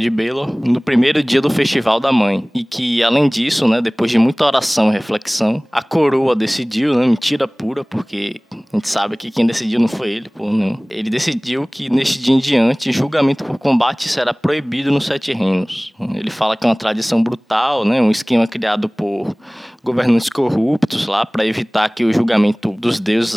de Baelor, no primeiro dia do Festival da Mãe. E que, além disso, né, depois de muita oração e reflexão, a coroa decidiu, né, mentira pura, porque a gente sabe que quem decidiu não foi ele, pô, não. Ele decidiu que neste dia em diante, julgamento por combate será proibido nos Sete Reinos. Ele fala que é uma tradição brutal, né, um esquema criado por governantes corruptos lá para evitar que o julgamento dos deuses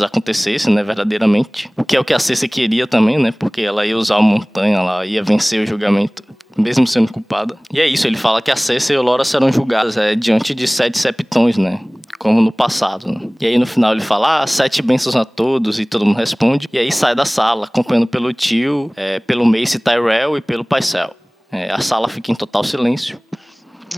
acontecesse, né, verdadeiramente. O que é o que a Cersei queria também, né, porque ela ia usar a montanha lá, ia vencer o julgamento mesmo sendo culpada. E é isso, ele fala que a Cersei e o Lora serão julgadas é, diante de sete septões, né? Como no passado. Né? E aí no final ele fala, ah, sete bênçãos a todos, e todo mundo responde. E aí sai da sala, acompanhado pelo tio, é, pelo Mace Tyrell e pelo Paisel. É, a sala fica em total silêncio.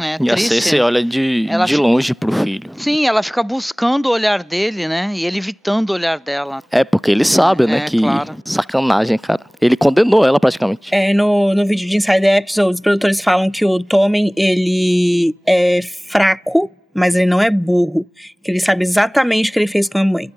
É, e triste. a Cersei olha de, ela de fica... longe pro filho. Sim, ela fica buscando o olhar dele, né? E ele evitando o olhar dela. É, porque ele sabe, né? É, que claro. sacanagem, cara. Ele condenou ela praticamente. É, no, no vídeo de Insider Episodes, os produtores falam que o Tommen, ele é fraco, mas ele não é burro. Que ele sabe exatamente o que ele fez com a mãe.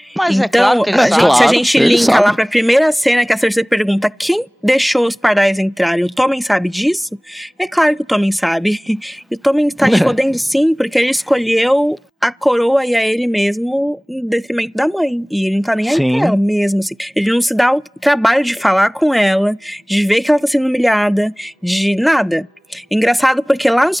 Mas é então, é claro que gente, se a gente linka sabe. lá pra primeira cena que a Cersei pergunta quem deixou os pardais entrarem, o Tommen sabe disso? É claro que o Tommen sabe. E o Tommen está te fodendo sim, porque ele escolheu a coroa e a ele mesmo em detrimento da mãe. E ele não tá nem aí Sim. pra ela mesmo, assim. Ele não se dá o trabalho de falar com ela, de ver que ela tá sendo humilhada, de nada. Engraçado porque lá nos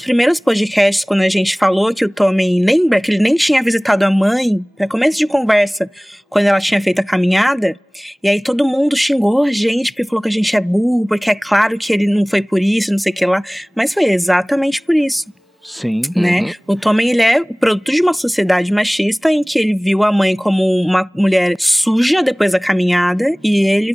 primeiros podcasts, quando a gente falou que o Tommen lembra que ele nem tinha visitado a mãe, para começo de conversa, quando ela tinha feito a caminhada, e aí todo mundo xingou a gente porque falou que a gente é burro, porque é claro que ele não foi por isso, não sei o que lá, mas foi exatamente por isso. Sim. né? Uhum. O Tommen, ele é produto de uma sociedade machista em que ele viu a mãe como uma mulher suja depois da caminhada e ele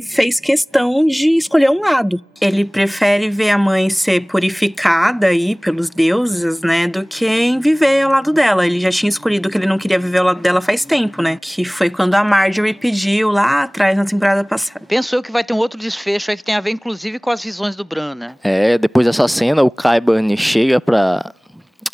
fez questão de escolher um lado. Ele prefere ver a mãe ser purificada aí pelos deuses, né, do que em viver ao lado dela. Ele já tinha escolhido que ele não queria viver ao lado dela faz tempo, né? Que foi quando a Marjorie pediu lá atrás na temporada passada. Penso eu que vai ter um outro desfecho aí que tem a ver, inclusive, com as visões do Bran, né? É, depois dessa cena, o Qyburn chega pra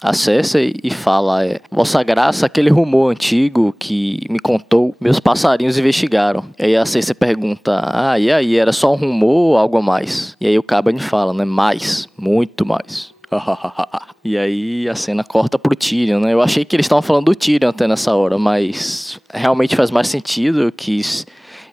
a Cersei e fala: é, Vossa Graça, aquele rumor antigo que me contou, meus passarinhos investigaram. E aí a Cersei pergunta: Ah, e aí, era só um rumor ou algo a mais? E aí o Qyburn fala, né? Mais, muito mais. e aí a cena corta pro Tyrion, né? Eu achei que eles estavam falando do Tyrion até nessa hora, mas realmente faz mais sentido que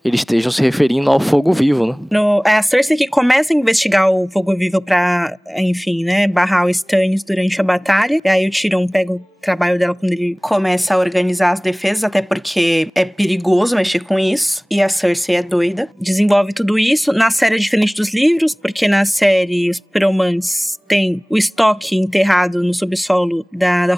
eles estejam se referindo ao fogo vivo, né? No, é a Cersei que começa a investigar o Fogo Vivo pra, enfim, né, barrar o Stannis durante a batalha. E aí o Tyrion pega o trabalho dela quando ele começa a organizar as defesas, até porque é perigoso mexer com isso. E a Cersei é doida. Desenvolve tudo isso. Na série é diferente dos livros, porque na série os pyromantes têm o estoque enterrado no subsolo da, da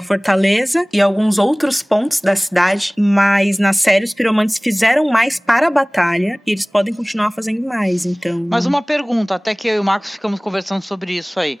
fortaleza e alguns outros pontos da cidade. Mas na série os pyromantes fizeram mais para a batalha e eles podem continuar fazendo mais. Então. Mas uma pergunta, até que eu e o Marcos ficamos conversando sobre isso aí.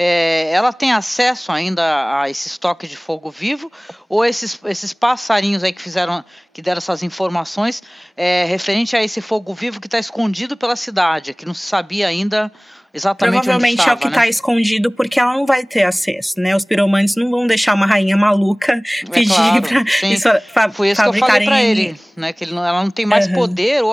É, ela tem acesso ainda a esse estoque de fogo vivo? Ou esses, esses passarinhos aí que fizeram, que deram essas informações, é, referente a esse fogo vivo que está escondido pela cidade, que não se sabia ainda exatamente Provavelmente onde é o estava, que né? tá escondido, porque ela não vai ter acesso, né? Os piromantes não vão deixar uma rainha maluca pedir claro, sim. isso, fa Foi isso que eu falei pra ele, né? Que ele não- ela não tem mais Aham. poder ou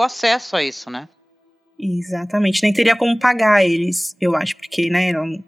acesso a isso, né? Exatamente, nem teria como pagar eles, eu acho, porque, né, ela não-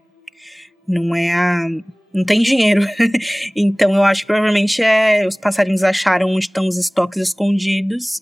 não é a. Não tem dinheiro. então eu acho que provavelmente é. Os passarinhos acharam onde estão os estoques escondidos.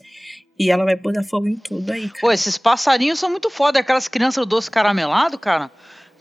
E ela vai botar fogo em tudo aí, cara. Pô, esses passarinhos são muito foda. Aquelas crianças do doce caramelado, cara.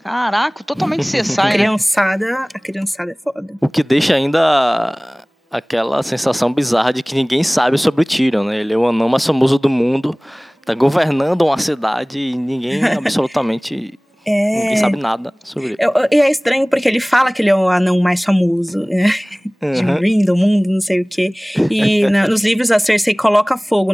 Caraca, totalmente A cessai, né? criançada, a criançada é foda. O que deixa ainda aquela sensação bizarra de que ninguém sabe sobre o Tyrion, né? Ele é o anão mais famoso do mundo, tá governando uma cidade e ninguém absolutamente É. ninguém sabe nada sobre ele. Eu- E é estranho porque ele fala que ele é o anão mais famoso, né? De Uhum. Ring, do mundo, não sei o quê. E na- nos livros a Cersei coloca fogo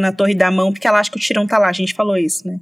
na torre da mão porque ela acha que o Tirão tá lá. A gente falou isso, né?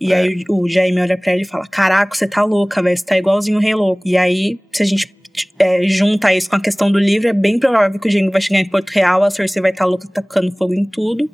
E aí o, o Jaime olha pra ela e fala: Caraca, você tá louca, velho. Você tá igualzinho o Rei Louco. E aí, se a gente é, junta isso com a questão do livro, é bem provável que o Jaime vai chegar em Porto Real, a Cersei vai estar louca tacando fogo em tudo.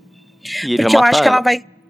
Ele Porque eu vai acho matar que ela ela.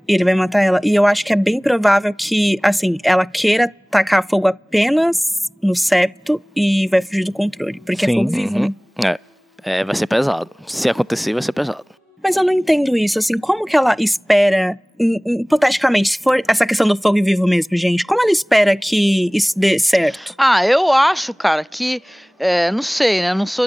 Vai. Ele vai matar ela. E eu acho que é bem provável que, assim, ela queira tacar fogo apenas no septo e vai fugir do controle. Porque é Sim, fogo vivo, né? Uhum. É. É, vai ser pesado. Se acontecer, vai ser pesado. Mas eu não entendo isso, assim, como que ela espera, hi- hi- hipoteticamente, se for essa questão do fogo vivo mesmo, gente, como ela espera que isso dê certo? Ah, eu acho, cara, que. é, não sei, né? Não sou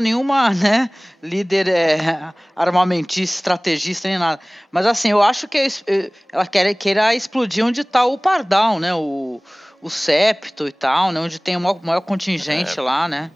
nenhuma, né? Líder é, armamentista, estrategista, nem nada. Mas assim, eu acho que es- eh, ela quer, queira explodir onde tá o Pardal, né? O, o septo e tal, né? Onde tem o maior, maior contingente lá, né?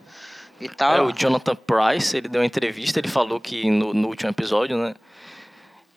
E tal. É, o Jonathan Price, ele deu uma entrevista, ele falou que no, no último episódio, né?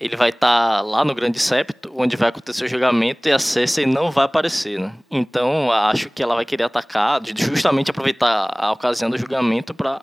Ele vai estar lá no Grande Septo, onde vai acontecer o julgamento, e a Cersei não vai aparecer, né? Então, acho que ela vai querer atacar, justamente aproveitar a ocasião do julgamento pra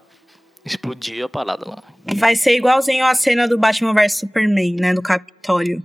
explodir a parada lá. Vai ser igualzinho a cena do Batman vs Superman, né, do Capitólio.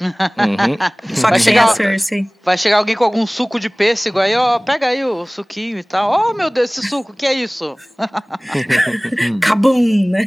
Uhum. Só Vai que chegar- a Cersei. Vai chegar alguém com algum suco de pêssego aí, ó, pega aí o suquinho e tal. Oh, meu Deus, esse suco, o que é isso? Cabum, né?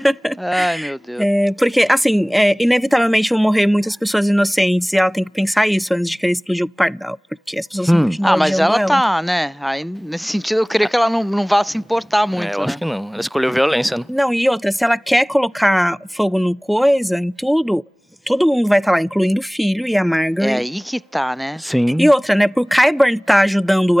Ai, meu Deus. É, porque, assim, é, inevitavelmente vão morrer muitas pessoas inocentes e ela tem que pensar isso antes de querer explodir o pardal. Porque as pessoas vão continuar Ah, mas odiando ela tá, né? Aí, nesse sentido, eu creio que ela não, não vá se importar muito, É, eu né? acho que não. Ela escolheu violência, né? Não, e outra, se ela quer colocar fogo no coisa, em tudo, todo mundo vai estar lá, incluindo o filho e a Margaret. É aí que tá, né? Sim. E outra, né? Por Kyburn tá ajudando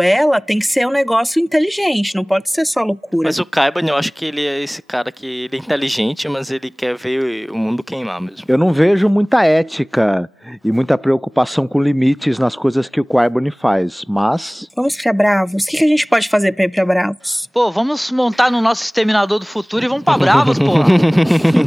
ela, tem que ser um negócio inteligente, não pode ser só loucura. Mas o Kaiban, eu acho que ele é esse cara que ele é inteligente, mas ele quer ver o mundo queimar mesmo. Eu não vejo muita ética e muita preocupação com limites nas coisas que o Quibone faz, mas Vamos pra Bravos? O que, que a gente pode fazer pra ir pra Bravos? Pô, vamos montar no nosso exterminador do futuro e vamos pra Bravos, porra.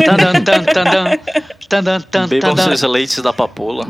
Tandan, tan, tandan, tandan, tan, Bebam seus leites da papoula.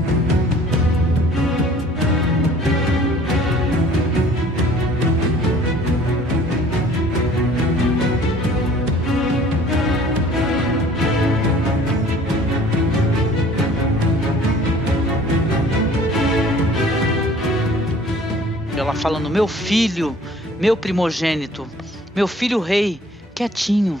Falando: Meu filho, meu primogênito, meu filho rei, quietinho.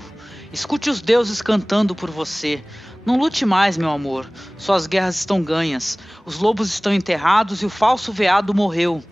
Escute os deuses cantando por você. Não lute mais, meu amor. Suas guerras estão ganhas. Os lobos estão enterrados e o falso veado morreu.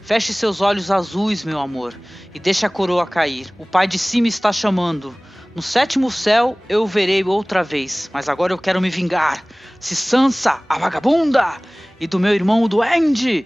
Feche seus olhos azuis, meu amor, e deixe a coroa cair. O pai de cima está chamando. No sétimo céu eu o verei outra vez, mas agora eu quero me vingar. Se Sansa, a vagabunda, e do meu irmão o duende,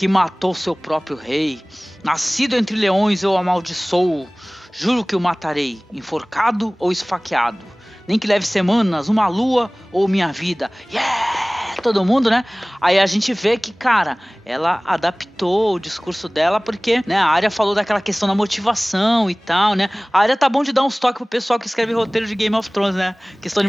que matou seu próprio rei. Nascido entre leões eu amaldiçoo. Juro que o matarei, enforcado ou esfaqueado. Nem que leve semanas, uma lua ou minha vida. Yeah! todo mundo, né? Aí a gente vê que, cara, ela adaptou o discurso dela porque, né, a área falou daquela questão da motivação e tal, né? A área tá bom de dar uns toques pro pessoal que escreve roteiro de Game of Thrones, né? Questão de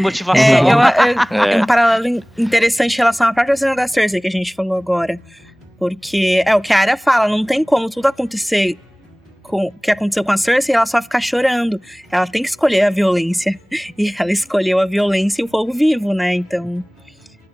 motivação. É, eu, é, é. um paralelo interessante em relação à própria cena da Cersei que a gente falou agora. Porque é o que a área fala, não tem como tudo acontecer com o que aconteceu com a Cersei, ela só ficar chorando. Ela tem que escolher a violência. E ela escolheu a violência e o fogo vivo, né? Então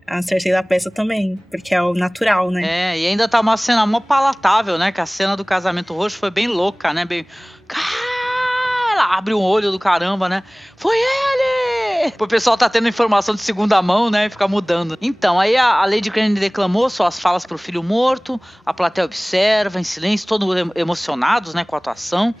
a Cersei da peça também, porque é o natural, né? É, e ainda tá uma cena mó palatável, né? Que a cena do casamento roxo foi bem louca, né? Bem. Cara, abre um olho do caramba, né? Foi ele! O pessoal tá tendo informação de segunda mão, né? E fica mudando. Então, aí a, a Lady Crane declamou suas falas pro filho morto, a plateia observa em silêncio, todos emocionados, né? Com a atuação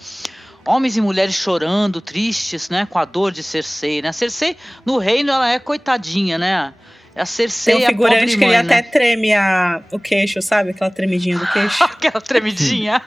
homens e mulheres chorando, tristes, né, com a dor de Cersei, né? Cersei no reino ela é coitadinha, né? É a Cersei Tem um figurante que ele né? até treme a, o queixo, sabe? Aquela tremidinha do queixo. Aquela tremidinha.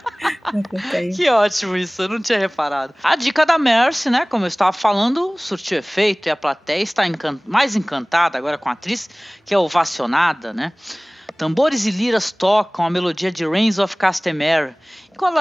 que ótimo isso, eu não tinha reparado. A dica da Mercy, né? Como eu estava falando, surtiu efeito e a plateia está encan mais encantada agora com a atriz, que é ovacionada, né? Tambores e liras tocam a melodia de Reigns of Castamere,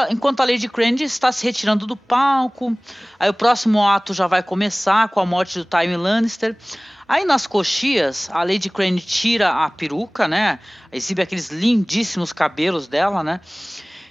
enquanto a Lady Crane está se retirando do palco. Aí o próximo ato já vai começar com a morte do Tywin Lannister. Aí nas coxias, a Lady Crane tira a peruca, né? Exibe aqueles lindíssimos cabelos dela, né?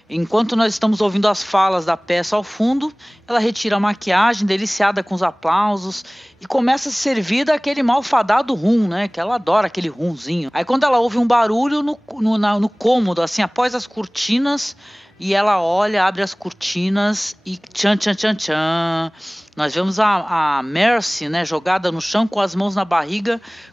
Enquanto nós estamos ouvindo as falas da peça ao fundo, ela retira a maquiagem, deliciada com os aplausos, e começa a servir daquele malfadado rum, né? Que ela adora aquele rumzinho. Aí quando ela ouve um barulho no, no, na, no cômodo, assim, após as cortinas, e ela olha, abre as cortinas e tchan, tchan, tchan, tchan. Nós vemos a, a Mercy, né, jogada no chão com as mãos na barriga,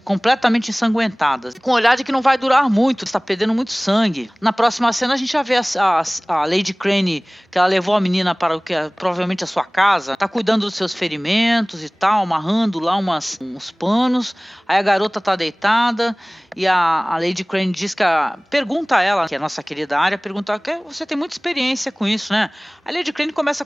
completamente ensanguentada. Com olhar de que não vai durar muito, está perdendo muito sangue. Na próxima cena a gente já vê a, a, a Lady Crane, que ela levou a menina para o que é, provavelmente a sua casa, está cuidando dos seus ferimentos e tal, amarrando lá umas, uns panos. Aí a garota está deitada e a, a Lady Crane diz que a, pergunta a ela, que é a nossa querida área, pergunta que você tem muita experiência com isso, né? A Lady Crane começa a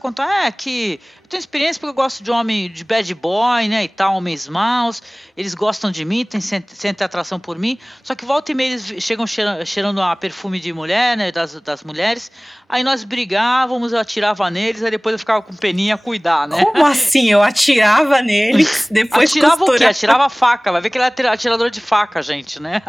contar, é que eu tenho experiência porque eu gosto de homem, de bad boy, né, e tal, homens maus, eles gostam de mim, têm, sentem atração por mim, só que volta e meia eles chegam cheirando, cheirando a perfume de mulher, né, das, das mulheres, aí nós brigávamos, eu atirava neles, aí depois eu ficava com peninha a cuidar, né? Como assim? Eu atirava neles, depois Atirava costurava. o quê? Atirava faca, vai ver que ela é atiradora de faca, gente, né?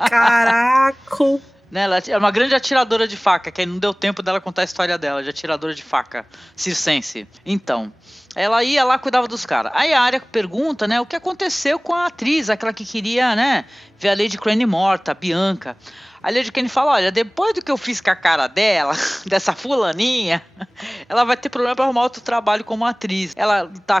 Caraca! Né, ela é uma grande atiradora de faca, que aí não deu tempo dela contar a história dela, de atiradora de faca, circense. Então, ela ia lá cuidava dos caras. Aí a área pergunta, né, o que aconteceu com a atriz, aquela que queria, né, ver a Lady Crane morta, a Bianca. A Lady Crane fala, olha, depois do que eu fiz com a cara dela, dessa fulaninha, ela vai ter problema para arrumar outro trabalho como atriz. Ela tá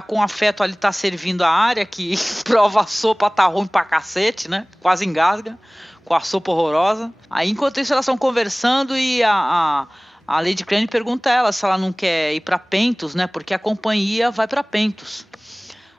com afeto ali, tá servindo a área, que prova a sopa tá ruim pra cacete, né, quase engasga com a sopa horrorosa. Aí, enquanto isso, elas estão conversando e a, a, a Lady Crane pergunta a ela se ela não quer ir para Pentos, né? Porque a companhia vai para Pentos.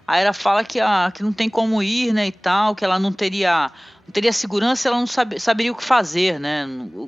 Aí ela fala que, a, que não tem como ir, né, e tal, que ela não teria, teria segurança, ela não sabe, saberia o que fazer, né?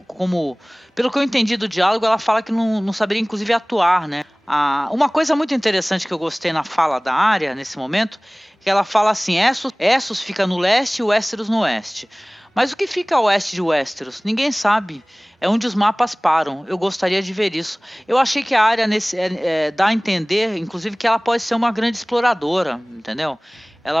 Como, pelo que eu entendi do diálogo, ela fala que não, não saberia, inclusive, atuar, né? Ah, uma coisa muito interessante que eu gostei na fala da área, nesse momento, que ela fala assim, Essos, Essos fica no leste e Westeros no oeste. Mas o que fica a oeste de Westeros? Ninguém sabe. É onde os mapas param. Eu gostaria de ver isso. Eu achei que a área nesse, é, é, dá a entender, inclusive, que ela pode ser uma grande exploradora, entendeu? Ela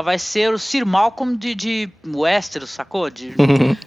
vai ser o Sir Malcolm de, de Westeros, sacou? De,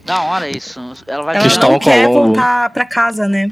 da hora isso. Ela vai ela não quer voltar para casa, né?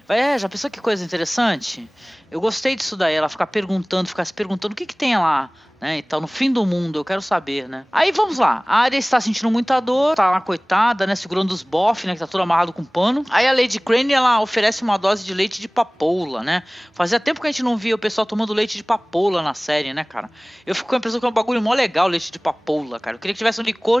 É, já pensou que coisa interessante? Eu gostei disso daí, ela ficar perguntando, ficar se perguntando o que que tem lá, né? Então, no fim do mundo, eu quero saber, né? Aí vamos lá. A área está sentindo muita dor, tá lá coitada, né? Segurando os bofs, né? Que tá tudo amarrado com pano. Aí a Lady Crane, ela oferece uma dose de leite de papoula, né? Fazia tempo que a gente não via o pessoal tomando leite de papoula na série, né, cara? Eu fico com a impressão que é um bagulho mó legal leite de papoula, cara. Eu queria que tivesse um licor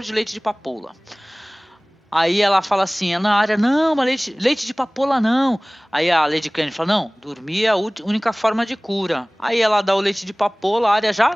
de leite de papoula. Aí ela fala assim, na área, não, mas leite, leite de papoula não. Aí a Lady Crane fala, não, dormir é a única forma de cura. Aí ela dá o leite de papoula, a área já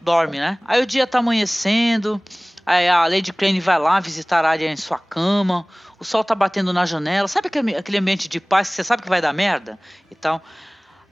dorme, né? Aí o dia tá amanhecendo, aí a Lady Crane vai lá visitar a área em sua cama, o sol tá batendo na janela, sabe aquele ambiente de paz que você sabe que vai dar merda e tal?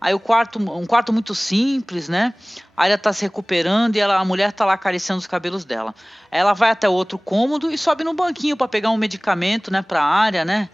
Aí o quarto, um quarto muito simples, né? A área tá se recuperando e ela, a mulher tá lá acariciando os cabelos dela. Ela vai até outro cômodo e sobe no banquinho para pegar um medicamento, né, pra área, né?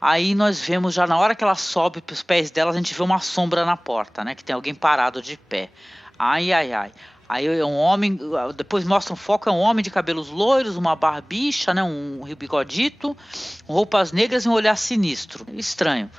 Aí nós vemos já na hora que ela sobe para os pés dela, a gente vê uma sombra na porta, né? Que tem alguém parado de pé. Ai, ai, ai. Aí é um homem, depois mostra um foco, é um homem de cabelos loiros, uma barbicha, né? Um bigodito, roupas negras e um olhar sinistro. Estranho.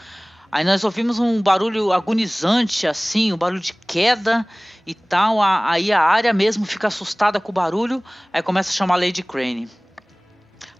Aí nós ouvimos um barulho agonizante, assim, um barulho de queda e tal. Aí a área mesmo fica assustada com o barulho, aí começa a chamar Lady Crane.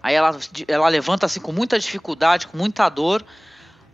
Aí ela, ela levanta assim com muita dificuldade, com muita dor.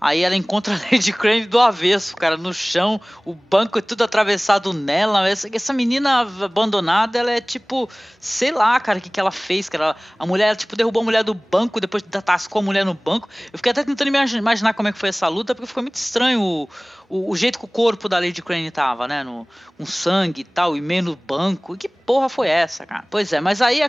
Aí ela encontra a Lady Crane do avesso, cara, no chão, o banco é tudo atravessado nela. Essa, essa menina abandonada, ela é tipo, sei lá, cara, o que, que ela fez, cara. A mulher, tipo, derrubou a mulher do banco, depois tascou a mulher no banco. Eu fiquei até tentando imaginar como é que foi essa luta, porque ficou muito estranho o, o, o jeito que o corpo da Lady Crane tava, né? No, com sangue e tal, e meio no banco. E que porra foi essa, cara? Pois é, mas aí a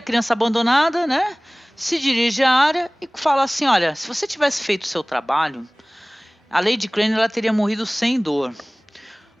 criança abandonada, né? Se dirige à área e fala assim: olha, se você tivesse feito o seu trabalho a Lady Crane ela teria morrido sem dor.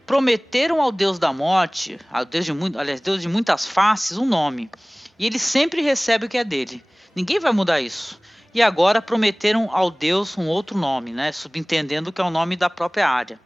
Prometeram ao Deus da morte, ao Deus de, muito, aliás, Deus de muitas faces, um nome. E ele sempre recebe o que é dele. Ninguém vai mudar isso. E agora prometeram ao Deus um outro nome, né? Subentendendo que é o nome da própria área.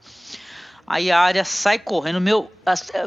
Aí a área sai correndo. Meu,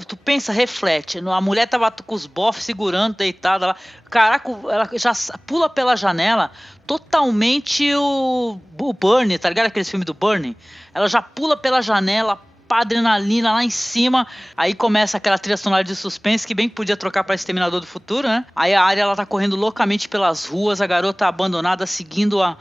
tu pensa, reflete. A mulher tava com os bofs segurando, deitada lá. Caraca, ela já pula pela janela totalmente o, o Burnie, tá ligado? Aquele filme do Burnie. Ela já pula pela janela, pá, adrenalina lá em cima. Aí começa aquela trilha sonora de suspense que bem podia trocar para Exterminador do Futuro, né? Aí a área ela tá correndo loucamente pelas ruas, a garota abandonada seguindo a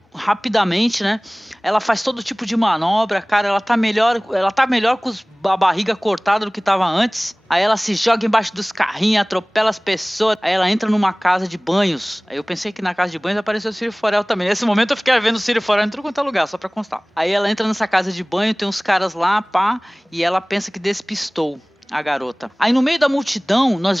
rapidamente, né? Ela faz todo tipo de manobra, cara, ela tá melhor, ela tá melhor com a barriga cortada do que tava antes. Aí ela se joga embaixo dos carrinhos, atropela as pessoas. Aí ela entra numa casa de banhos. Aí eu pensei que na casa de banhos apareceu o Ciro Forel também. Nesse momento eu fiquei vendo o Ciro Forel em tudo quanto é lugar, só pra constar. Aí ela entra nessa casa de banho, tem uns caras lá, pá, e ela pensa que despistou a garota. Aí no meio da multidão, nós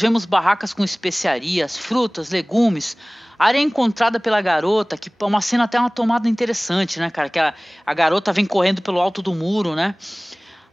vemos barracas com especiarias, frutas, legumes, a área é encontrada pela garota, que é uma cena até uma tomada interessante, né, cara? Que a, a garota vem correndo pelo alto do muro, né?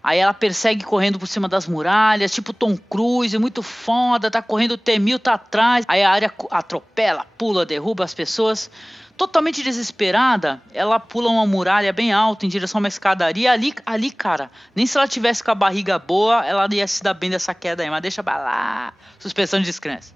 Aí ela persegue correndo por cima das muralhas, tipo Tom Cruise, muito foda, tá correndo, o Temil tá atrás. Aí a área atropela, pula, derruba as pessoas. Totalmente desesperada, ela pula uma muralha bem alta em direção a uma escadaria. Ali, ali, cara, nem se ela tivesse com a barriga boa, ela ia se dar bem dessa queda aí, mas deixa pra lá. Suspensão de descrença.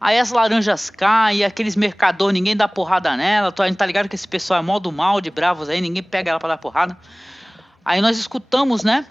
Aí as laranjas caem, aqueles mercador, ninguém dá porrada nela. A gente tá ligado que esse pessoal é modo mal de bravos aí, ninguém pega ela pra dar porrada. Aí nós escutamos, né?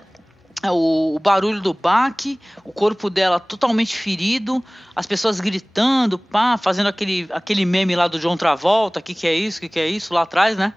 O, o, barulho do baque, o corpo dela totalmente ferido, as pessoas gritando, pá, fazendo aquele, aquele meme lá do John Travolta, que que é isso, que que é isso, lá atrás, né?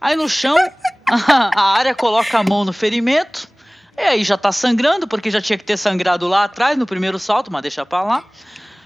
Aí no chão, a área coloca a mão no ferimento, e aí já tá sangrando, porque já tinha que ter sangrado lá atrás, no primeiro salto, mas deixa pra lá.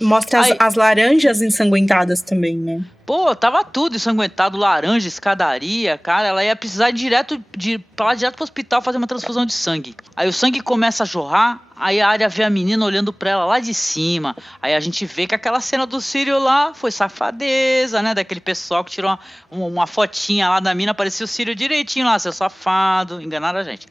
Mostra as, as, laranjas ensanguentadas também, né? Pô, tava tudo ensanguentado, laranja, escadaria, cara. Ela ia precisar direto de pra lá direto pro hospital fazer uma transfusão de sangue. Aí o sangue começa a jorrar, aí a área vê a menina olhando pra ela lá de cima. Aí a gente vê que aquela cena do Sírio lá foi safadeza, né? Daquele pessoal que tirou uma, uma fotinha lá da mina, aparecia o Sírio direitinho lá, seu safado, enganaram a gente.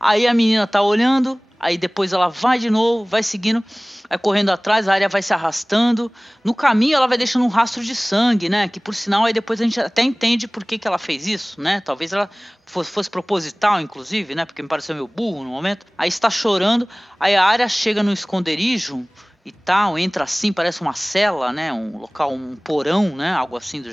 Aí a menina tá olhando, aí depois ela vai de novo, vai seguindo vai correndo atrás, a área vai se arrastando. No caminho ela vai deixando um rastro de sangue, né? Que por sinal aí depois a gente até entende por que, que ela fez isso, né? Talvez ela fosse, fosse proposital, inclusive, né? Porque me pareceu meio burro no momento. Aí está chorando, aí a área chega no esconderijo e tal, entra assim, parece uma cela, né? Um local, um porão, né? Algo assim do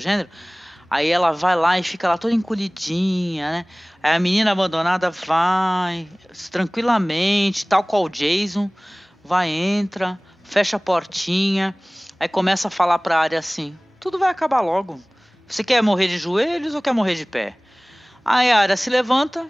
gênero. Aí ela vai lá e fica lá toda encolhidinha, né? Aí a menina abandonada vai tranquilamente, tal qual o Jason, vai, entra, fecha a portinha, aí começa a falar pra área assim: tudo vai acabar logo. Você quer morrer de joelhos ou quer morrer de pé? Aí a área se levanta,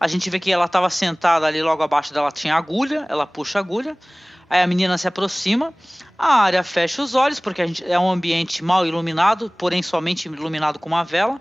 a gente vê que ela estava sentada ali logo abaixo dela tinha agulha, ela puxa a agulha. Aí a menina se aproxima, a área fecha os olhos, porque a gente é um ambiente mal iluminado, porém somente iluminado com uma vela.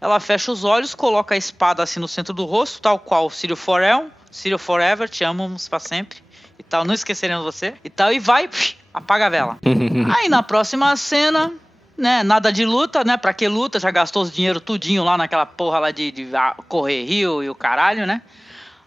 Ela fecha os olhos, coloca a espada assim no centro do rosto, tal qual Círio Forel, Círio Forever, te amamos para sempre e tal, não esqueceremos você e tal, e vai, psh, apaga a vela. Aí na próxima cena, né, nada de luta, né, pra que luta, já gastou os dinheiro tudinho lá naquela porra lá de, de ah, correr rio e o caralho, né,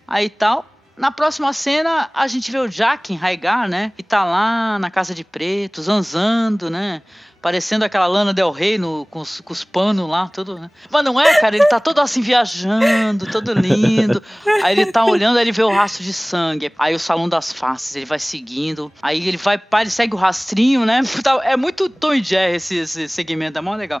aí tal. Na próxima cena, a gente vê o Jack em Raigar, né? E tá lá na casa de preto, zanzando, né? Parecendo aquela Lana Del Rey no, com, os, com os panos lá, tudo, né? Mas não é, cara, ele tá todo assim viajando, todo lindo. Aí ele tá olhando, aí ele vê o rastro de sangue. Aí o salão das faces, ele vai seguindo. Aí ele vai, ele segue o rastrinho, né? É muito Tom e Jerry esse, esse segmento, é mó legal.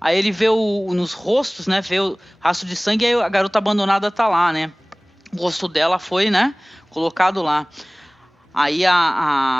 Aí ele vê o, nos rostos, né? Vê o rastro de sangue aí a garota abandonada tá lá, né? o rosto dela foi, né, colocado lá. Aí a,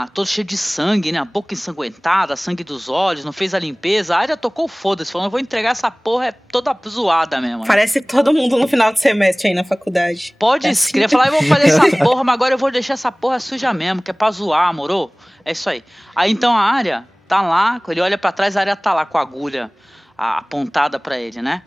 a todo cheio de sangue, né? A boca ensanguentada, sangue dos olhos, não fez a limpeza. A área tocou foda-se, falou: vou entregar essa porra é toda zoada mesmo. Né? Parece todo mundo no final do semestre aí na faculdade. Pode é assim. queria falar, eu vou fazer essa porra, mas agora eu vou deixar essa porra suja mesmo, que é pra zoar, moro? É isso aí. Aí então a área tá lá, ele olha para trás, a área tá lá com a agulha apontada para ele, né?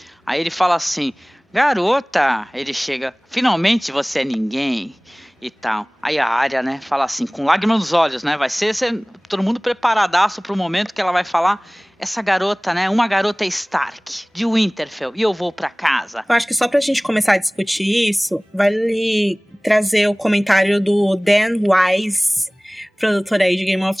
Aí ele fala assim: Garota, ele chega, finalmente você é ninguém e tal. Aí a área, né, fala assim, com lágrimas nos olhos, né, vai ser, ser todo mundo preparadaço pro momento que ela vai falar, essa garota, né, uma garota Stark, de Winterfell, e eu vou para casa. Eu acho que só pra gente começar a discutir isso, vale trazer o comentário do Dan Wise, produtor aí de Game of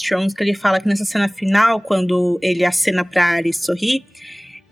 Thrones, que ele fala que nessa cena final, quando ele acena pra Arya sorrir,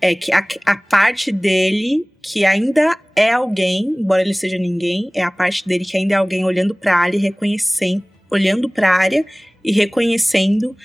é que a, a parte dele que ainda é alguém, embora ele seja ninguém, é a parte dele que ainda é alguém olhando para a área e reconhecendo, olhando para a área e reconhecendo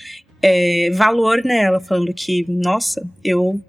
é, valor nela, falando que, nossa, eu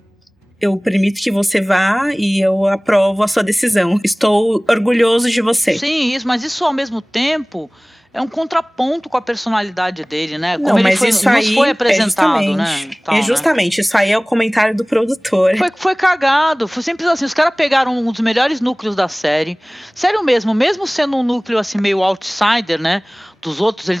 eu permito que você vá e eu aprovo a sua decisão. Estou orgulhoso de você. Sim, isso, mas isso ao mesmo tempo é um contraponto com a personalidade dele, né? Como não, ele foi, isso aí foi apresentado, é né? Tal, é justamente, né? isso aí é o comentário do produtor. Foi, foi cagado, foi simples assim, os caras pegaram um dos melhores núcleos da série, sério mesmo, mesmo sendo um núcleo assim meio outsider, né? Dos outros, ele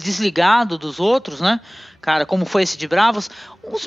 desligado dos outros, né? Cara, como foi esse de Bravos,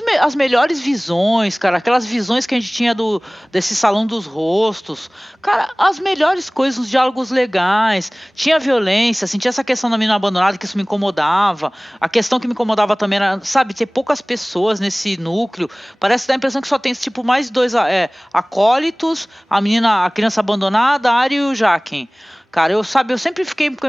me as melhores visões, cara, aquelas visões que a gente tinha do desse salão dos rostos, cara, as melhores coisas, os diálogos legais, tinha violência, assim, tinha essa questão da menina abandonada que isso me incomodava, a questão que me incomodava também era, sabe, ter poucas pessoas nesse núcleo, parece dar a impressão que só tem tipo mais dois é, acólitos, a menina, a criança abandonada, a Ari e o Jaquen. Cara, eu sabe, eu sempre fiquei com a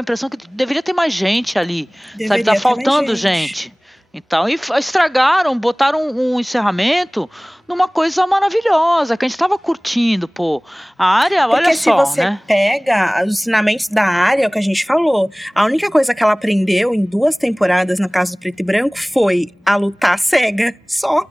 impressão que deveria ter mais gente ali. Deveria sabe, tá faltando gente. gente. Então, e estragaram, botaram um, encerramento numa coisa maravilhosa, que a gente estava curtindo, pô. A área, Porque olha só, se você né? pega os ensinamentos da área, é o que a gente falou, a única coisa que ela aprendeu em duas temporadas na Casa do Preto e Branco foi a lutar cega, só.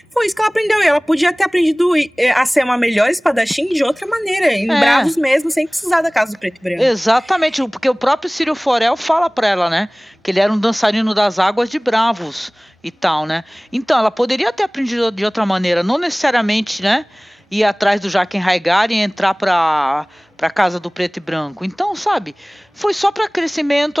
Foi isso que ela aprendeu. E ela podia ter aprendido eh, a ser uma melhor espadachim de outra maneira, em é. Bravos mesmo, sem precisar da Casa do Preto e Branco. Exatamente, porque o próprio Círio Forel fala pra ela, né? Que ele era um dançarino das águas de Bravos e tal, né? Então, ela poderia ter aprendido de outra maneira, não necessariamente, né? Ir atrás do Jaquen Raigar e entrar para para casa do preto e branco. Então, sabe, foi só para crescimento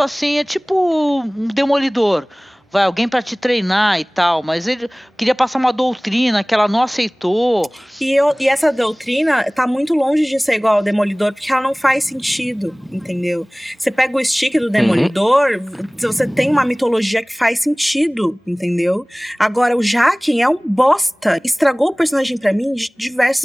assim, é tipo um demolidor vai alguém para te treinar e tal, mas ele queria passar uma doutrina que ela não aceitou. E, eu, e essa doutrina tá muito longe de ser igual ao Demolidor, porque ela não faz sentido, entendeu? Você pega o stick do Demolidor, uhum. você tem uma mitologia que faz sentido, entendeu? Agora, o Jaquen é um bosta. Estragou o personagem para mim de diversas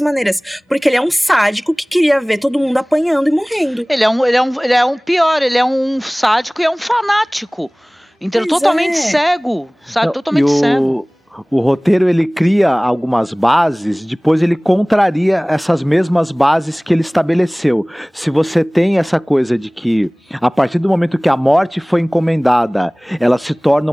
maneiras. Porque ele é um sádico que queria ver todo mundo apanhando e morrendo. Ele é um, ele é um, ele é um pior, ele é um sádico e é um fanático. Inteiro, totalmente é. cego, sabe? Não, totalmente o, cego. o roteiro ele cria algumas bases, depois ele contraria essas mesmas bases que ele estabeleceu. Se você tem essa coisa de que a partir do momento que a morte foi encomendada, ela se torna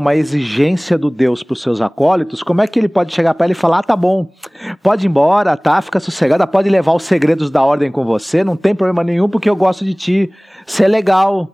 uma exigência do Deus para os seus acólitos, como é que ele pode chegar para ele e falar: ah, tá bom, pode ir embora, tá? Fica sossegada, pode levar os segredos da ordem com você, não tem problema nenhum porque eu gosto de ti, você é legal.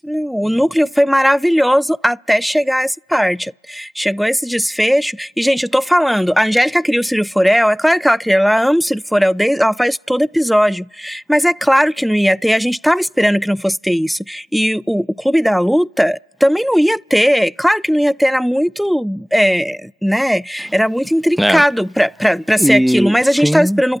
O núcleo foi maravilhoso até chegar a essa parte. Chegou esse desfecho. E, gente, eu tô falando, a Angélica cria o Ciro Forel. É claro que ela cria, ela ama o Ciro Forel, desde, ela faz todo episódio. Mas é claro que não ia ter, a gente tava esperando que não fosse ter isso. E o, o Clube da Luta também não ia ter. Claro que não ia ter, era muito, é, né? Era muito intrincado é. pra, pra, ser e, aquilo. Mas a gente sim. tava esperando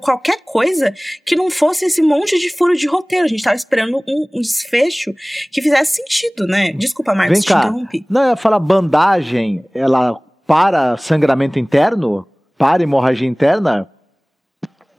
qualquer coisa que não fosse esse monte de furo de roteiro. A gente tava esperando um, um desfecho que fizesse sentido, né? Desculpa, Marcos, Vem te cá. interrompi. Não, eu ia falar bandagem, ela para sangramento interno? Para hemorragia interna?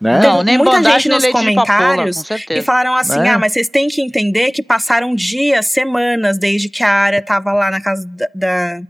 Né? Não, nem muita gente nos comentários papola, e falaram assim: né? ah, mas vocês têm que entender que passaram dias, semanas desde que a área estava lá na casa da, da,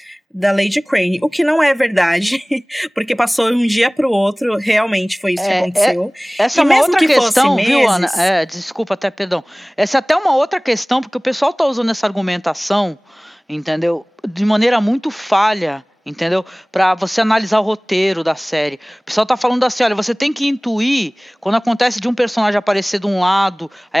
da, Lady Crane. O que não é verdade, porque passou um dia para o outro, realmente foi isso é, que aconteceu. É, essa é uma outra que questão, meses, viu, Ana? É, desculpa até, perdão. Essa é até uma outra questão, porque o pessoal está usando essa argumentação, entendeu? De maneira muito falha entendeu? Para você analisar o roteiro da série. O pessoal tá falando assim, olha, você tem que intuir quando acontece de um personagem aparecer de um lado, aí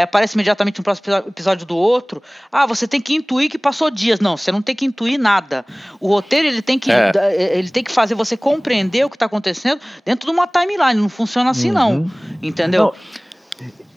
aparece imediatamente no próximo episódio do outro. Ah, você tem que intuir que passou dias. Não, você não tem que intuir nada. O roteiro ele tem que é. ele tem que fazer você compreender o que está acontecendo dentro de uma timeline. Não funciona assim uhum. não, entendeu? Não.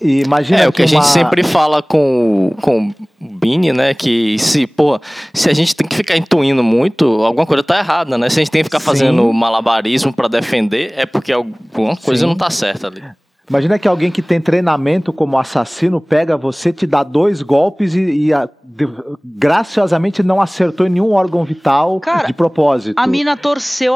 E imagina é o que, que a uma... gente sempre fala com, com o Bini, né? Que se, pô, se a gente tem que ficar intuindo muito, alguma coisa tá errada, né? Se a gente tem que ficar Sim. fazendo malabarismo para defender, é porque alguma coisa Sim. não tá certa ali. Imagina que alguém que tem treinamento como assassino pega você, te dá dois golpes e, e a, de, graciosamente não acertou em nenhum órgão vital Cara, de propósito. A mina torceu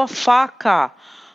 a faca.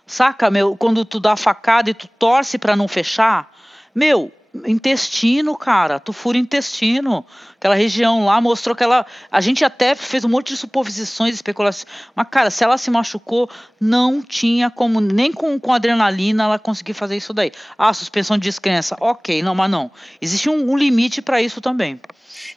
Saca, meu? Quando tu dá a facada e tu torce para não fechar. Meu, intestino, cara. Tu fura intestino. Aquela região lá mostrou que ela. A gente até fez um monte de suposições, especulações. Mas, cara, se ela se machucou, não tinha como, nem com, com adrenalina, ela conseguir fazer isso daí. Ah, suspensão de descrença. Ok, não, mas não. Existe um, um limite para isso também.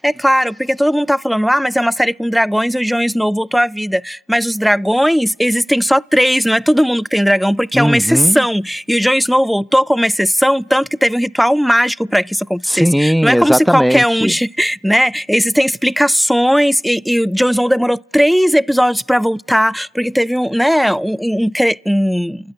É claro, porque todo mundo tá falando, ah, mas é uma série com dragões e o Jon Snow voltou à vida. Mas os dragões, existem só três, não é todo mundo que tem dragão, porque é uma uhum. exceção. E o Jon Snow voltou como exceção, tanto que teve um ritual mágico para que isso acontecesse. Sim, não é como exatamente. se qualquer um, né? Existem explicações e, e o Jon Snow demorou três episódios para voltar, porque teve um, né, um, um, um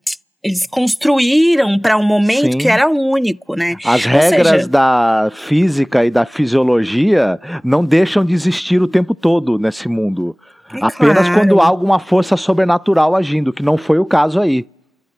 eles construíram para um momento Sim. que era único, né? As Ou regras seja... da física e da fisiologia não deixam de existir o tempo todo nesse mundo. É Apenas claro. quando há alguma força sobrenatural agindo, que não foi o caso aí.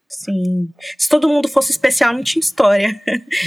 Sim. Se todo mundo fosse especial, não tinha história.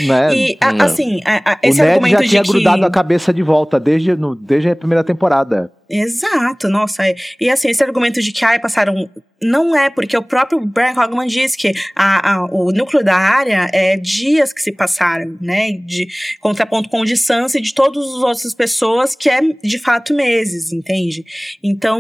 Né? E, a, assim, a, a, esse o Ned argumento já tinha grudado a cabeça de volta desde, no, desde a primeira temporada. Exato, nossa. É. E assim, esse argumento de que ai, passaram. Não é, porque o próprio Brian Cogman diz que a, a, o núcleo da área é dias que se passaram, né? De contraponto com o de Sansa e de todas as outras pessoas, que é de fato meses, entende? Então,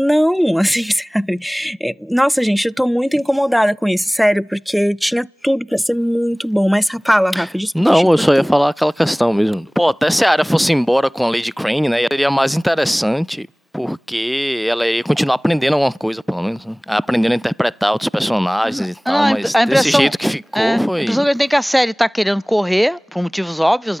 não, assim, sabe? É, nossa, gente, eu tô muito incomodada com isso, sério, porque tinha tudo para ser muito bom. Mas fala, Rafa, desculpa. Não, eu só ia falar aquela questão mesmo. Pô, até se a área fosse embora com a Lady Crane, né? Seria mais interessante porque ela ia continuar aprendendo alguma coisa, pelo menos. Né? Aprendendo a interpretar outros personagens e tal, ah, mas desse jeito que ficou é, foi. A impressão que tem que a série tá querendo correr, por motivos óbvios,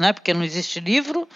né? Porque não existe livro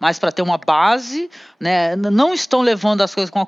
mas para ter uma base, né? Não estão levando as coisas com, uma,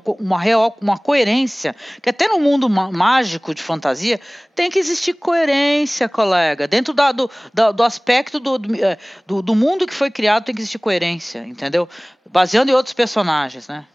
com uma real, uma coerência, que até no mundo mágico de fantasia tem que existir coerência, colega. Dentro da, do, da, do aspecto do, é, do, do mundo que foi criado tem que existir coerência, entendeu? Baseando em outros personagens, né?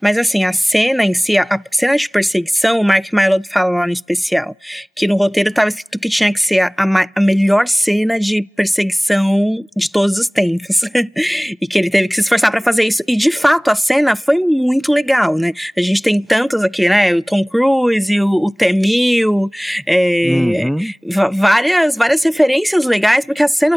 Mas assim, a cena em si, a, a cena de perseguição, o Mark Mylod fala lá no especial, que no roteiro estava escrito que tinha que ser a, a, a, melhor cena de perseguição de todos os tempos. e que ele teve que se esforçar para fazer isso. E de fato, a cena foi muito legal, né? A gente tem tantos aqui, né? O Tom Cruise, o, o T-1000, é, uhum. várias, várias referências legais, porque a cena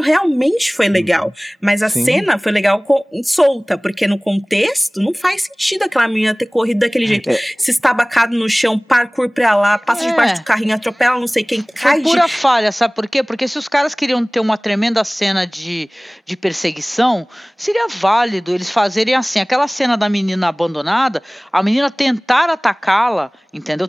realmente foi legal. Mas a Sim. cena foi legal com, solta, porque no contexto não faz sentido aquela menina ter corrido daquele jeito. É. Se estabacado no chão, parkour pra lá, passa é. debaixo do carrinho, atropela não sei quem, cai. Foi pura de... falha, sabe por quê? Porque se os caras queriam ter uma tremenda cena de, de perseguição, seria válido eles fazerem assim, aquela cena da menina abandonada, a menina tentar atacá-la, entendeu?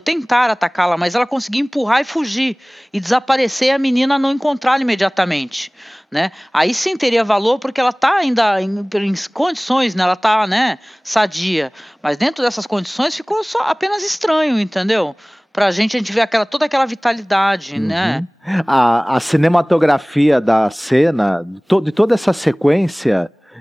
Tentar atacá-la, mas ela conseguir empurrar e fugir e desaparecer e a menina não encontrá-la imediatamente né? Aí sim teria valor porque ela está ainda em, em, condições, né? Ela está, né, sadia. Mas dentro dessas condições ficou só apenas estranho, entendeu? Pra gente, a gente vê aquela, toda aquela vitalidade, uhum. né? A, a cinematografia da cena, de toda essa sequência,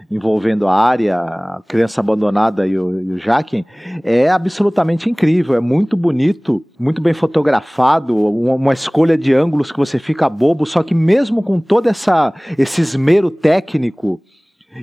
envolvendo a área, a criança abandonada e o, e o Jaquen, é absolutamente incrível, é muito bonito, muito bem fotografado, uma, uma, escolha de ângulos que você fica bobo, só que mesmo com todo essa, esse esmero técnico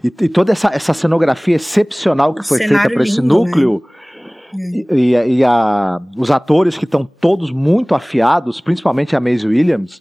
e, e toda essa, essa cenografia excepcional que foi feita para esse núcleo, né? E, e, e a, os atores que estão todos muito afiados, principalmente a Maisie Williams,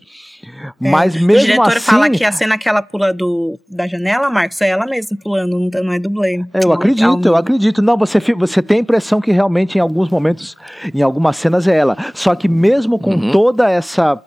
é. Mas mesmo assim. O diretor assim, fala que a cena que ela pula do, da janela, Marcos, é ela mesma pulando, não, não é dublê. Eu acredito, eu acredito. Não, você, você tem a impressão que realmente em alguns momentos, em algumas cenas é ela. Só que mesmo com uhum. toda essa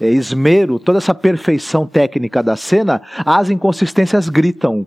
é, esmero, toda essa perfeição técnica da cena, as inconsistências gritam.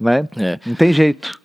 Né? É. Não tem jeito.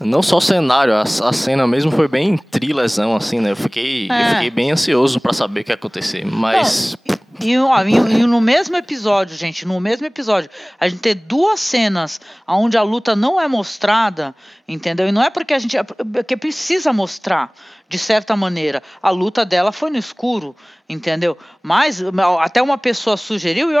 Não só o cenário, a, a, cena mesmo foi bem trilhazão, assim, né? Eu fiquei, é. eu fiquei bem ansioso para saber o que ia acontecer. Mas. Não, e, ó, e, e, no mesmo episódio, gente, no mesmo episódio, a gente tem duas cenas onde a luta não é mostrada, entendeu? E não é porque a gente. É porque precisa mostrar, de certa maneira. A luta dela foi no escuro, entendeu? Mas até uma pessoa sugeriu, e eu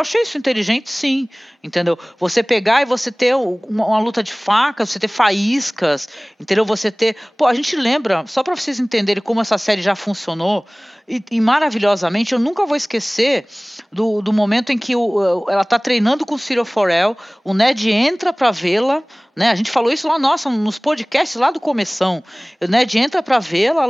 achei isso inteligente, sim, entendeu? Você pegar e você ter uma, uma luta de facas, você ter faíscas, entendeu? Você ter. Pô, a gente lembra, só para vocês entenderem como essa série já funcionou e, e, maravilhosamente, eu nunca vou esquecer do, do momento em que o, ela está treinando com o Cyril Forel, o Ned entra para vê-la, né? A gente falou isso lá, nossa, nos podcasts lá do começão. O Ned entra para vê-la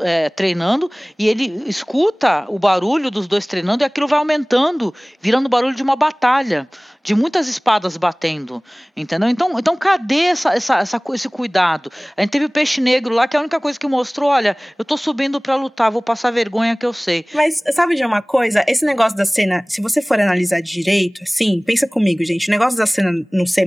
é, treinando e ele escuta o barulho dos dois treinando e aquilo vai aumentando, virando o barulho de uma batalha de muitas espadas batendo, entendeu? Então, então cadê essa, essa, essa, esse cuidado? A gente teve o peixe negro lá, que é a única coisa que mostrou, olha, eu tô subindo para lutar, vou passar vergonha que eu sei. Mas sabe de uma coisa? Esse negócio da cena, se você for analisar direito, assim, pensa comigo, gente, o negócio da cena não ser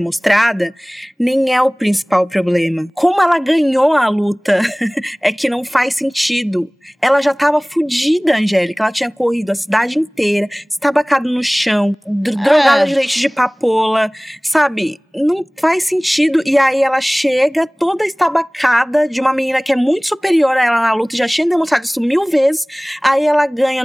mostrada nem é o principal problema. Como ela ganhou a luta é que não faz sentido. Ela já tava fodida, Angélica, ela tinha corrido a cidade inteira, estabacado no chão, drogada é. de leite de papoula, sabe? Não faz sentido. E aí ela chega toda estabacada de uma menina que é muito superior a ela na luta, já tinha demonstrado isso mil vezes. Aí ela ganha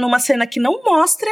numa cena que não mostra.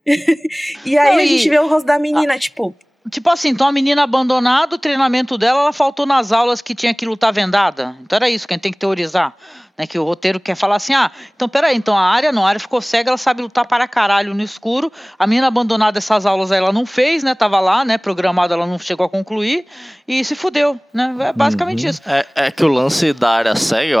e aí não, a gente vê o rosto da menina, a... tipo, Tipo assim, então a menina abandonada, o treinamento dela, ela faltou nas aulas que tinha que lutar vendada. Então era isso que a gente tem que teorizar né? Que o roteiro quer falar assim, ah, então peraí, então a área não, a área ficou cega, ela sabe lutar para caralho no escuro. A menina abandonada essas aulas ela não fez, né? Tava lá, né? Programado, ela não chegou a concluir e se fudeu, né? É basicamente uhum. isso. É, é, que o lance da área cega, eu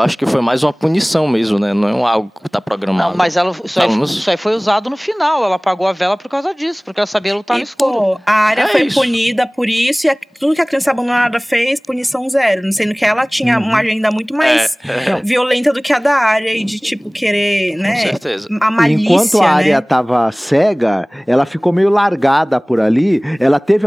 acho que foi mais uma punição mesmo, né? Não é um algo que tá programado. Não, mas ela, isso, aí, isso aí foi usado no final. Ela apagou a vela por causa disso, porque ela sabia lutar e, no escuro. Pô, a área é foi isso. punida por isso e a, tudo que a criança abandonada fez, punição zero. Não sendo que ela tinha uhum. uma agenda muito mais é, violenta do que a da área e de, tipo, querer, né? Com certeza. A malícia, Enquanto a área né? tava cega, ela ficou meio largada por ali. Ela teve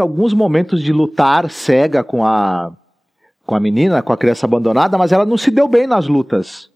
alguns momentos de lutar cega com a, com a menina, com a criança abandonada, mas ela não se deu bem nas lutas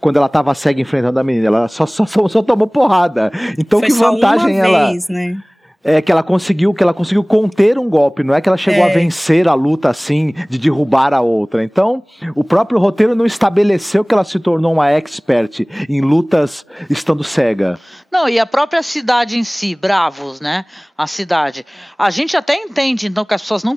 quando ela tava cega enfrentando a menina. Ela só, só, só, só tomou porrada. Então Foi que vantagem ela. Vez, né? É que ela conseguiu, que ela conseguiu conter um golpe, não é que ela chegou é. a vencer a luta assim, de derrubar a outra. Então, o próprio roteiro não estabeleceu que ela se tornou uma expert em lutas estando cega. Não, e a própria cidade em si, Bravos, né? A cidade. A gente até entende, então, que as pessoas não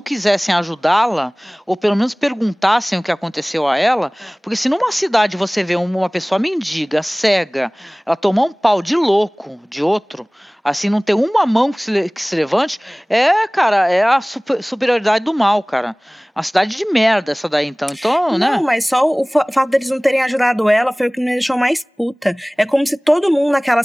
quisessem ajudá-la, ou pelo menos perguntassem o que aconteceu a ela, porque se numa cidade você vê uma pessoa mendiga, cega, ela tomar um pau de louco de outro, assim, não ter uma mão que se, que se levante, é, cara, é a super, superioridade do mal, cara. Uma cidade de merda essa daí, então. então não, né? Não, mas só o fato deles não terem ajudado ela foi o que me deixou mais puta. É como se todo mundo naquela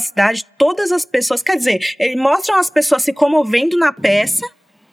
cidade, todas as pessoas, quer dizer, eles mostram as pessoas se comovendo na peça,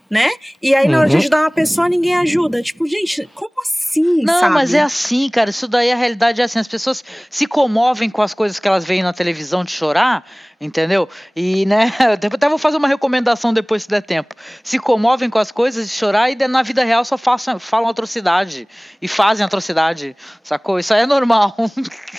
né? E aí na hora de Uhum. ajudar uma pessoa, ninguém ajuda. Tipo, gente, como assim, Não, sabe? mas é assim, cara. Isso daí a realidade é assim. As pessoas se comovem com as coisas que elas veem na televisão de chorar, entendeu? E, né, eu até vou fazer uma recomendação depois se der tempo. Se comovem com as coisas de chorar e na vida real só façam, falam atrocidade e fazem atrocidade, sacou? Isso aí é normal.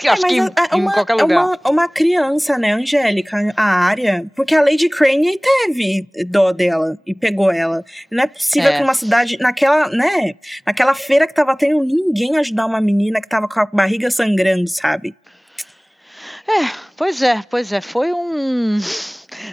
É, Acho que em, é- é em uma, qualquer é lugar. uma, uma criança, né, Angélica, a área. Porque a Lady Crane teve dó dela e pegou ela. Não é possível É. que uma cidade, naquela, né, naquela feira que tava tendo, ninguém ajudar uma menina que tava com a barriga sangrando, sabe? Pois é, pois é. Foi um.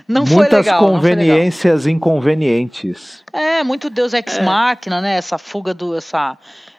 Não foi Muitas legal. não foi legal. conveniências inconvenientes. É, muito Deus Ex Machina, né? Essa fuga do. Essa,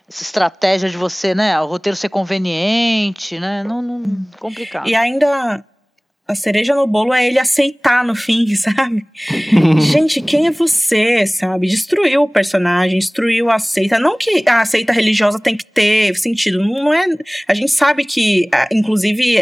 essa estratégia de você, né? O roteiro ser conveniente, né? Não, não complicado. E ainda a cereja no bolo é ele aceitar no fim, sabe? Gente, quem é você, sabe? Destruiu o personagem, destruiu a seita. Não que a seita religiosa tem que ter sentido, não é. A gente sabe que, inclusive,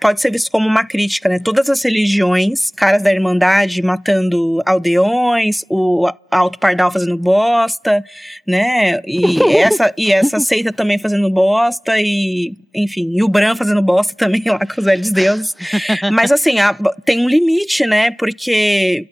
pode ser visto como uma crítica, né? Todas as religiões, caras da Irmandade matando aldeões, o Alto Pardal fazendo bosta, né? E essa, e essa seita também fazendo bosta, e, enfim, e o Bran fazendo bosta também lá com os velhos deuses. Mas assim, a- tem um limite, né? Porque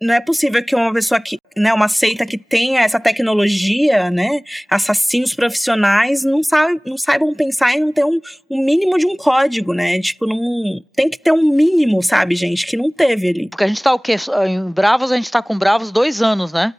não é possível que uma pessoa que, né, uma seita que tenha essa tecnologia, né, assassinos profissionais não, sabe, não saibam pensar e não ter um, um mínimo de um código, né? Tipo, não tem que ter um mínimo, sabe, gente, que não teve ali. Porque a gente tá o quê? Em Bravos, a gente tá com Bravos dois anos, né?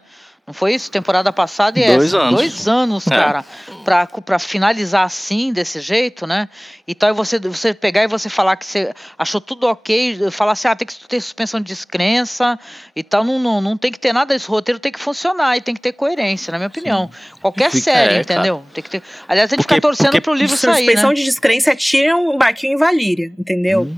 Não foi isso? Temporada passada e Dois essa. anos. Dois anos, É. cara. Pra, pra finalizar assim, desse jeito, né? E tal, e você, você pegar e você falar que você achou tudo ok, falar assim, ah, tem que ter suspensão de descrença e tal. Não, não, não tem que ter nada disso. O roteiro tem que funcionar e tem que ter coerência, na minha opinião. Qualquer Fica- série, É, entendeu? Tem que ter. Aliás, a gente fica torcendo porque pro livro sair, Suspensão né? de descrença é tiram um barquinho em Valíria, entendeu? Não,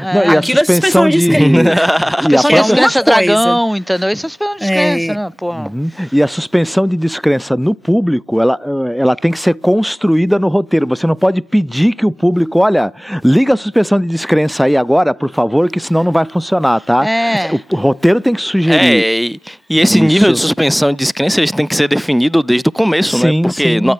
e a Aquilo é suspensão de de. descrença. a Suspensão de é descrença é dragão, entendeu? Isso é suspensão de descrença, É. né? Porra. Uhum. E a suspensão de descrença no público, ela, ela tem que ser construída no roteiro. Você não pode pedir que o público, olha, liga a suspensão de descrença aí agora, por favor, que senão não vai funcionar, tá? É. O, o roteiro tem que sugerir. É, e, e esse Isso. nível de suspensão de descrença eles tem que ser definido desde o começo, Sim, né? Porque sim. no-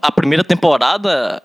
a primeira temporada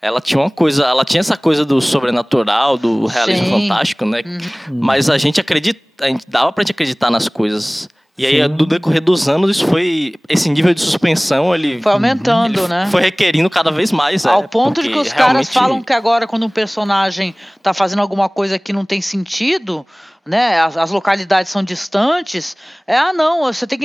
ela tinha uma coisa, ela tinha essa coisa do sobrenatural, do realismo Sim. Uhum. fantástico, né? Mas a gente acredita, a gente dava pra gente acreditar nas coisas. E aí, Sim. do decorrer dos anos, isso foi. Esse nível de suspensão, ele. Foi aumentando, ele né? Foi requerindo cada vez mais. Ao é, ponto de que os caras realmente- falam que agora, quando um personagem tá fazendo alguma coisa que não tem sentido, né? As, as localidades são distantes. É, ah, não, você tem que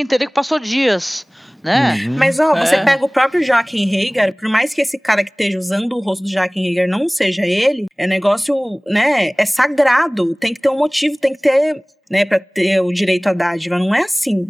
entender que passou dias. Né? Mas, ó, você É. pega o próprio Joaquim Hagar, por mais que esse cara que esteja usando o rosto do Joaquim Hagar não seja ele, é negócio, né, é sagrado. Tem que ter um motivo, tem que ter, né, pra ter o direito à dádiva. Não é assim,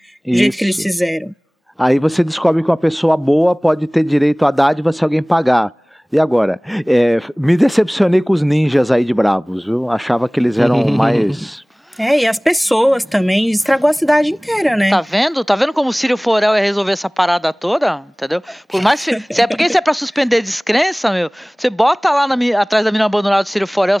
do jeito que eles fizeram. Aí você descobre que uma pessoa boa pode ter direito à dádiva se alguém pagar. E agora? É, me decepcionei com os ninjas aí de Bravos, viu? Achava que eles eram mais. É, e as pessoas também, estragou a cidade inteira, né? Tá vendo? Tá vendo como o Círio Forel ia resolver essa parada toda? Entendeu? Por mais que. Se é porque isso é pra suspender descrença, meu, você bota lá na atrás da mina abandonada do Círio Forel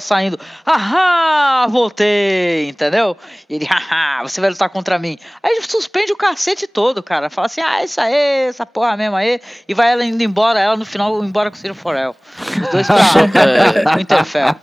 saindo. Ahá, voltei, entendeu? E ele, haha, você vai lutar contra mim. Aí ele suspende o cacete todo, cara. Fala assim, ah, isso aí, essa porra mesmo aí. E vai ela indo embora, ela no final embora com o Círio Forel. Os dois pra o Interfell.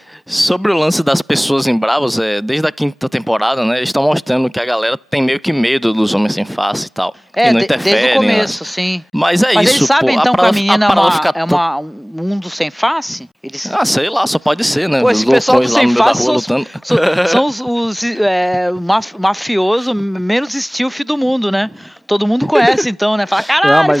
Sobre o lance das pessoas em Bravos, é, desde a quinta temporada, né? Eles estão mostrando que a galera tem meio que medo dos homens sem face e tal. É, não interferem. desde o né? começo, sim. Mas é Mas isso, eles sabem pô, então que a menina é, parada uma, fica é uma- um mundo sem face? Eles... Ah, sei lá, só pode ser, né? Pô, Os esse pessoal do sem face são, lutando. são- são os, os, é, maf- mafioso menos stealth do mundo, né? Todo mundo conhece então, né? Fala, caralho, Ah, mas-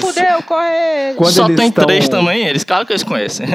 fudeu, corre! Quando Só tem estão- três também, eles, claro que eles conhecem.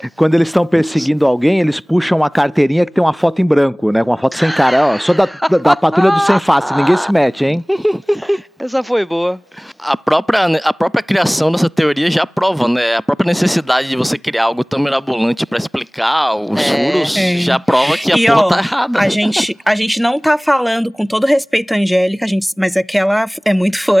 Quando eles estão perseguindo alguém, eles puxam uma carteirinha que tem uma foto em branco, né? Com uma foto sem cara. Ó, sou da, da, da patrulha do sem face, ninguém se mete, hein? Essa foi boa. A própria, a própria criação dessa teoria já prova, né? A própria necessidade de você criar algo tão mirabolante pra explicar os É. furos É. já prova que a e, porra ó, tá errada. a gente, a gente não tá falando com todo respeito à Angélica, a gente, mas é que ela é muito fã.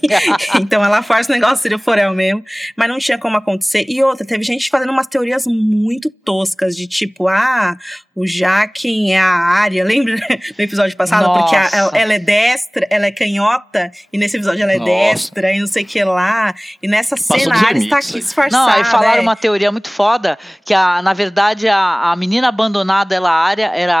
então ela faz o negócio Círio Forel mesmo. Mas não tinha como acontecer. E outra, teve gente fazendo umas teorias muito toscas, de tipo, ah, o Jaquen é a área, lembra no episódio passado? Nossa. Porque a- ela, ela é destra, ela é canhota, e nesse episódio ela é Nossa. destra, e não sei o que lá. E nessa Passou cena a Arya está aqui né? disfarçada. Não, aí falaram é. uma teoria muito foda, que a, na verdade a, a menina abandonada ela área, era a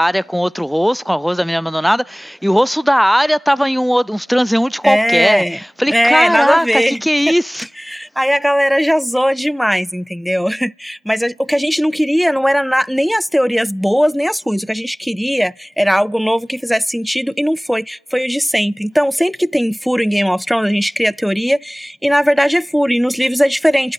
área com outro rosto, com a rosto da menina abandonada, e o rosto da área tava em um, uns transeunte qualquer. Falei, é, nada a caraca, ver." que que é isso? Aí a galera já zoa demais, entendeu? Mas a- o que a gente não queria não era na- nem as teorias boas, nem as ruins. O que a gente queria era algo novo que fizesse sentido e não foi. Foi o de sempre. Então, sempre que tem furo em Game of Thrones, a gente cria teoria e na verdade é furo. E nos livros é diferente,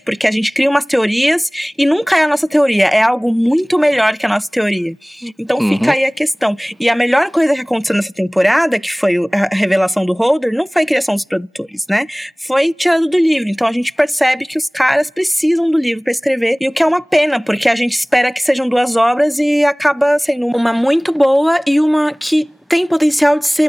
porque a gente cria umas teorias e nunca é a nossa teoria. É algo muito melhor que a nossa teoria. Então Uhum. fica aí a questão. E a melhor coisa que aconteceu nessa temporada, que foi a revelação do Holder, não foi a criação dos produtores, né? Foi tirado do livro. Então a gente percebe que os caras precisam do livro pra escrever. E o que é uma pena, porque a gente espera que sejam duas obras e acaba sendo uma muito boa e uma que tem potencial de ser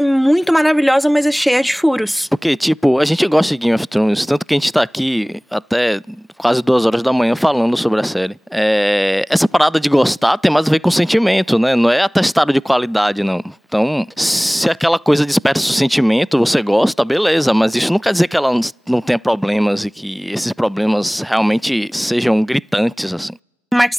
muito maravilhosa, mas é cheia de furos. Porque, tipo, a gente gosta de Game of Thrones, tanto que a gente tá aqui até quase duas horas da manhã falando sobre a série. É, essa parada de gostar tem mais a ver com sentimento, né? Não é atestado de qualidade, não. Então, se aquela coisa desperta seu sentimento, você gosta, beleza, mas isso não quer dizer que ela não tenha problemas e que esses problemas realmente sejam gritantes, assim. Marcos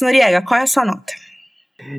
Noriega, qual é a sua nota?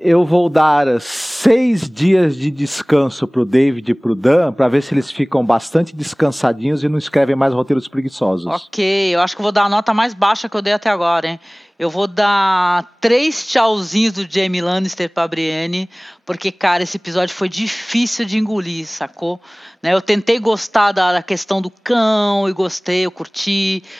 Eu vou dar seis dias de descanso pro David e pro Dan pra ver se eles ficam bastante descansadinhos e não escrevem mais roteiros preguiçosos. Ok, eu acho que vou dar a nota mais baixa que eu dei até agora, hein? Eu vou dar três tchauzinhos do Jamie Lannister pra Brienne, porque, cara, esse episódio foi difícil de engolir, sacou? Né, eu tentei gostar da, questão do cão, e gostei, eu curti.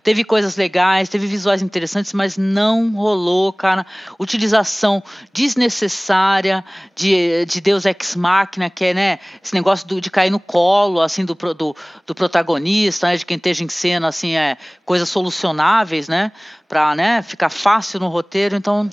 Teve coisas legais, teve visuais interessantes, mas não rolou, cara. Utilização desnecessária de, de Deus Ex Machina, que é, né, esse negócio do- de cair no colo, assim, do, do, do protagonista, né, de quem esteja em cena, assim, é, coisas solucionáveis, né, pra, né, ficar fácil no roteiro, então,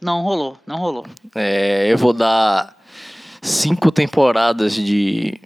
não rolou, não rolou. É, eu vou dar cinco temporadas de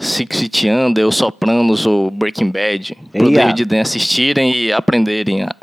Six Feet Under, ou Sopranos ou Breaking Bad pro Eia. David e Dan assistirem e aprenderem a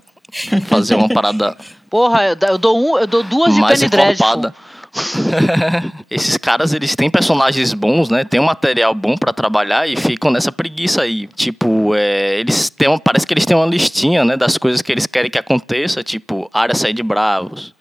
fazer uma parada Porra, eu, eu dou um, eu dou duas de mais Penny Dreadful. Esses caras, eles têm personagens bons, né? Tem um material bom pra trabalhar e ficam nessa preguiça aí. Tipo, é, eles têm uma, parece que eles têm uma listinha, né, das coisas que eles querem que aconteça, tipo, área sair de bravos,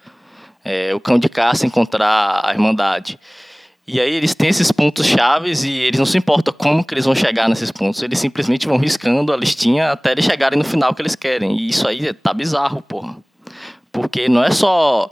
é, o cão de caça encontrar a irmandade. E aí eles têm esses pontos chaves e eles não se importam como que eles vão chegar nesses pontos. Eles simplesmente vão riscando a listinha até eles chegarem no final que eles querem. E isso aí tá bizarro, porra. Porque não é só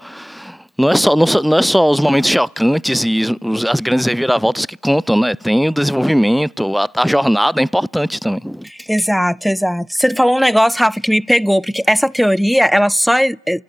não é só não, não é só os momentos chocantes e os- as grandes reviravoltas que contam, né? Tem o desenvolvimento, a, a jornada é importante também. Exato, exato. Você falou um negócio, Rafa, que me pegou, porque essa teoria, ela só,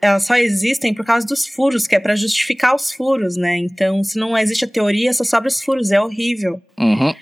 ela só existem por causa dos furos, que é pra justificar os furos, né? Então, se não existe a teoria, só sobra os furos, é horrível. Uhum.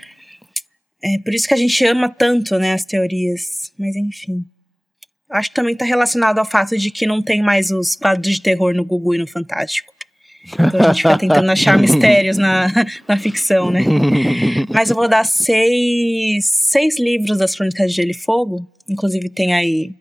É por isso que a gente ama tanto, né, as teorias. Mas enfim. Acho que também tá relacionado ao fato de que não tem mais os quadros de terror no Gugu e no Fantástico. Então a gente fica tentando achar mistérios na, na ficção, né? Mas eu vou dar seis, seis livros das Crônicas de Gelo e Fogo. Inclusive tem aí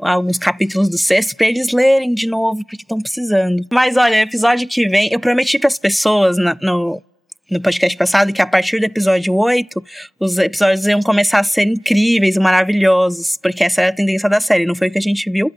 alguns capítulos do sexto pra eles lerem de novo, porque estão precisando. Mas olha, episódio que vem, eu prometi pras pessoas na- no, no podcast passado que a partir do episódio 8, os episódios iam começar a ser incríveis e maravilhosos, porque essa era a tendência da série, não foi o que a gente viu.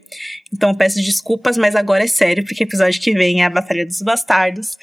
Então eu peço desculpas, mas agora é sério, porque o episódio que vem é a Batalha dos Bastardos,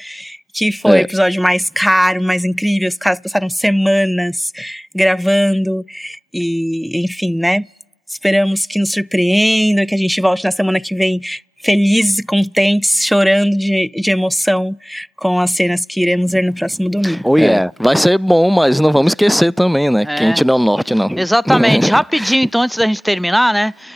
que foi É. o episódio mais caro, mais incrível. Os caras passaram semanas gravando, e enfim, né? Esperamos que nos surpreendam, que a gente volte na semana que vem felizes contentes, chorando de, de emoção com as cenas que iremos ver no próximo domingo. Oh yeah. É, vai ser bom, mas não vamos esquecer também, né? É. Que a gente não é o norte, não. Exatamente. Rapidinho, então, antes da gente terminar, né?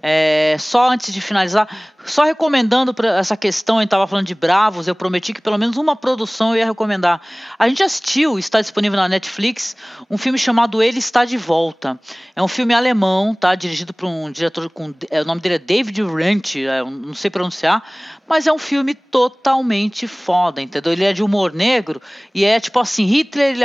É, só antes de finalizar, só recomendando pra essa questão, a gente estava falando de Bravos, eu prometi que pelo menos uma produção eu ia recomendar. A gente assistiu, está disponível na Netflix, um filme chamado Ele Está de Volta. É um filme alemão, tá? Dirigido por um diretor com. é, o nome dele é David Ranch, é, não sei pronunciar, mas é um filme totalmente foda, entendeu? Ele é de humor negro e é tipo assim, Hitler ele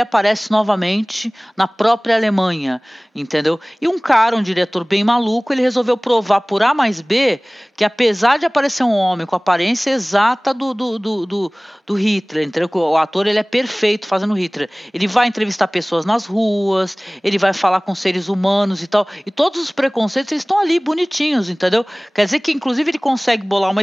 aparece novamente na própria Alemanha, entendeu? E um cara, um diretor bem maluco, ele resolveu provar por A mais B que apesar de aparecer um homem com a aparência exata do, do, do, do, do Hitler, entendeu? o ator ele é perfeito fazendo Hitler, ele vai entrevistar pessoas nas ruas, ele vai falar com seres humanos e tal, e todos os preconceitos eles estão ali bonitinhos, entendeu? Quer dizer que inclusive ele consegue bolar uma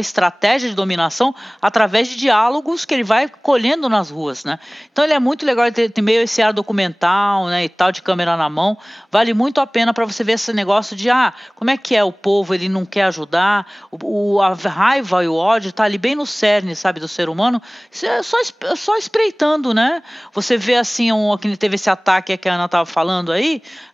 estratégia de dominação através de diálogos que ele vai colhendo nas ruas, né? Então ele é muito legal, ele tem meio esse ar documental, né, e tal, de câmera na mão, vale muito a pena para você ver esse negócio de, ah, como é que é o povo, ele não quer ajudar, o, a raiva e o ódio está ali bem no cerne, sabe, do ser humano, é só, só espreitando, né? Você vê assim, um, que teve esse ataque que a Ana estava falando aí,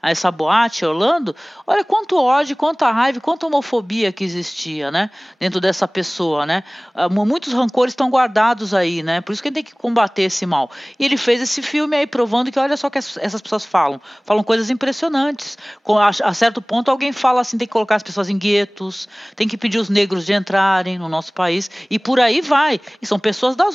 essa boate Orlando, olha quanto ódio, quanta raiva, quanta homofobia que existia, né? Dentro dessa pessoa, né? Ah, muitos rancores estão guardados aí, né? Por isso que a gente tem que combater esse mal. E ele fez esse filme aí provando que olha só que essas pessoas falam, falam coisas impressionantes. A, a certo ponto alguém fala assim, tem que colocar as pessoas em guetos, tem que pedir os negros de entrarem no nosso país e por aí vai. E são pessoas das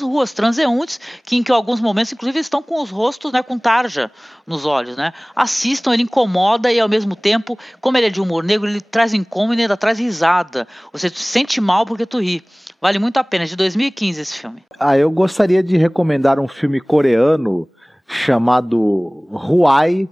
ruas, transeuntes, que em que alguns momentos inclusive estão com os rostos, né, com tarja nos olhos, né? Assistam, ele incomoda e ao mesmo tempo, como ele é de humor negro, ele traz incômodo e ainda traz risada. Você se sente mal porque tu ri. Vale muito a pena, é de 2015 esse filme. Ah, eu gostaria de recomendar um filme coreano chamado Huai,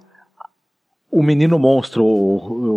o Menino Monstro,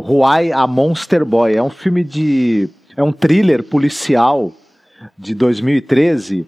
Huai, a Monster Boy. É um filme de. É um thriller policial de 2013.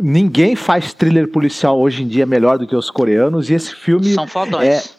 Ninguém faz thriller policial hoje em dia melhor do que os coreanos, e esse filme. São fodões.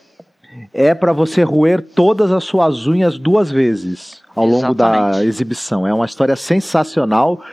É, é para você roer todas as suas unhas duas vezes ao longo Exatamente. da exibição. É uma história sensacional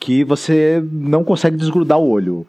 que você não consegue desgrudar o olho.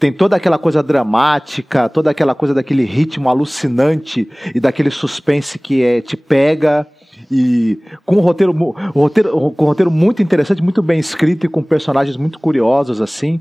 Tem toda aquela coisa dramática, toda aquela coisa daquele ritmo alucinante e daquele suspense que é, te pega e com um roteiro, um roteiro, um roteiro muito interessante, muito bem escrito e com personagens muito curiosos assim.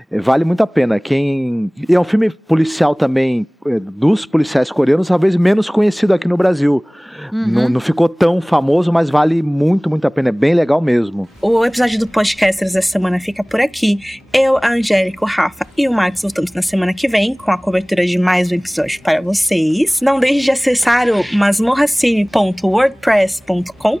É, vale muito a pena. Quem e é um filme policial também dos policiais coreanos, talvez menos conhecido aqui no Brasil. Uhum. Não, não, ficou tão famoso, mas vale muito, muito a pena. É bem legal mesmo. O episódio do Podcasters dessa semana fica por aqui. Eu, a Angélica, o Rafa e o Marcos voltamos na semana que vem com a cobertura de mais um episódio para vocês. Não deixe de acessar o masmorracine.wordpress.com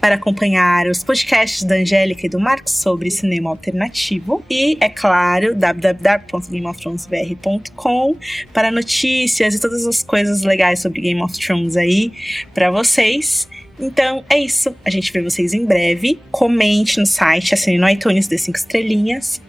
para acompanhar os podcasts da Angélica e do Marcos sobre cinema alternativo. E, é claro, www.gameofthronesbr.com para notícias e todas as coisas legais sobre Game of Thrones aí para você vocês. Então é isso. A gente vê vocês em breve. Comente no site, assine no iTunes, dê 5 estrelinhas.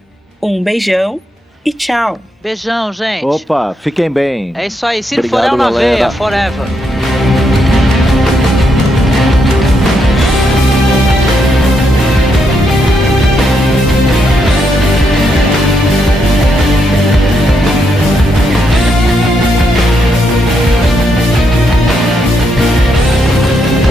Um beijão e tchau. Beijão, gente. Opa, fiquem bem. É isso aí. Ciro Forel na veia, forever.